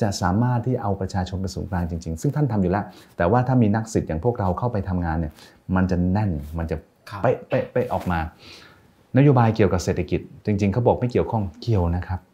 จะสามารถที่เอาประชาชนเป็นศูนย์กลางจริง ๆ ซึ่งท่านทำอยู่แล้ว แต่ว่าถ้ามีนักสิทธิ์อย่างพวกเราเข้าไปทำงานเนี่ยมันจะแน่นมันจะครับเป๊ะเป๊ะเป๊ะออกมา นโยบายเกี่ยวกับเศรษฐกิจ จริง ๆเขาบอกไม่เกี่ยวข้องเกี่ยวนะครับครับ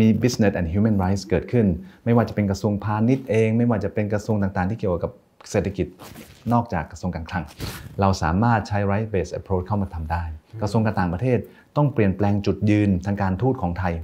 มี business and human rights เกิดขึ้น ไม่ว่าจะเป็นกระทรวงพาณิชย์เอง ไม่ว่าจะเป็นกระทรวงต่างๆ ที่เกี่ยวกับเศรษฐกิจนอกจากกระทรวงการคลัง เราสามารถใช้ right based approach เข้ามาทำได้ กระทรวงการต่างประเทศต้องเปลี่ยนแปลงจุดยืนทางการทูตของไทย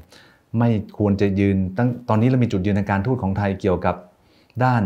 ไม่ควรจะยืนตั้งตอนนี้เรามีจุดยืนทางการทูตของไทยเกี่ยวกับด้าน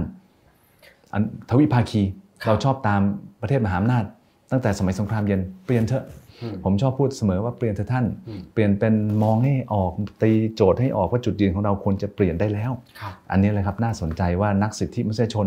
อันทวิภาคีครับเราชอบตามประเทศมหาอำนาจ ตั้งแต่สมัยสงครามเย็นเปลี่ยนเถอะอืม ผมชอบพูดเสมอว่าเปลี่ยนเถอะท่านอืมเปลี่ยนเป็นมองให้ออกตีโจทย์ให้ออกว่าจุดยืนของเราควรจะเปลี่ยนได้แล้วครับอันนี้เลยครับน่าสนใจว่านักสิทธิมนุษยชน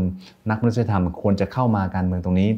นักมนุษยธรรมควรจะเข้ามาการเมืองตรงนี้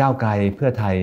ก้าวไกลเพื่อไทย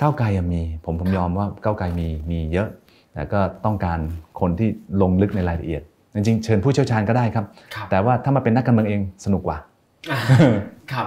ก้าวไกลอะมี ผมผมยอมว่าก้าวไกลมีมีเยอะแต่ก็ต้องการคนที่ลงลึกในรายละเอียดจริงๆเชิญผู้เชี่ยวชาญก็ได้ครับครับแต่ว่าถ้ามาเป็นนักการเมืองเองสนุกกว่าอ่าครับ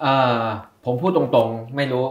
เอ่อผมพูดตรงๆ ไม่รู้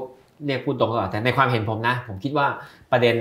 เรียกพูดตรงหรือเปล่าแต่ในความเห็นผมนะ ผมคิดว่าประเด็น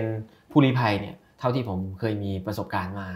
ผู้ลี้ภัยเนี่ยเท่าที่ผมเคยมีประสบการณ์มา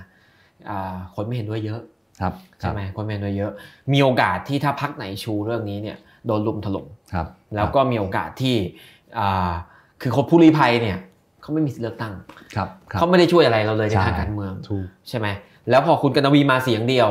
อ่าคนไม่เห็นด้วยเยอะครับใช่ไหมคนเมนเยอะ มีโอกาสที่ถ้าพักไหนชูเรื่องนี้เนี่ยโดนลุมถล่มครับ แล้วก็มีโอกาสที่อ่าคือคนผู้ลี้ภัยเนี่ยเขาไม่มีสิทธิเลือกตั้งครับครับเขาไม่ได้ช่วยอะไรเราเลยในใช่ทางการเมืองถูกใช่ไหมแล้วพอคุณกนวีมาเสียงเดียว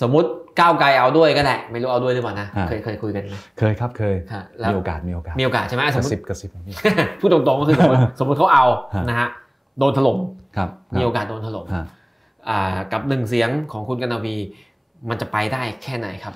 สมมุติ ก้าวไกลเอาด้วยก็ได้ไม่รู้เอาด้วยหรือเปล่านะอ่าเคยเคยคุยกันไหมเคยครับเคยฮะแล้วมีโอกาสมีโอกาสมีโอกาสใช่ไหมกสมระมติซิบกระซิบพี่พูดตรงๆก็คือสมมติสมมติเขาเอาฮะนะฮะโดนถล่มครับมีโอกาสโดนถล่มฮะอ่ากับหนึ่งเสียงของคุณกนวีมันจะไปได้แค่ไหนครับ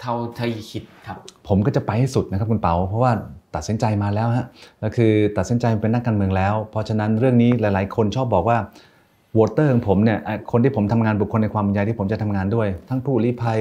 เท่าที่คิดครับ ผมก็จะไปให้สุดนะครับคุณเปาเพราะว่าตัดสินใจมาแล้วฮะแล้วคือตัดสินใจเป็นนักการเมืองแล้ว เพราะฉะนั้นเรื่องนี้หลาย ๆ คนชอบบอกว่าโห วตเตอร์ของผมเนี่ยอะคนที่ผมทำงานบุคคลในความเป็นใหญ่ที่ผมจะทำงานด้วย ทั้งผู้ลี้ภัย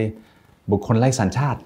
บุคคลไร้สัญชาติ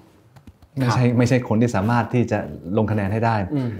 ไม่ใช่ไม่ใช่คนที่สามารถที่จะลงคะแนนให้ได้อืม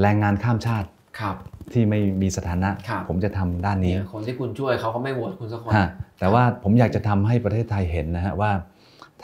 แรงงานข้ามชาติครับที่ไม่มีสถานะครับผมจะทำด้านนี้เนี่ยคนที่คุณช่วยเขาก็ไม่โหวตคุณสักคนฮะแต่ว่าผมอยากจะทำให้ประเทศไทยเห็นนะฮะว่า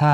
ถ้า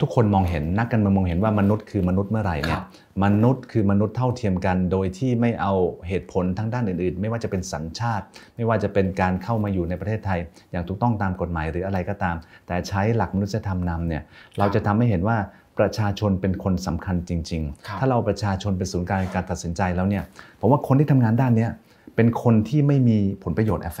ทุกคนมองเห็นนักการเมืองมองเห็นว่ามนุษย์คือมนุษย์เมื่อไหร่เนี่ครัยบ มนุษย์คือมนุษย์เท่าเทียมกัน โดยที่ไม่เอาเหตุผลทั้งด้านอื่นๆ ไม่ว่าจะเป็นสัญชาติ ไม่ว่าจะเป็นการเข้ามาอยู่ในประเทศไทย อย่างถูกต้องตามกฎหมายหรืออะไรก็ตาม แต่ใช้หลักมนุษยธรรมนำเนี่ยเราจะทำให้เห็นว่าประชาชนเป็นคนสำคัญจริงครับๆถ้าเราประชาชนเป็นศูนย์กลางในการตัดสินใจแล้วเนี่ยผมว่าคนที่ทำงานด้านเนี้ยเป็นคนที่ไม่มีผลประโยชน์แอบแฝ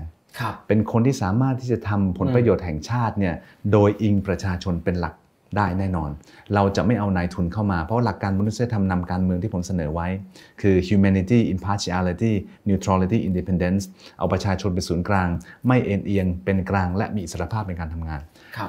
งครับเป็นคนที่สามารถที่จะทำผลประโยชน์แห่งชาติเนี่ยโดยอิงประชาชนเป็นหลัก ได้แน่นอน เราจะไม่เอานายทุนเข้ามา เพราะหลักการมนุษยธรรมนำการเมืองที่ผมเสนอไว้ คือ humanity impartiality neutrality independence เอาประชาชนเป็นศูนย์กลาง ไม่เอ็นเอียง เป็นกลางและมีอิสรภาพในการทำงาน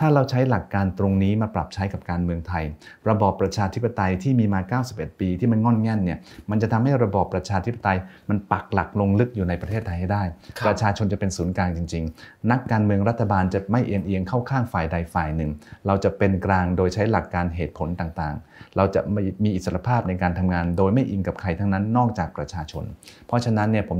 ถ้าเราใช้หลักการตรงนี้มาปรับใช้กับการเมืองไทย ระบอบประชาธิปไตยที่มีมา 91 ปีที่มันงอนแง่นเนี่ยมันจะทำให้ระบอบประชาธิปไตยมันปักหลักลงลึกอยู่ในประเทศไทยให้ได้ครับประชาชนจะเป็นศูนย์กลางจริง ๆ นักการเมืองรัฐบาลจะไม่เอียงเอียงเข้าข้างฝ่ายใดฝ่ายหนึ่ง เราจะเป็นกลางโดยใช้หลักการเหตุผลต่างๆ เราจะไม่มีอิสรภาพในการทำงาน โดยไม่อิงกับใครทั้งนั้นนอกจากประชาชน เพราะฉะนั้นเนี่ยผม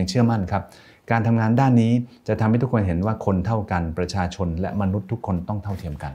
ยังเชื่อมั่นครับ การทำงานด้านนี้จะทำให้ทุกคนเห็นว่าคนเท่ากันประชาชนและมนุษย์ทุกคนต้องเท่าเทียมกัน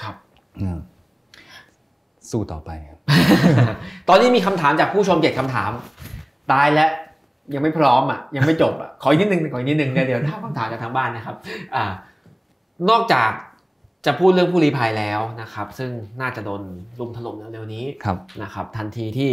ครับอืมสู้ต่อไปตอนนี้มีคำถามจากผู้ชมเจ็ดคำถาม ตายแล้วยังไม่พร้อมอะยังไม่จบอะขออีกนิดนึงขออีกนิดนึงเดี๋ยวเดี๋ยวถามคำถามจากทางบ้านนะครับ อ่านอกจากจะพูดเรื่องผู้ลี้ภัยแล้วนะครับ ซึ่งน่าจะโดนลุมถล่มเร็วๆนี้ครับนะครับ ทันทีที่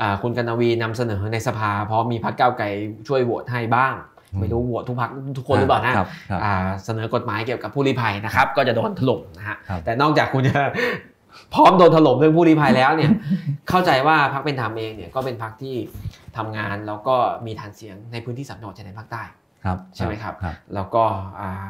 อ่าคุณกนวีนำเสนอในสภา เพราะมีพรรคก้าวไกลช่วยโหวตให้บ้างอืม ไม่รู้โหวตทุกพรรคทุกคนหรือเปล่านะครับครับอ่าเสนอกฎหมายเกี่ยวกับผู้ลี้ภัยนะครับ ก็จะโดนถล่มนะฮะครับแต่นอกจากคุณจะพร้อมโดนถล่มเรื่องผู้ลี้ภัยแล้วเนี่ยเข้าใจว่าพรรคเป็นธรรมเองเนี่ยก็เป็นพรรคที่ทำงานแล้วก็มีฐานเสียงในพื้นที่สามจังหวัดชายแดนภาคใต้ครับใช่ไหมครับครับแล้วก็อ่า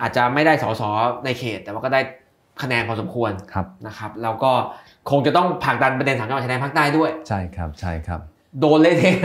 อาจจะไม่ได้สสในเขต แต่ว่าก็ได้คะแนนพอสมควรครับนะครับ แล้วก็คงจะต้องผลักดันประเด็นสามจังหวัดชายแดนภาคใต้ด้วย ใช่ครับใช่ครับ โดนเละเทะ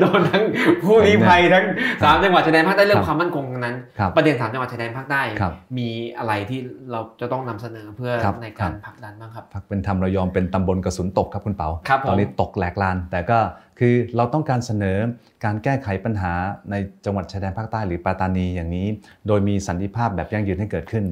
โดนทั้งผู้ลี้ภัยทั้งสามจังหวัดชายแดนภาคใต้เรื่อครังบความมั่นคงทั้งนั้นครับประเด็นสามจังหวัดชายแดนภาคใต้ครับมีอะไรที่เราจะต้องนำเสนอเพื่อครับในการครับผลักดันบ้างครับพักเป็นธรรมเรายอมเป็นตำบลกระสุนตกครับคุณเปาครับผมตอนนี้ตกแหลกลาน แต่ก็คือเราต้องการเสนอการแก้ไขปัญหาในจังหวัดชายแดนภาคใต้หรือปัตตานีอย่างนี้ โดยมีสันติภาพแบบยั่งยืนให้เกิดขึ้น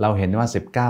เราเห็นว่า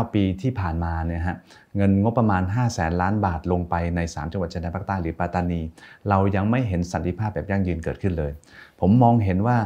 19 ปีที่ผ่านมาเนี่ยฮะ เงินงบประมาณ 5 0 0แสนล้านบาทลงไปใน 3 จังหวัดชายแดนภาคใต้หรือปัตตานี เรายังไม่เห็นสันติภาพแบบยั่งยืนเกิดขึ้นเลย ผมมองเห็นว่า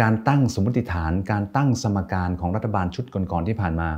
การตั้งสมมติฐาน การตั้งสมการของรัฐบาลชุดก่อนๆที่ผ่านมา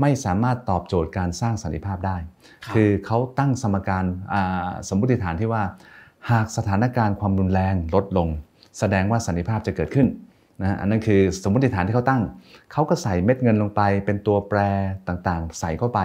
ไม่สามารถตอบโจทย์การสร้างสันติภาพได้ครับคือเขาตั้งสมการอ่าสมมติฐานที่ว่า หากสถานการณ์ความรุนแรงลดลง แสดงว่าสันติภาพจะเกิดขึ้นนะฮะอันนั้นคือสมมติฐานที่เขาตั้ง เขาก็ใส่เม็ดเงินลงไป เป็นตัวแปรต่างๆ ใส่เข้าไป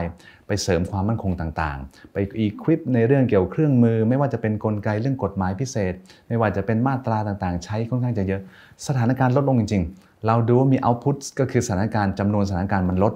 ไปเสริมความมั่นคงต่างๆ ไปอีควิปในเรื่องเกี่ยวเครื่องมือ ไม่ว่าจะเป็นนกลไกเรื่องกฎหมายพิเศษ ไม่ว่าจะเป็นมาตราต่างๆ ใช้ค่อนข้างจะเยอะ สถานการณ์ลดลงจริง ๆ เราดูว่ามี output ก็คือสถานการณ์จำนวนสถานการณ์มันลด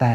แต่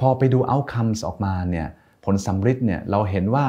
พอไปดู outcomes ออกมาเนี่ยผลสำฤทธิ์เนี่ยเราเห็นว่า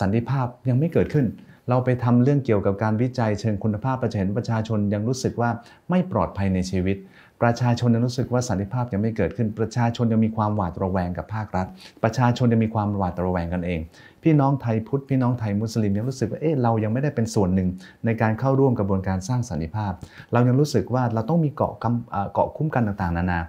สันติภาพยังไม่เกิดขึ้น เราไปทำเรื่องเกี่ยวกับการวิจัยเชิงคุณภาพประชาชนประชาชนยังรู้สึกว่าไม่ปลอดภัยในชีวิต ประชาชนยังรู้สึกว่าสันติภาพยังไม่เกิดขึ้น ประชาชนยังมีความหวาดระแวงกับภาครัฐ ประชาชนยังมีความหวาดระแวงกันเอง พี่น้องไทยพุทธ พี่น้องไทยมุสลิมยังรู้สึกว่าเอ๊ะเรายังไม่ได้เป็นส่วนหนึ่ง ในการเข้าร่วมกระบวนการสร้างสันติภาพ เรายังรู้สึกว่าเราต้องมีเกาะกำเอ่อเกาะคุ้มกันต่างๆ นานา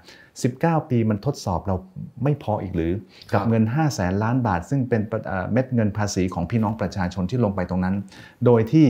19 ปีมันทดสอบเราไม่พออีกหรือ กับเงิน 5 0 0แสนล้านบาท ซึ่งเป็นเม็ดเงินภาษีของพี่น้องประชาชนที่ลงไปตรงนั้น โดยที่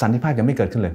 สันติภาพยังไม่เกิดขึ้นเลย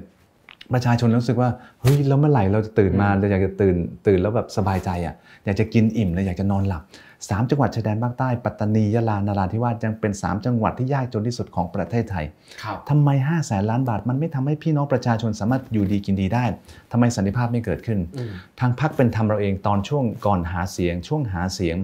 ประชาชนรู้สึกว่าเฮ้ยแล้วเมื่อไหร่เราจะตื่นมาเราอยากจะตื่นตื่นแล้วแบบสบายใจอะอยากจะกินอิ่มเลยอยากจะนอนหลับสามจังหวัดชายแดนภาคใต้ปัตตานียะลานราธิวาสยังเป็น 3 จังหวัดที่ยากจนที่สุดของประเทศไทยครับทำไม5 0 0แสนล้านบาทมันไม่ทำให้พี่น้องประชาชนสามารถอยู่ดีกินดีได้ทำไมสันติภาพไม่เกิดขึ้นอืมทางพรรคเป็นธรรมเราเองตอนช่วงก่อนหาเสียง ช่วงหาเสียง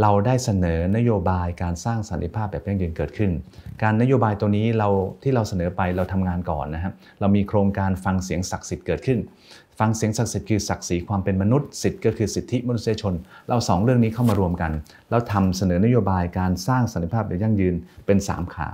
เราได้เสนอนโยบายการสร้างสันติภาพแบบยั่งยืนเกิดขึ้น การนโยบายตัวนี้เราที่เราเสนอไปเราทำงานก่อนนะครับเรามีโครงการฟังเสียงศักดิ์สิทธิ์เกิดขึ้น ฟังเสียงศักดิ์สิทธิ์คือศักดิ์ศรีความเป็นมนุษย์สิทธิ์ก็คือสิทธิมนุษยชน เราสองเรื่องนี้เข้ามารวมกัน แล้วทำเสนอนโยบายการสร้างสันติภาพแบบยั่งยืนเป็น 3 ขา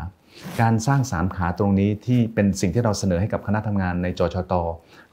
การสร้าง3ขาตรงนี้ที่เป็นสิ่งที่เราเสนอให้กับคณะทำงานในจชต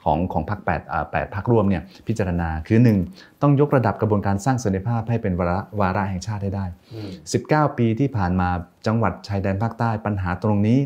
ของของพรรคแปดอ่าแปดพรรคร่วมเนี่ยพิจารณาคือ 1 ต้องยกระดับกระบวนการสร้างสันติภาพให้เป็นวาระวาระแห่งชาติให้ได้อืม19 ปีที่ผ่านมาจังหวัดชายแดนภาคใต้ปัญหาตรงนี้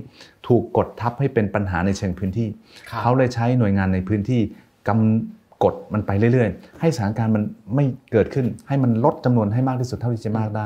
ถูกกดทับให้เป็นปัญหาในเชิงพื้นที่ครับเขาเลยใช้หน่วยงานในพื้นที่กำกดมันไปเรื่อยๆ ให้สถานการณ์มันไม่เกิดขึ้น ให้มันลดจำนวนให้มากที่สุดเท่าที่จะมากได้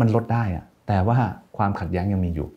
มันลดได้อะแต่ว่าความขัดแย้งยังมีอยู่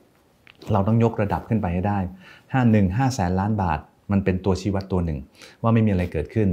เราต้องยกระดับขึ้นไปให้ได้ 5 1 5แสนล้านบาท มันเป็นตัวชี้วัดตัวหนึ่ง ว่าไม่มีอะไรเกิดขึ้น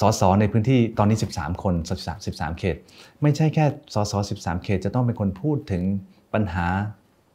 สสในพื้นที่ตอนนี้ 13 คน13 13 เขต ไม่ใช่แค่สส13 เขต จะต้องเป็นคนพูดถึงปัญหา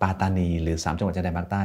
ปาตานีหรือ 3 จังหวัดชายแดนภาคใต้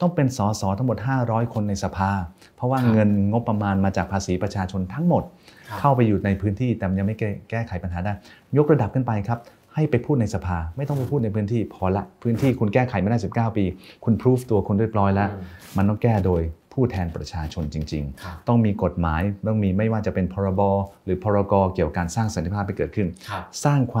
ต้องเป็นสสทั้งหมด 500 คนในสภา เพราะว่าครับเงินงบประมาณมาจากภาษีประชาชนทั้งหมดครับเข้าไปอยู่ในพื้นที่แต่มันยังไม่แก้แก้ไขปัญหาได้ ยกระดับขึ้นไปครับ ให้ไปพูดในสภา ไม่ต้องไปพูดในพื้นที่พอละพื้นที่คุณแก้ไขไม่ได้ 19 ปี คุณพิสูจตัวคุณเรียบร้อยแล้วอืมมันต้องแก้โดย ผู้แทนประชาชนจริงครับๆต้องมีกฎหมายต้องมีไม่ว่าจะเป็นพรบหรือพรกเกี่ยวกับการสร้างสันติภาพให้เกิดขึ้นครับสร้างคว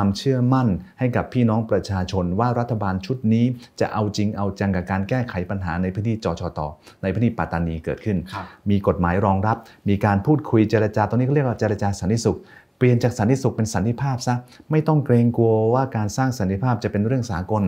ามเชื่อมั่นให้กับพี่น้องประชาชนว่ารัฐบาลชุดนี้จะเอาจริงเอาจังกับการแก้ไขปัญหาในพื้นที่จชตในพื้นที่ปัตตานีเกิดขึ้นครับมีกฎหมายรองรับ มีการพูดคุยเจรจาตรงนี้ก็เรียกว่าเจรจาสันติสุขเปลี่ยนจากสันติสุขเป็นสันติภาพซะไม่ต้องเกรงกลัวว่าการสร้างสันติภาพจะเป็นเรื่องสากล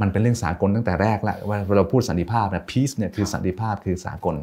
มันเป็นเรื่องสากลตั้งแต่แรกแล้วว่าเราพูดสันติภาพนะ peace เนี่ยคือสันติภาพคือสากล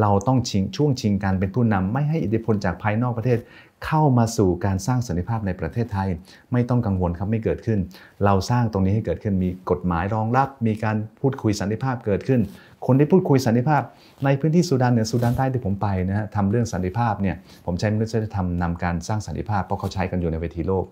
เราต้องชิงช่วงชิงการเป็นผู้นำไม่ให้อิทธิพลจากภายนอกประเทศ เข้ามาสู่การสร้างสันติภาพในประเทศไทย ไม่ต้องกังวลครับไม่เกิดขึ้น เราสร้างตรงนี้ให้เกิดขึ้นมีกฎหมายรองรับ มีการพูดคุยสันติภาพเกิดขึ้น คนที่พูดคุยสันติภาพ ในพื้นที่สุดานเหนือสุดานใต้ที่ผมไปนะฮะทำเรื่องสันติภาพเนี่ยผมใช้มนุษยธรรมนำการสร้างสันติภาพเพราะเขาใช้กันอยู่ในเวทีโลก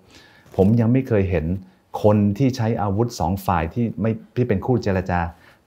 ผมยังไม่เคยเห็น คนที่ใช้อาวุธสองฝ่ายที่ไม่ที่เป็นคู่เจรจา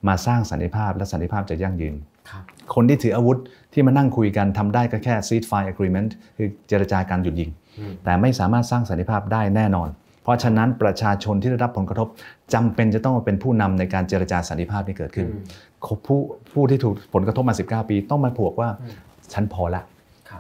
มาสร้างสันติภาพและสันติภาพจะยั่งยืนครับคนที่ถืออาวุธที่มานั่งคุยกันทำได้ก็แค่ ceasefire agreement คือเจรจาการหยุดยิงอืมแต่ไม่สามารถสร้างสันติภาพได้แน่นอน เพราะฉะนั้นประชาชนที่ได้รับผลกระทบจำเป็นจะต้องมาเป็นผู้นำในการเจรจาสันติภาพที่เกิดขึ้นอืมผู้ผู้ที่ถูกผลกระทบมา 19 ปีต้องมาผูกว่าอืมฉันพอละครับ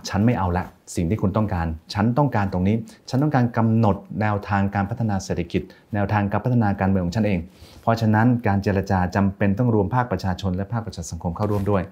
ฉันไม่เอาละสิ่งที่คุณต้องการ ฉันต้องการตรงนี้ ฉันต้องการกำหนดแนวทางการพัฒนาเศรษฐกิจ แนวทางการพัฒนาการเมืองของฉันเอง เพราะฉะนั้นการเจรจาจำเป็นต้องรวมภาคประชาชน และภาคประชาสังคมเข้าร่วมด้วย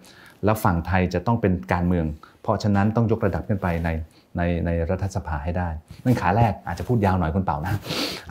แล้วฝั่งไทยจะต้องเป็นการเมือง เพราะฉะนั้นต้องยกระดับขึ้นไปในในในรัฐสภาให้ได้นั่นขาแรกอาจจะพูดยาวหน่อยคุณเป่านะ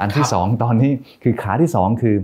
อันที่ครับสองตอนนี้คือขาที่สองคือ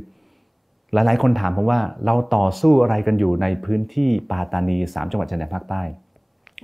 หลายๆ คนถามผมว่าเราต่อสู้อะไรกันอยู่ในพื้นที่ปาตานี 3 จังหวัดชายแดนภาคใต้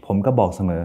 ผมก็บอกเสมอ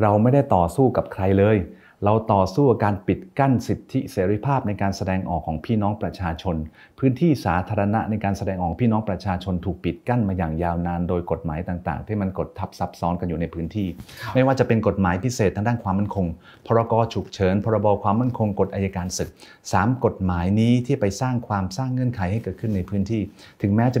เราไม่ได้ต่อสู้กับใครเลย เราต่อสู้กับการปิดกั้นสิทธิเสรีภาพในการแสดงออกของพี่น้องประชาชน พื้นที่สาธารณะในการแสดงออกพี่น้องประชาชนถูกปิดกั้นมาอย่างยาวนานโดยกฎหมายต่างๆ ที่มันกดทับซับซ้อนกันอยู่ในพื้นที่ครับไม่ว่าจะเป็นกฎหมายพิเศษทางด้านความมั่นคง พรกฉุกเฉิน พรบความมั่นคง กฎอายการศึกสามกฎหมายนี้ที่ไปสร้างความสร้างเงื่อนไขให้เกิดขึ้นในพื้นที่ ถึงแม้จะ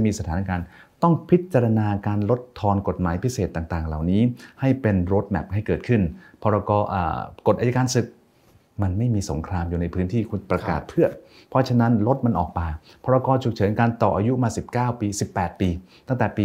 มีสถานการณ์ ต้องพิจารณาการลดทอนกฎหมายพิเศษต่างๆ เหล่านี้ ให้เป็นรถแมพให้เกิดขึ้น พรกอ่ากฎอายการศึกมันไม่มีสงครามอยู่ในพื้นที่คุณประกาศเพื่อ เพราะฉะนั้นลดมันออกมาพรกฉุกเฉินการต่ออายุมา 19 ปี 18 ปี ตั้งแต่ปี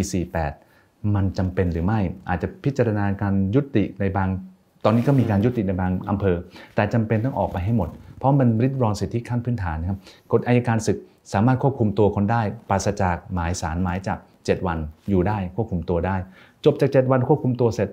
48 มันจำเป็นหรือไม่ อาจจะพิจารณาการยุติในบาง ตอนนี้ก็มีการยุติในบางอำเภอ แต่จำเป็นต้องออกไปให้หมด เพราะมันริดรอนสิทธิขั้นพื้นฐานนะครับ กฎอายการศึกสามารถควบคุมตัวคนได้ปราศจากหมายสารหมายจับ 7 วันอยู่ได้ควบคุมตัวได้ จบจาก 7 วันควบคุมตัวเสร็จ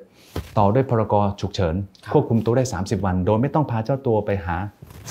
ต่อด้วยพรกฉุกเฉินครับควบคุมตัวได้ 30 วัน โดยไม่ต้องพาเจ้าตัวไปหา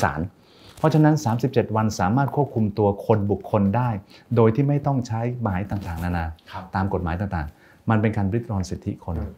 ศาลเพราะฉะนั้น 37 วันสามารถควบคุมตัวคนบุคคลได้ โดยที่ไม่ต้องใช้หมายต่างๆ นานาครับตามกฎหมายต่างๆ มันเป็นการริดรอนสิทธิคนอืม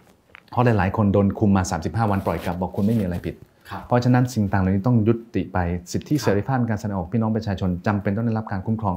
เพราะหลายๆ คนโดนคุมมา 35 วันปล่อยกลับบอกคุณไม่มีอะไรผิดครับเพราะฉะนั้นสิ่งต่างเหล่านี้ต้องยุติไปสิทธิครับเสรีภาพในการแสดงออกพี่น้องประชาชนจำเป็นต้องได้รับการคุ้มครอง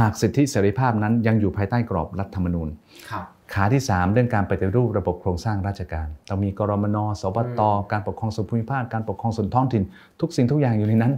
หากสิทธิเสรีภาพนั้นยังอยู่ภายใต้กรอบรัฐธรรมนูญครับขาที่ 3 เรื่องการปฏิรูประบบโครงสร้างราชการเรามีกรมนสบตการปกครองส่วนภูมิภาคการปกครองส่วนท้องถิ่น ทุกสิ่งทุกอย่างอยู่ในนั้น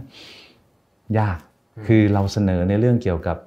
ยากคือเราเสนอในเรื่องเกี่ยวกับ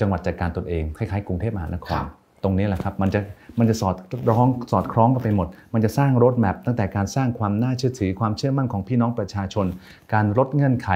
จังหวัดจัดการตนเองคล้ายๆกรุงเทพมหานคร ตรงนี้แหละครับ มันจะมันจะสอดร้องสอดคล้องกันไปหมด มันจะสร้างรถแมพตั้งแต่การสร้างความน่าเชื่อถือความเชื่อมั่นของพี่น้องประชาชน การลดเงื่อนไข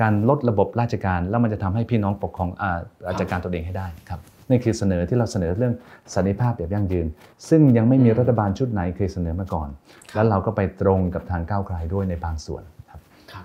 การลดระบบราชการ แล้วมันจะทำให้พี่น้องปกครองอาจัดการตนเองให้ได้ครับนี่คือเสนอที่เราเสนอเรื่องสันติภาพแบบยั่งยืน ซึ่งยังไม่มีรัฐบาลชุดไหนเคยเสนอมาก่อน แล้วเราก็ไปตรงกับทางก้าวไกลด้วยในบางส่วนครับครับ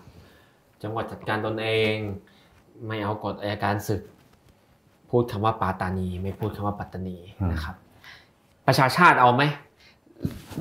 จังหวัดจัดการตนเอง ไม่เอากฎอายการศึก พูดคำว่าปาตานี ไม่พูดคำว่าปัตตานีนะครับ ประชาชาติเอาไหม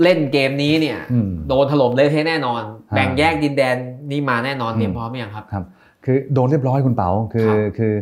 เล่นเกมนี้เนี่ยโดนถล่มเลยเทแน่นอน แบ่งแยกดินแดนนี่มาแน่นอนเตรียมพร้อมยังครับครับ คือโดนเรียบร้อยคุณเป๋าคือคือ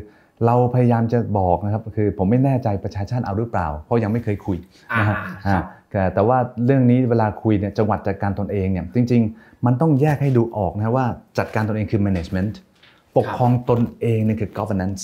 เราพยายามจะบอกนะครับคือผมไม่แน่ใจประชาชาติเอาหรือเปล่า เพราะยังไม่เคยคุยนะครับแต่ว่าเรื่องนี้เวลาคุยเนี่ยจังหวัดจัดการตนเองเนี่ยจริง ๆ มันต้องแยกให้ดูออกนะว่าจัดการตนเองคือ management ปกครองตนเองนี่คือ governance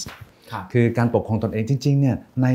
คือการปกครองตนเองจริงๆเนี่ยใน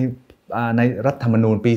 ในรัฐธรรมนูญปี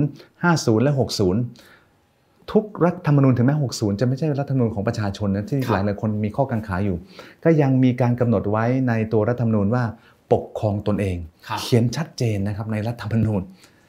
40 50 และ 60 ทุกรัฐธรรมนูญถึงแม้ 60 จะไม่ใช่รัฐธรรมนูญของประชาชนนะที่หลายหลายคนมีข้อกังขาอยู่ ก็ยังมีการกำหนดไว้ในตัวรัฐธรรมนูญว่าปกครองตนเอง เขียนชัดเจนนะครับในรัฐธรรมนูญ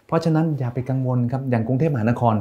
เพราะฉะนั้นอย่าไปกังวลครับอย่างกรุงเทพมหานคร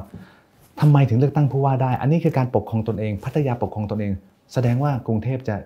ทำไมถึงเลือกตั้งผู้ว่าได้ อันนี้คือการปกครองตนเอง พัทยาปกครองตนเอง แสดงว่ากรุงเทพจะ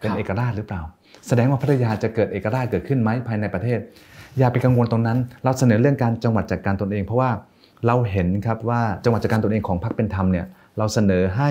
เป็นเอกราชหรือเปล่า แสดงว่าพัทยาจะเกิดเอกราชเกิดขึ้นไหมภายในประเทศ อย่าไปกังวลตรงนั้น เราเสนอเรื่องการจังหวัดจัดการตนเอง เพราะว่าเราเห็นครับว่าจังหวัดจัดการตนเองของพรรคเป็นธรรมเนี่ยเราเสนอให้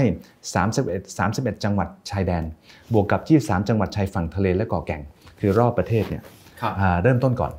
31 31 จังหวัดชายแดน บวกกับ 23 จังหวัดชายฝั่งทะเลและเกาะแก่ง คือรอบประเทศเนี่ยเริ่มต้นก่อน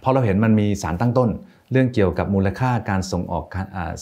เพราะเราเห็นมันมีสารตั้งต้น เรื่องเกี่ยวกับมูลค่าการส่งออก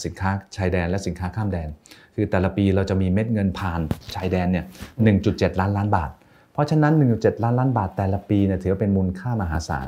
สินค้าชายแดนและสินค้าข้ามแดน คือแต่ละปีเราจะมีเม็ดเงินผ่านชายแดนเนี่ย 1.7 ล้านล้านบาทเพ ราะฉะนั้น 1.7 ล้านล้านบาทแต่ละปีเนี่ยถือว่าเป็นมูลค่ามหาศาล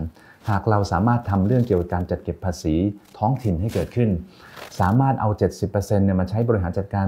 หากเราสามารถทำเรื่องเกี่ยวกับการจัดเก็บภาษีท้องถิ่นให้เกิดขึ้น สามารถเอา 70%เนี่ยมาใช้บริหารจัดการ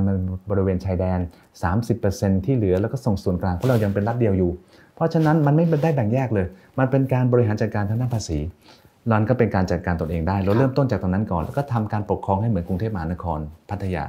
บริเวณชายแดน 30%ที่เหลือแล้วก็ส่งส่วนกลางเพราะเรายังเป็นรัฐเดียวอยู่ เพราะฉะนั้นมันไม่ได้แบ่งแยกเลย มันเป็นการบริหารจัดการทางด้านภาษีนั่นก็เป็นการจัดการตนเองได้ เราเริ่มต้นจากตรงนั้นก่อน แล้วก็ทำการปกครองให้เหมือนกรุงเทพมหานคร พัทยา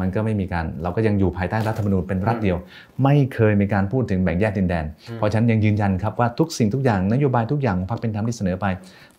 มันก็ไม่มีการเราก็ยังอยู่ภายใต้รัฐธรรมนูญเป็นรัฐเดียว ไม่เคยมีการพูดถึงแบ่งแยกดินแดน เพราะฉะนั้นยังยืนยันครับว่าทุกสิ่งทุกอย่างนโยบายทุกอย่างของพรรคเป็นธรรมที่เสนอไป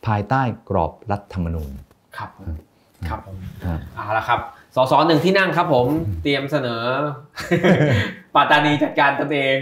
ภายใต้กรอบรัฐธรรมนูญครับครับผมเอาละครับสสหนึ่งที่นั่งครับผมเตรียมเสนอปัตตานีจัดการตนเอง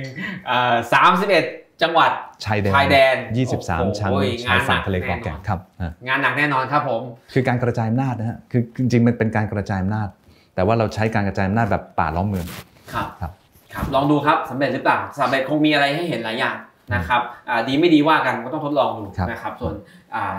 สามสิบเอ็ดจังหวัดชายแดนชายแดน 23 ชั้นชายฝั่งทะเลกอแก่งครับ งานหนักแน่นอนครับผม คือการกระจายอำนาจนะฮะ คือจริงๆ มันเป็นการกระจายอำนาจ แต่ว่าเราใช้การกระจายอำนาจแบบป่าล้อมเมืองครับครับครับลองดูครับสำเร็จหรือเปล่าสำเร็จคงมีอะไรให้เห็นหลายอย่างนะครับดีไม่ดีว่ากันก็ต้องทดลองดูนะครับ ส่วน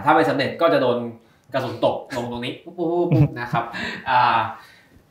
ถ้าไม่สำเร็จก็จะโดนกระสุนตกลงตรงนี้ปุ๊บนะครับ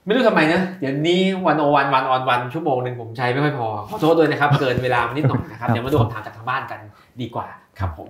ไม่รู้ทำไมนะเดี๋ยวนี้วันโอวันวันออนวันชั่วโมงหนึ่งผมใช้ไม่ค่อยพอขอโทษด้วยนะครับ เกินเวลานิดหน่อยนะครับเดี๋ยวมาดูคำถามจากทางบ้านกันดีกว่าครับผม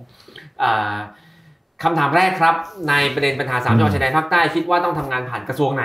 คำถามแรกครับ ในประเด็นปัญหาสามจังหวัดชายแดนภาคใต้คิดว่าต้องทำงานผ่านกระทรวงไหน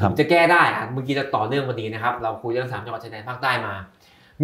ถึงจะแก้ได้เมื่อกี้จะต่อเนื่องวันนี้นะครับ เราคุยเรื่องสามจังหวัดชายแดนภาคใต้มา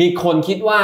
มีคนคิดว่า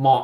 เหมาะ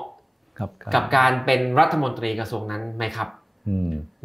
กับการเป็นรัฐมนตรีกระทรวงนั้นไหมครับ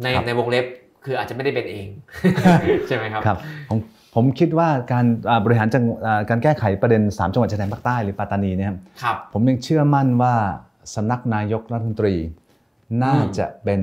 ในในวงเล็บคืออาจจะไม่ได้เป็นเองใช่ไหมครับครับผมคิดว่าการบริหารจังการแก้ไขประเด็น 3 จังหวัดชายแดนภาคใต้หรือปัตตานีเนี่ยครับผมยังเชื่อมั่นว่าสำนักนายกรัฐมนตรี น่าจะเป็น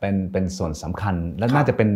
เป็นเป็นส่วนสำคัญ และน่าจะเป็น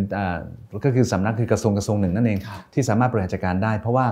ก็คือสำนักคือกระทรวงกระทรวงหนึ่งนั่นเองที่สามารถบริหารจัดการได้ เพราะว่า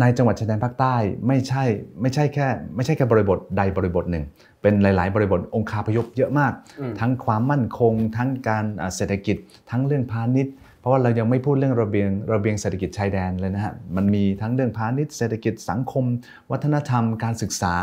ในจังหวัดชายแดนภาคใต้ไม่ใช่ไม่ใช่แค่ ไม่ใช่แค่บริบทใดบริบทหนึ่ง เป็นหลาย ๆ บริบทองคาพยพเยอะมาก ทั้งความมั่นคง ทั้งการเศรษฐกิจ ทั้งเรื่องพาณิชย์ราะว่าเรายังไม่พูดเรื่องระเบียงระเบียงเศรษฐกิจชายแดนเลยนะฮะมันมีทั้งเรื่องพาณิชย์เศรษฐกิจสังคม วัฒนธรรมการศึกษา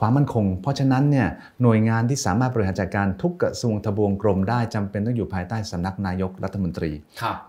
ความมั่นคง เพราะฉะนั้นเนี่ยหน่วยงานที่สามารถบริหารจัดการทุกกระทรวงทบวงกรมได้จำเป็นต้องอยู่ภายใต้สำนักนายกรัฐมนตรี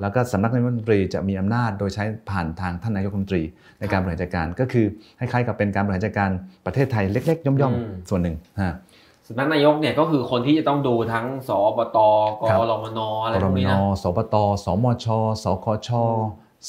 แล้วก็สำนักนายกรัฐมนตรีจะมีอำนาจโดยใช้ผ่านทางท่านนายกรัฐมนตรี ในการบริหารจัดการก็คือคล้ายๆกับเป็นการบริหารจัดการประเทศไทยเล็ก ๆ ย่อมๆส่วนหนึ่งสำนักนายกเนี่ยก็คือคนที่จะต้องดูทั้งสอบตกรมนอะไรพวกนี้นะสบตสมช สคช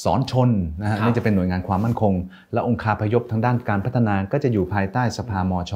สอนชนนะฮะนี่จะเป็นหน่วยงานความมั่นคง และองค์คาพยพทางด้านการพัฒนาก็จะอยู่ภายใต้สภามช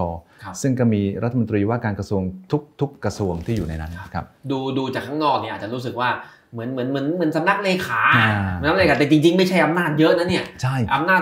ซึ่งก็มีรัฐมนตรีว่าการกระทรวงทุกทุกกระทรวงที่อยู่ในนั้นครับดูดูจากข้างนอกเนี่ยอาจจะรู้สึกว่าเหมือนเหมือนเหมือนเหมือนสำนักเลขาอ่าสำนักเลขาแต่จริง ๆ ไม่ใช่อำนาจเยอะนะเนี่ยใช่อำนาจ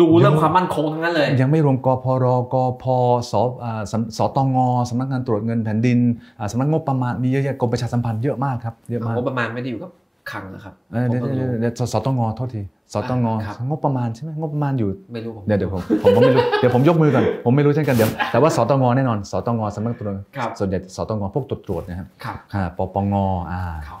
ดูเรื่องความมั่นคงทั้งนั้นเลย ยังไม่รวมกพรกพสอ่าสำสตงสำนักงานตรวจเงินแผ่นดินอ่าสำนักงบประมาณมีเยอะแยะกรมประชาสัมพันธ์เยอะมากครับเยอะมากงบประมาณไม่ได้อยู่กับ คลังนะครับเออเดี๋ยวผมเดี๋ยวเพิ่งรู้เดี๋ยวสสตงโทษทีสตงครับงบประมาณใช่ไหมงบประมาณอยู่ไม่รู้ผมเดี๋ยวเดี๋ยวผมผมก็ไม่รู้เดี๋ยวผมยกมือก่อนผมไม่รู้เช่นกันเดี๋ยวแต่ว่าสตงแน่นอนสตงสำนักตรวจครับส่วนใหญ่สตงพวกตรวจตรวจนะครับครับอ่าปปงอ่าข่าว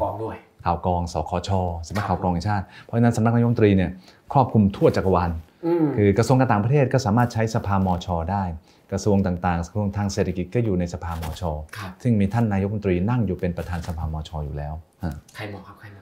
กองด้วยข่าวกองสคชสำนักครัข่าบวกรองแห่งชาติเพราะฉะนั้นสำนักนายกรัฐมนตรีเนี่ยครอบคลุมทั่วจักรวาลอืมคือกระทรวงการต่างประเทศก็สามารถใช้สภามชได้ กระทรวงต่างๆกระทรวงทางเศรษฐกิจก็อยู่ในสภามชครับซึ่งมีท่านนายกรัฐมนตรีนั่งอยู่เป็นประธานสภามชอยู่แล้วฮะใครมองครับใครมอง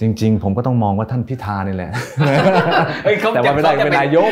จริง ๆ ผมก็ต้องมองว่าท่านพิธานี่แหละเฮ้ยเขแต่ว่าไม่ได้จะเป็นนายก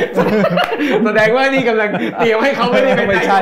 แสดงว่านี่กำลังเตรียมให้เขาไม่ได้เป็นไม่นายกใช่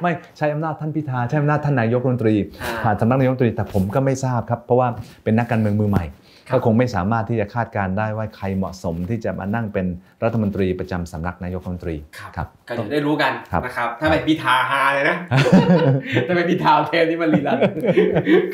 ไม่ใช้อำนาจท่านพิธาใช้อำนาจท่านนายกรัฐมนตรีอ่าผ่านสำนักนายกรัฐมนตรีแต่ผมก็ไม่ทราบครับ เพราะว่าเป็นนักการเมืองมือใหม่ครับก็คงไม่สามารถที่จะคาดการณ์ได้ว่าใครเหมาะสมที่จะมานั่งเป็นรัฐมนตรีประจำสำนักนายกรัฐมนตรีครับครับก็เดี๋ยวได้รู้กันครับนะครับ ถ้าเป็นพิธาฮาเลยนะถ้าเป็นพิธาเทปนี้มันลีลัน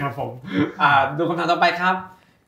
ครับผมอ่าดูคำถามต่อไปครับ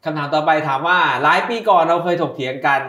คำถามต่อไปถามว่าหลายปีก่อนเราเคยถกเถียงกัน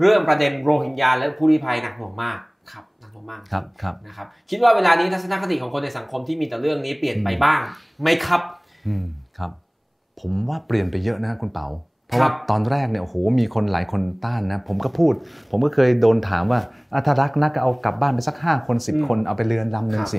เรื่องประเด็นโรฮิงญาและผู้ลี้ภัยหนักหน่วงมากครับหนักหน่วงมากครับครับนะครับ คิดว่าเวลานี้ทัศนคติของคนในสังคมที่มีแต่เรื่องนี้เปลี่ยนไปบ้างไหมครับ อืมครับ ผมว่าเปลี่ยนไปเยอะนะคุณเปาเพราะครัว่าบตอนแรกเนี่ยโอ้โหมีคนหลายคนต้านนะ ผมก็พูด ผมก็เคยโดนถามว่าอะถ้ารักนักก็เอากลับบ้านไปสัก 5 คน 10 คนเอาไปเรือนลำหนึ่คงรับสิ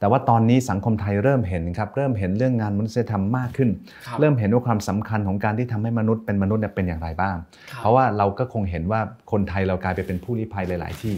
แต่ว่าตอนนี้สังคมไทยเริ่มเห็นครับเริ่มเห็นเรื่องงานมนุษยธรรมมากขึ้นครับเริ่มเห็นว่าความสำคัญของการที่ทำให้มนุษย์เป็นมนุษย์เนี่ยเป็นอย่างไรบ้างคบเพราะว่าเราก็คงเห็นว่าคนไทยเรากลายไปเป็นผู้ลี้ภัยหลาย ๆ ที่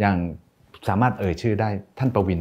อย่างสามารถเอ่ยชื่อได้ท่านประวิน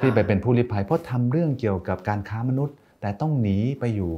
ที่ไปเป็นผู้ลี้ภัยเพราะทำเรื่องเกี่ยวกับการค้ามนุษย์ แต่ต้องหนีไปอยู่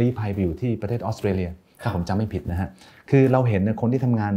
ลี้ภัยไปอยู่ที่ประเทศออสเตรเลียครัถ้าบผมจำไม่ผิดนะฮะคือเราเห็นนะคนที่ทำงาน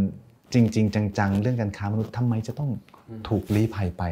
จริง ๆ จัง ๆ เรื่องการค้ามนุษย์ทำไมจะต้อง ถูกลี้ภัยไป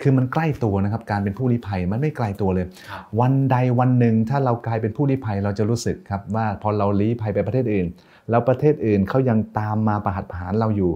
คือมันใกล้ตัวนะครับ การเป็นผู้ลี้ภัยมันไม่ไกลตัวเลยครับวันใดวันหนึ่งถ้าเรากลายเป็นผู้ลี้ภัยเราจะรู้สึกครับว่าพอเราลี้ภัยไปประเทศอื่น แล้วประเทศอื่นเขายังตามมาประหัตประหารเราอยู่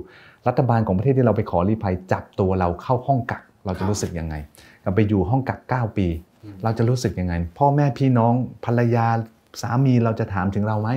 รัฐบาลของประเทศที่เราไปขอลี้ภัยจับตัวเราเข้าห้องกักเราจะรู้สึกยังไงกับไปอยู่ห้องกัก 9 ปีอืมเราจะรู้สึกยังไง พ่อแม่พี่น้องภรรยาสามีเราจะถามถึงเราไหม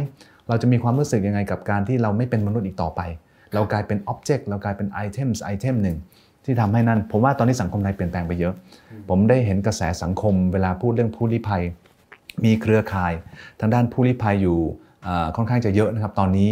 เราจะมีความรู้สึกยังไงกับการที่เราไม่เป็นมนุษย์อีกต่อไป เรากลายเป็น object เรากลายเป็น item item หนึ่ง ที่ทำให้นั่น ผมว่าตอนนี้สังคมไทยเปลี่ยนแปลงไปเยอะ ผมได้เห็นกระแสสังคมเวลาพูดเรื่องผู้ลี้ภัย มีเครือข่าย ทางด้านผู้ลี้ภัยอยู่อ่า ค่อนข้างจะเยอะนะครับตอนนี้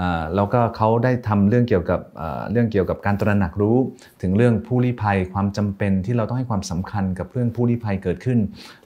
อ่าแล้วก็เขาได้ทำเรื่องเกี่ยวกับอ่าเรื่องเกี่ยวกับการตระหนักรู้ ถึงเรื่องผู้ลี้ภัยความจำเป็นที่เราต้องให้ความสำคัญกับเรื่องผู้ลี้ภัยเกิดขึ้น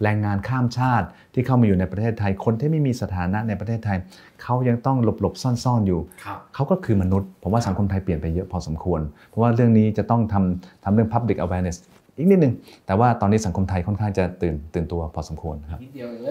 แรงงานข้ามชาติที่เข้ามาอยู่ในประเทศไทย คนที่ไม่มีสถานะในประเทศไทยเขายังต้องหลบหลบๆซ่อนๆอยู่ครับเขาก็คือมนุษย์ผมว่าสังคมไทยเปลี่ยนไปเยอะพอสมควร เพราะว่าเรื่องนี้จะต้องทำทำเรื่อง public awareness อีกนิดนึง แต่ว่าตอนนี้สังคมไทยค่อนข้างจะตื่นตื่นตัวพอสมควรครับนิดเดียวเอง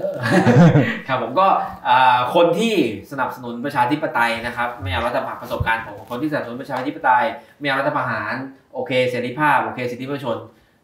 ครับผมก็อ่าคนที่สนับสนุนประชาธิปไตยนะครับ ไม่เอารัฐประหารประสบการณ์ของคนที่สนับสนุนประชาธิปไตย ไม่เอารัฐประหารโอเคเสรีภาพโอเคสิทธิประชาชน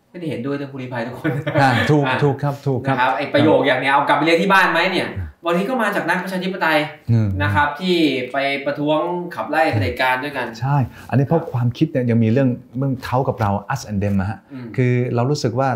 ไม่ได้เห็นด้วยเรื่องผู้ลี้ภัยทุกคนอ่าถูกอ่าถูกครับถูกครับนะครับไอประโยคอย่างเนี้ยเอากลับไปเรียนที่บ้านไหมเนี่ย วันนี้ก็มาจากนักประชาธิปไตยอืมนะครับ ที่ไปประท้วงขับไล่เผด็จการด้วยกัน ใช่ อันนี้เพราะความคิดเนี่ยยังมีเรื่องเรื่องเขากับเรา us and them อะฮะอืมคือเรารู้สึกว่า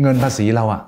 เงินภาษีเราอะ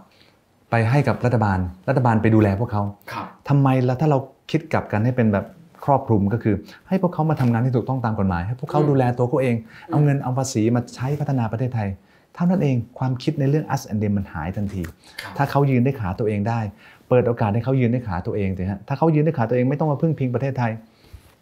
ไปให้กับรัฐบาล รัฐบาลไปดูแลพวกเขาครับทำไมแล้วถ้าเราคิดกลับกันให้เป็นแบบครอบคลุมก็คือ ให้พวกเขามาทำงานที่ถูกต้องตามกฎหมาย ให้พวกเขาอืมดูแลตัวเขาเองอืมเอาเงินเอาภาษีมาใช้พัฒนาประเทศไทยเท่านั้นเองความคิดในเรื่อง us and them มันหายทันทีครับถ้าเขายืนได้ขาตัวเองได้ เปิดโอกาสให้เขายืนได้ขาตัวเองเถอะฮะถ้าเขายืนได้ขาตัวเองไม่ต้องมาพึ่งพิงประเทศไทย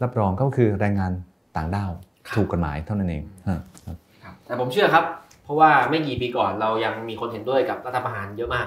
รับรองก็คือแรงงานต่างด้าวครับถูกกฎหมายเท่านั้นเองฮะครับครับแต่ผมเชื่อครับ เพราะว่าไม่กี่ปีก่อนเรายังมีคนเห็นด้วยกับรัฐประหารเยอะมาก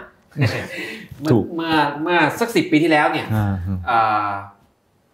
เมื่อถูกเมื่อเมื่อสักสิปีที่แล้วเนี่ยอ่าฮะอ่า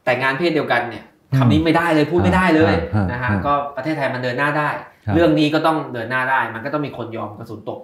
แต่งงานเพศเดียวกันเนี่ยอืมคำนี้ไม่ได้เลยพูดไม่ได้เลยอ่าอ่านนะฮะอ่าก็ประเทศไทยมันเดินหน้าได้ครับเรื่องนี้ก็ต้องเดินหน้าได้ มันก็ต้องมีคนยอมกระสุนตก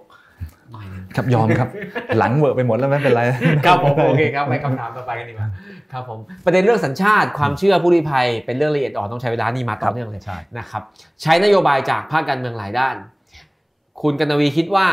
หน่อยนึงครับยอมครับ หลังเวอร์ไปหมดแล้วไม่เป็นไรครับผมโอเคครับไปคำถามต่อไปกันดีกว่าครับผมประเด็นเรื่องสัญชาติความเชื่อผู้ลี้ภัยเป็นเรื่องละเอียดอ่อนต้องใช้เวลานี่มาต่อเนื่องเลยใช่นะครับใช้นโยบายจากภาคการเมืองหลายด้าน คุณกนวีคิดว่า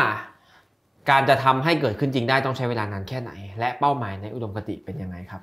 การจะทำให้เกิดขึ้นจริงได้ต้องใช้เวลานานแค่ไหน และเป้าหมายในอุดมคติเป็นยังไงครับ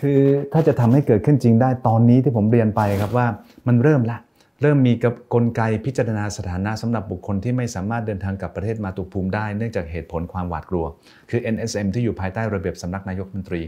คือถ้าจะทำให้เกิดขึ้นจริงได้ตอนนี้ที่ผมเรียนไปครับว่ามันเริ่มละ เริ่มมีกับกลไกพิจารณาสถานะสำหรับบุคคลที่ไม่สามารถเดินทางกลับประเทศมาตุภูมิได้เนื่องจากเหตุผลความหวาดกลัว คือ NSM ที่อยู่ภายใต้ระเบียบสำนักนายกรัฐมนตรี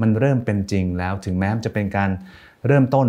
มันเริ่มเป็นจริงแล้วถึงแม้จะเป็นการเริ่มต้น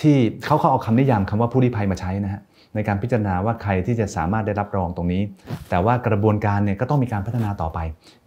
ที่เขาเขาเอาคำนิยามคำว่าผู้ลี้ภัยมาใช้นะฮะในการพิจารณาว่าใครที่จะสามารถได้รับรองตรงนี้ แต่ว่ากระบวนการเนี่ยก็ต้องมีการพัฒนาต่อไป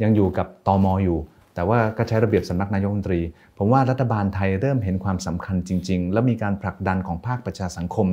ยังอยู่กับตอมออยู่ แต่ว่าก็ใช้ระเบียบสำนักนายกรัฐมนตรี ผมว่ารัฐบาลไทยเริ่มเห็นความสำคัญจริง ๆ แล้วมีการผลักดันของภาคประชาสังคม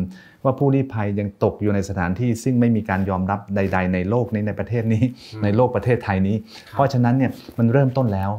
ว่าผู้ลี้ภัยยังตกอยู่ในสถานที่ ซึ่งไม่มีการยอมรับใด ๆ ในโลกนี้ในประเทศนี้ ในโลกประเทศไทยนี้ เพราะฉะนั้นเนี่ยมันเริ่มต้นแล้ว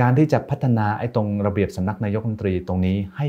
การที่จะพัฒนาไอ้ตรงระเบียบสำนักนายกรัฐมนตรีตรงนี้ให้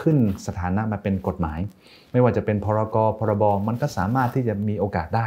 ขึ้นสถานะมาเป็นกฎหมาย ไม่ว่าจะเป็นพรกพรบมันก็สามารถที่จะมีโอกาสได้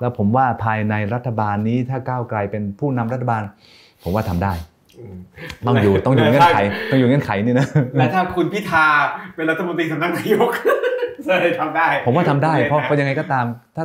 แล้วผมว่าภายในรัฐบาลนี้ถ้าก้าวไกลเป็นผู้นำรัฐบาล ผมว่าทำได้ ต้องอยู่ต้องอยู่เงื่อนไขต้องอยู่เงื่อนไขนี่นะและถ้าคุณพิธาเป็นรัฐมนตรีสำนักนายกจะทำได้ ผมว่าทำได้เพราะเพราะยังไงก็ตาม ถ้า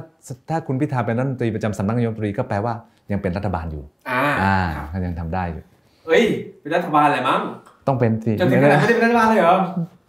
ถ้าคุณพิธาเป็นรัฐมนตรีประจำสำนักนายกรัฐมนตรีก็แปลว่ายังเป็นรัฐบาลอยู่ อ่าอ่าเขายังทำได้อยู่เอ้ยเป็นรัฐบาลอะไรมั้งต้องเป็นสิจะถึงขนาดไม่ได้เป็นรัฐบาลเลยเหรอ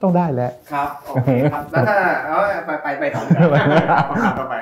ต้องได้แล้วครับโอเคครับแล้วถ้าเออไปไปไปต่อต่อไป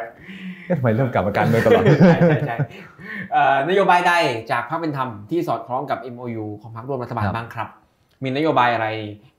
ทำไมเริ่มกลับมาการเมืองตลอดใช่ใช่นโยบายใดจากพรรคเป็นธรรมที่สอดคล้องกับ MOU ของพรรคร่วมรัฐบาลบ้างครับ มีนโยบายอะไร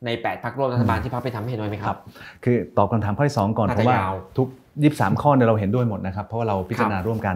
ใน 8พรรคร่วมรัฐบาลที่พรรคเป็นธรรมเห็นด้วยไหมครับ คือตอบคำถามข้อที่2ก่อนเพราะว่าทุกยี่สามข้อเนี่ยเราเห็นด้วยหมดนะครับ เพราะว่าเราพิจารณาร่วมกัน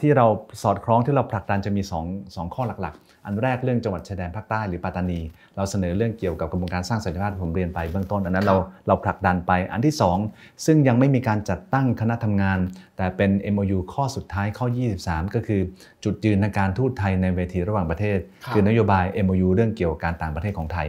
ที่เราสอดคล้องที่เราผลักดันจะมี2 2ข้อหลักๆ อันแรกเรื่องจังหวัดชายแดนภาคใต้หรือปัตตานี เราเสนอเรื่องเกี่ยวกับกระบวนการสร้างสัญญาณผมเรียนไปเบื้องต้นอันนั้นเราเราผลักดันไปอันที่ 2 ซึ่งยังไม่มีการจัดตั้งคณะทำงาน แต่เป็น MOU ข้อสุดท้ายข้อ 23 ก็คือจุดยืนในการทูตไทยในเวทีระหว่างประเทศ คือนโยบาย MOU เรื่องเกี่ยวกับการต่างประเทศของไทย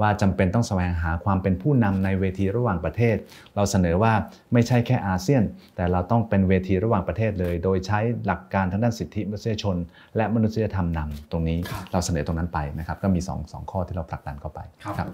ว่าจำเป็นต้องแสวงหาความเป็นผู้นำในเวทีระหว่างประเทศ เราเสนอว่าไม่ใช่แค่อาเซียน แต่เราต้องเป็นเวทีระหว่างประเทศเลย โดยใช้หลักการทางด้านสิทธิมนุษยชน และมนุษยธรรมนำตรงนี้เราเสนอตรงนั้นไปนะครับก็มี2อข้อที่เราผลักดันเข้าไปครับ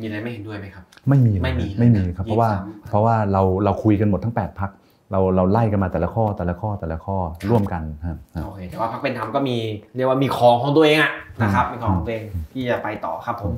มีอะไรไม่เห็นด้วยไหมครับ ไม่มีไม่มีไม่มีครับเพราะว่าเพราะว่าเราเราคุยกันหมดทั้ง 8พักเราเราไล่กันมาแต่ละข้อแต่ละข้อแต่ละข้อร่วมกันครับโอเคแต่ว่าพักเป็นธรรมก็มีเรียกว่ามีของของตัวเองอะนะครับมีของของตัวเองที่จะไปต่อครับผม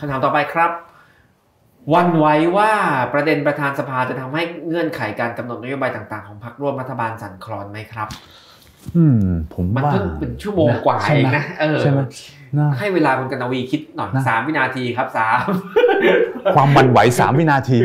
คำถามต่อไปครับวันไว้ว่าประเด็นประธานสภาจะทำให้เงื่อนไขการกำหนดนโยบายต่างๆ ของพรรคร่วมรัฐบาลสั่นคลอนไหมครับ อืม ผมมันเพิ่งเป็นชั่วโมงกว่าเองนะเออใช่ไหมให้เวลาคุณกนวีคิดหน่อยสามวินาทีครับสามความวันไหวสามวินาที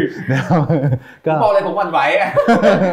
ก็บอกเลยผมวันไหว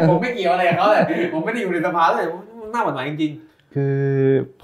ผมไม่เกี่ยวอะไรกับเขาเลยผมไม่ได้อยู่ในสภาเลยน่าหวั่นไหวจริง คือ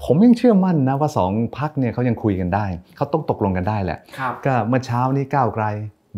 ผมยังเชื่อมั่นนะว่าสองพักเนี่ยเขายังคุยกันได้ เขาต้องตกลงกันได้แหละ ก็เมื่อเช้านี้ก้าวไกล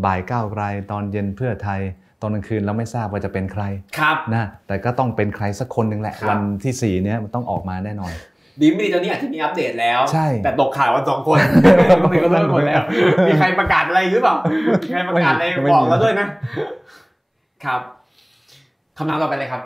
บ่ายก้าวไกล ตอนเย็นเพื่อไทย ตอนกลางคืนเราไม่ทราบว่าจะเป็นใครครับนะแต่ก็ต้องเป็นใครสักคนหนึ่งแหละ วันที่สี่เนี้ยมันต้องออกมาแน่นอนดีไม่ดีตอนนี้อาจจะมีอัปเดตแล้วใช่แต่ตกข่าวว่าสองคนก็มีก็เริ่มหมดแล้ว มีใครประกาศอะไรหรือเปล่ามีใครประกาศอะไรบอกเราด้วยนะ ครับคำถามต่อไปเลยครับ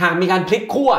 หากมีการพลิกขั้ว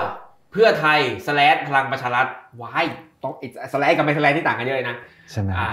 เพื่อไทยสแลดพลังประชารัฐวายต้องอีกสแลดกับไม่สแลดที่ต่างกันเยอะเลยนะใช่ไหมอ่า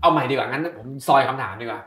เอาใหม่ดีกว่างั้นผมซอยคำถามดีกว่า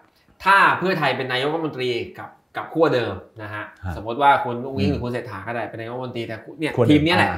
ถ้าเพื่อไทยเป็นนายกรัฐมนตรีกับกับขั้วเดิมนะฮะสมมติว่าคุณอุ้งอิงหรือคุณเศรษฐาก็ได้เป็นนายกรัฐมนตรีแต่เนี่ยทีมนี้แหละ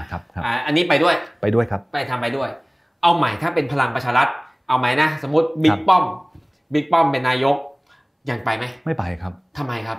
อันนี้ไปด้วยไปด้วยครับ ไปทำไปด้วย เอาใหม่ถ้าเป็นพลังประชารัฐเอาใหม่นะสมมติบิ๊กป้อมบิ๊กป้อมเป็นนายกยังไปไหมไม่ไปครับทำไมครับ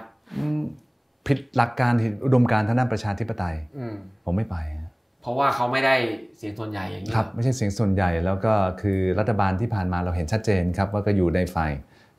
ผิดหลักการอุดมการทางด้านประชาธิปไตยผมไม่ไปเพราะว่าเขาไม่ได้เสียงส่วนใหญ่อย่างนี้ครับไม่ใช่เสียงส่วนใหญ่แล้วก็คือรัฐบาลที่ผ่านมาเราเห็นชัดเจนครับว่าก็อยู่ในฝ่าย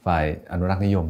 ฝ่ายอนุรักษ์นิยม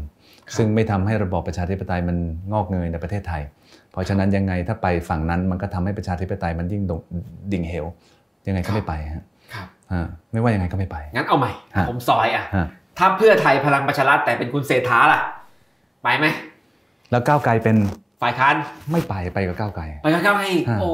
ซึ่งไม่ทำให้ระบอบประชาธิปไตยมันงอกเงยในประเทศไทย เพราะฉะนั้นยังไงถ้าไปฝั่งนั้นมันก็ทำให้ประชาธิปไตยมันยิ่งดิ่งเหวยังไงก็ไม่ไปครับไม่ว่ายังไงก็ไม่ไปงั้นเอาใหม่ ผมซอยอะถ้าเพื่อไทยพลังประชารัฐแต่เป็นคุณเศรษฐาล่ะ ไปไหม แล้วก้าวไกลเป็นฝ่ายค้านไม่ไปไปกับก้าวไกลไปกับก้าวไกลโอ้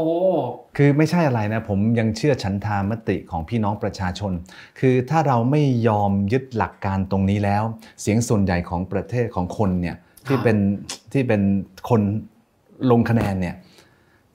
คือไม่ใช่อะไรนะผมยังเชื่อฉันทามติของพี่น้องประชาชน คือถ้าเราไม่ยอมยึดหลักการตรงนี้แล้ว เสียงส่วนใหญ่ของประเทศของคนเนี่ยที่เป็นที่เป็นคนลงคะแนนเนี่ย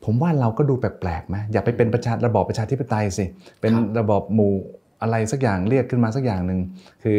ผมว่าเราก็ดูแปลกๆไหมอย่าไปเป็นประชาระบอบประชาธิปไตยสิเป็นระบอบหมู่อะไรสักอย่างเรียกขึ้นมาสักอย่างหนึ่งคือ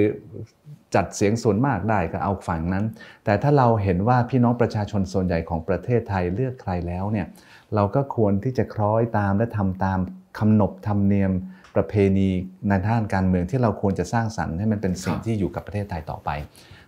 จัดเสียงส่วนมากได้ก็เอาฝั่งนั้น แต่ถ้าเราเห็นว่าพี่น้องประชาชนส่วนใหญ่ของประเทศไทยเลือกใครแล้วเนี่ยเราก็ควรที่จะคล้อยตามและทำตามคำนบธรรมเนียมประเพณีในด้านการเมืองที่เราควรจะสร้างสรรค์ให้มันเป็นสิ่งที่อยู่กับประเทศไทยต่อไป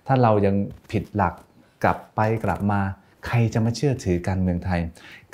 ถ้าเรายังผิดหลักกลับไปกลับมา ใครจะมาเชื่อถือการเมืองไทย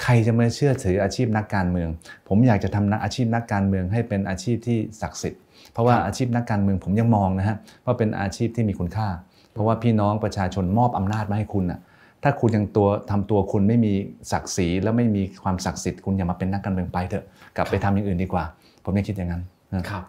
ใครจะมาเชื่อถืออาชีพนักการเมือง ผมอยากจะทำนักอาชีพนักการเมืองให้เป็นอาชีพที่ศักดิ์สิทธิ์ เพราะว่าอาชีพนักการเมืองผมยังมองนะฮะว่าเป็นอาชีพที่มีคุณค่า เพราะว่าพี่น้องประชาชนมอบอำนาจมาให้คุณอะถ้าคุณยังตัวทำตัวคุณไม่มีศักดิ์ศรีและไม่มีความศักดิ์สิทธิ์คุณอย่ามาเป็นนักการเมืองไปเถอะกลับไปทำอย่างอื่นดีกว่า ผมยังคิดอย่างนั้นครับ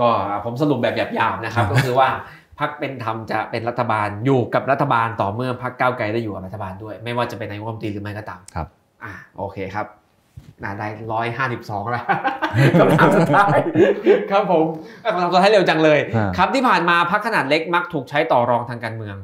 ก็ผมสรุปแบบหยาบๆนะครับ ก็คือว่าพักเป็นธรรมจะเป็นรัฐบาลอยู่กับรัฐบาลต่อเมื่อพักก้าวไกลได้อยู่กับรัฐบาลด้วย ไม่ว่าจะเป็นนายกรัฐมนตรีหรือไม่ก็ตามครับอ่าโอเคครับ น่าได้ร้อยห้าสิบสองแล้วคำถามสุดท้ายครับผมคำถามสุดท้ายเร็วจังเลย ครับที่ผ่านมาพักขนาดเล็กมักถูกใช้ต่อรองทางการเมือง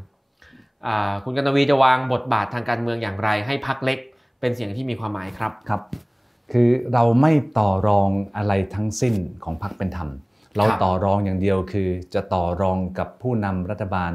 อ่าคุณกันวีจะวางบทบาททางการเมืองอย่างไร ให้พักเล็กเป็นเสียงที่มีความหมายครับครับ คือเราไม่ต่อรองอะไรทั้งสิ้นของพรรคเป็นธรรม เราครับต่อรองอย่างเดียวคือ จะต่อรองกับผู้นำรัฐบาล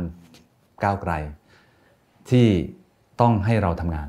ก้าวไกล ที่ต้องให้เราทำงาน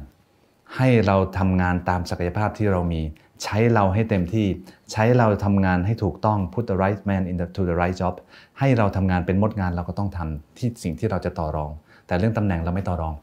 ให้เราทำงานตามศักยภาพที่เรามี ใช้เราให้เต็มที่ ใช้เราทำงานให้ถูกต้อง put the right man in the to the right job ให้เราทำงานเป็นมดงานเราก็ต้องทำที่สิ่งที่เราจะต่อรอง แต่เรื่องตำแหน่งเราไม่ต่อรอง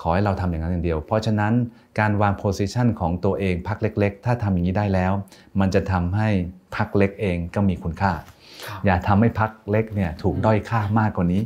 ขอให้เราทำอย่างนั้นอย่างเดียว เพราะฉะนั้นการวางโพสิชันของตัวเองพักเล็ก ๆ ถ้าทำอย่างนี้ได้แล้ว มันจะทำให้พักเล็กเองก็มีคุณค่าครับอย่าทำให้พักเล็กเนี่ยถูกด้อยค่ามากกว่านี้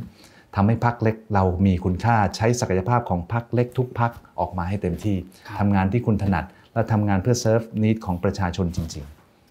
ทำให้พักเล็กเรามีคุณค่าใช้ศักยภาพของพักเล็กทุกพักออกมาให้เต็มที่ครับทำงานที่คุณถนัด และทำงานเพื่อเซิร์ฟนิดของประชาชนจริง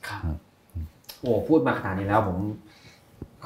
ครับโอ้พูดมาขนาดนี้แล้วผม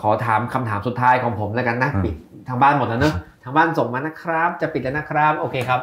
ขอถามคำถามสุดท้ายของผมแล้วกันนะอืมปิดทางบ้านหมดแล้วเนอะทางบ้านส่งมานะครับ จะปิดแล้วนะครับ โอเคครับ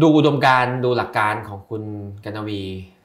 ดูอุดมการณ์ดูหลักการของคุณกันวี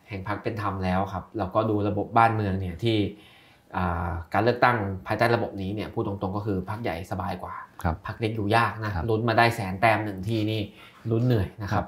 แห่งพรรคเป็นธรรมแล้วครับแล้วก็ดูระบบบ้านเมืองเนี่ยที่อ่า การเลือกตั้งภายใต้ระบบนี้เนี่ยพูดตรงๆก็คือพรรคใหญ่สบายกว่าๆครับพรรคเล็กอยู่ยากนะครับลุ้นมาได้แสนแต้มหนึ่งทีนี่ลุ้นเหนื่อยนะครับ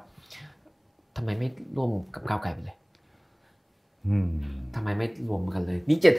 ทำไมไม่ร่วมกับก้าวไกลไปเลยอืมทำไมไม่รวมกันเลย นี่เจ็ด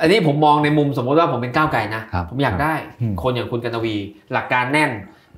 อันนี้ผมมองในมุมสมมติว่าผมเป็นก้าวไกลนะครับผมอยากได้อืมคนอย่างคุณกันวี หลักการแน่น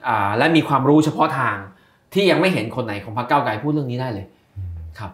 อ่าและมีความรู้เฉพาะทาง ที่ยังไม่เห็นคนไหนของพรรคก้าวไกลพูดเรื่องนี้ได้เลย ครับ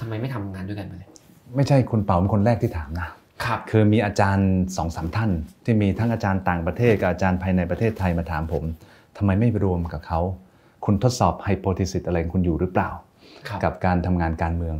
ทำไมไม่ทำงานด้วยกันไปเลย ไม่ใช่คุณเป๋าเป็นคนแรกที่ถามนะ ครับคือมีอาจารย์สองสามท่าน ที่มีทั้งอาจารย์ต่างประเทศกับอาจารย์ภายในประเทศไทยมาถามผมทำไมไม่ไปรวมกับเขาคุณทดสอบไฮโป h ท s ซิสอะไรของคุณอยู่หรือเปล่าครับกับการทำงานการเมือง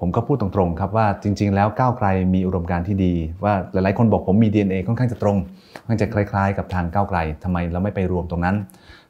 ผมก็พูดตรงๆครับว่าจริง ๆ แล้วก้าวไกลมีอุดมการณ์ที่ดี ว่าหลายๆคนบอกผมมี DNA ค่อนข้างจะตรงค่อนข้างจะคล้าย ๆ กับทางก้าวไกลทำไมเราไม่ไปรวมตรงนั้น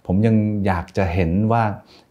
ผมยังอยากจะเห็นว่า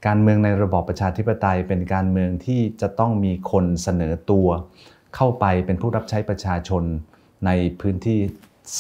การเมืองในระบอบประชาธิปไตยเป็นการเมืองที่จะต้องมีคนเสนอตัว เข้าไปเป็นผู้รับใช้ประชาชนในพื้นที่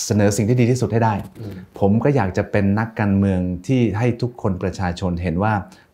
เสนอสิ่งที่ดีที่สุดให้ได้อืมผมก็อยากจะเป็นนักการเมืองที่ให้ทุกคนประชาชนเห็นว่า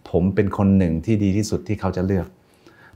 ผมเป็นคนหนึ่งที่ดีที่สุดที่เขาจะเลือก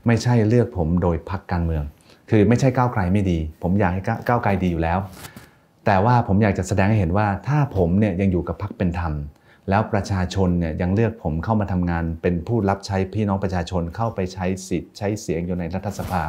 ไม่ใช่เลือกผมโดยพรรคการเมือง คือไม่ใช่ก้าวไกลไม่ดี ผมอยากให้ก้าก้าวไกลดีอยู่แล้ว แต่ว่าผมอยากจะแสดงให้เห็นว่า ถ้าผมเนี่ยยังอยู่กับพรรคเป็นธรรม แล้วประชาชนเนี่ยยังเลือกผมเข้ามาทำงาน เป็นผู้รับใช้พี่น้องประชาชนเข้าไปใช้สิทธิ์ใช้เสียงอยู่ในรัฐสภา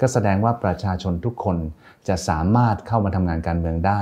ก็แสดงว่าประชาชนทุกคนจะสามารถเข้ามาทำงานการเมืองได้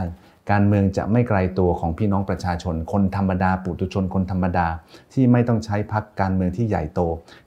การเมืองจะไม่ไกลตัวของพี่น้องประชาชน คนธรรมดาปุถุชนคนธรรมดา ที่ไม่ต้องใช้พักการเมืองที่ใหญ่โต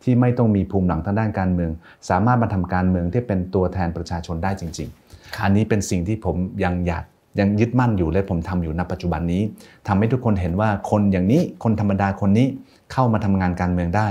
ที่ไม่ต้องมีภูมิหลังทางด้านการเมือง สามารถมาทำการเมืองที่เป็นตัวแทนประชาชนได้จริงๆอันนี้เป็นสิ่งที่ผมยังอยากยังยึดมั่นอยู่และผมทำอยู่ณปัจจุบันนี้ทำให้ทุกคนเห็นว่าคนอย่างนี้คนธรรมดาคนนี้เข้ามาทำงานการเมืองได้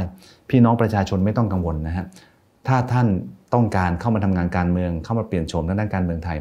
พี่น้องประชาชนไม่ต้องกังวลนะฮะถ้าท่าน ต้องการเข้ามาทำงานการเมือง เข้ามาเปลี่ยนโฉมทางด้านการเมืองไทย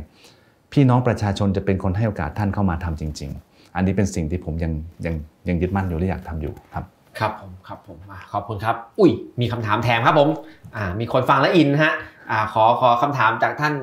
พี่น้องประชาชนจะเป็นคนให้โอกาสท่านเข้ามาทำจริง ๆ อันนี้เป็นสิ่งที่ผมยังยังยังยึดมั่นอยู่และอยากทำอยู่ครับครับผมครับผมขอบคุณครับ อุ้ยมีคำถามแถมครับผมอ่ามีคนฟังแล้วอินฮะอ่าขอขอคำถามจากท่าน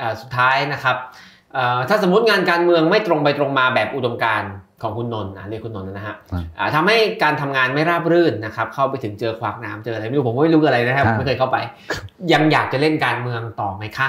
อ่าสุดท้ายนะครับอ่อถ้าสมมติงานการเมืองไม่ตรงไปตรงมาแบบอุดมการ ของคุณนนท์อะเรียกคุณนนท์นะฮะครับอ่าทำให้การทำงานไม่ราบรื่นนะครับ เข้าไปถึงเจอขวากหน้ำเจออะไรไม่รู้ผมก็ไม่รู้อะไรนะครับคผรับมไม่เคยเข้าไป ยังอยากจะเล่นการเมืองต่อไหมคะ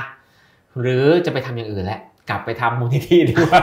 หรือจะไปทำอย่างอื่นแล้วกลับไปทำมูลนิธิดีกว่า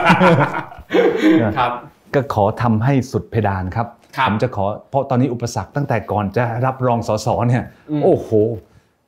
ครับ ก็ขอทำให้สุดเพดานครับครับผมจะขอเพราะตอนนี้อุปสรรคตั้งแต่ก่อนจะรับรองสสเนี่ยอืมโอ้โห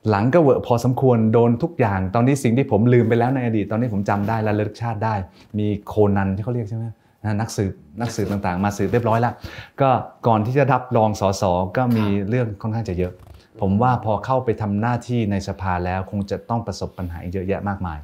หลังก็เวอะพอสมควรโดนทุกอย่าง ตอนนี้สิ่งที่ผมลืมไปแล้วในอดีต ตอนนี้ผมจำได้และเลิกชาติได้ มีโคนันที่เขาเรียกใช่ไหม นะนักสืบนักสืบต่างๆ มาสืบเรียบร้อยแล้วก็ก่อนที่จะรับรองสสก็มีเรื่องค่อนข้างจะเยอะ ผมว่าพอเข้าไปทำหน้าที่ในสภาแล้วคงจะต้องประสบปัญหาอีกเยอะแยะมากมาย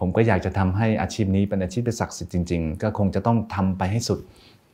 ผมก็อยากจะทำให้อาชีพนี้เป็นอาชีพที่ศักดิ์สิทธิ์จริงๆ ก็คงจะต้องทำไปให้สุด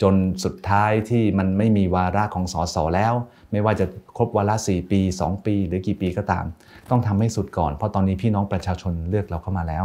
จนสุดท้ายที่มันไม่มีวาระของสสแล้ว ไม่ว่าจะครบวาระ4ปี 2 ปี หรือกี่ปีก็ตาม ต้องทำให้สุดก่อน เพราะตอนนี้พี่น้องประชาชนเลือกเราเข้ามาแล้ว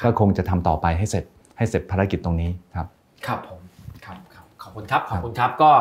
ครับก็คงจะทำต่อไปให้เสร็จให้เสร็จภารกิจตรงนี้ครับ ครับผมครับครับขอบคุณครับขอบคุณครับก็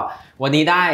วันนี้ได้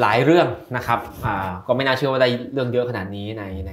หลายเรื่องนะครับอ่าก็ไม่น่าเชื่อว่าได้เรื่องเยอะขนาดนี้ในใน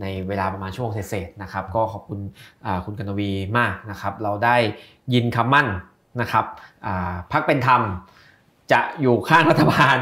ในเวลาประมาณช่วงเศษๆนะครับ ก็ขอบคุณอ่าคุณกนวีมากนะครับ เราได้ยินคำมั่นนะครับอ่าพักเป็นธรรมจะอยู่ข้างรัฐบาล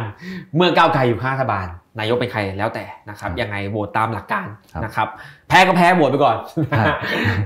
เมื่อก้าวไกลอยู่ข้างรัฐบาล นายกเป็นใครแล้วแต่นะครับครับยังไงโหวตตามหลักการครับนะครับ แพ้ก็แพ้โหวตไปก่อนครับ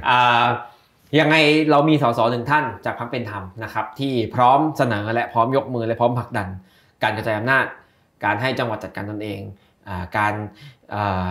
อ่า ยังไงเรามีสสหนึ่งท่านจากพรรคเป็นธรรมนะครับที่พร้อมเสนอและพร้อมยกมือและพร้อมผลักดัน การกระจายอำนาจ การให้จังหวัดจัดการตนเองอาการอ่า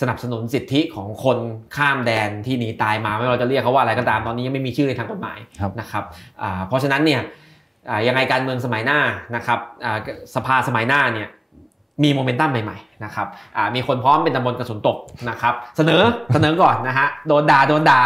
สนับสนุนสิทธิของคนข้ามแดนที่หนีตายมาไม่ว่าเราจะเรียกเขาว่าอะไรก็ตามตอนนี้ยังไม่มีชื่อในทางกฎหมายครับนะครับอ่าเพราะฉะนั้นเนี่ยอ่ายังไงการเมืองสมัยหน้านะครับอ่าสภาสมัยหน้าเนี่ย มีโมเมนตัมใหม่ๆนะครับอ่ามีคนพร้อมเป็นตำบลกระสุนตกนะครับ เสนอเสนอก่อนนะฮะโดนด่าโดนด่า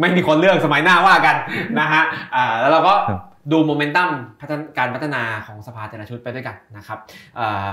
ไม่มีคนเลือกสมัยหน้าว่ากันนะฮะอ่าแล้วเราก็ครับดูโมเมนตัมพัฒนการพัฒนาของสภาแต่ละชุดไปด้วยกันนะครับอ่า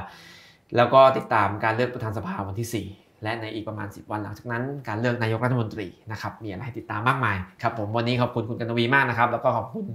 แล้วก็ติดตามการเลือกประธานสภาวันที่ 4และในอีกประมาณ 10 วันหลังจากนั้นการเลือกนายกรัฐมนตรีนะครับมีอะไรให้ติดตามมากมายครับผมวันนี้ขอบคุณคุณกันวีมากนะครับ แล้วก็ขอบคุณ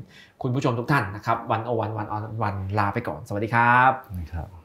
คุณผู้ชมทุกท่านนะครับวันโอวันวันออนวันลาไปก่อน สวัสดีครับนะครับ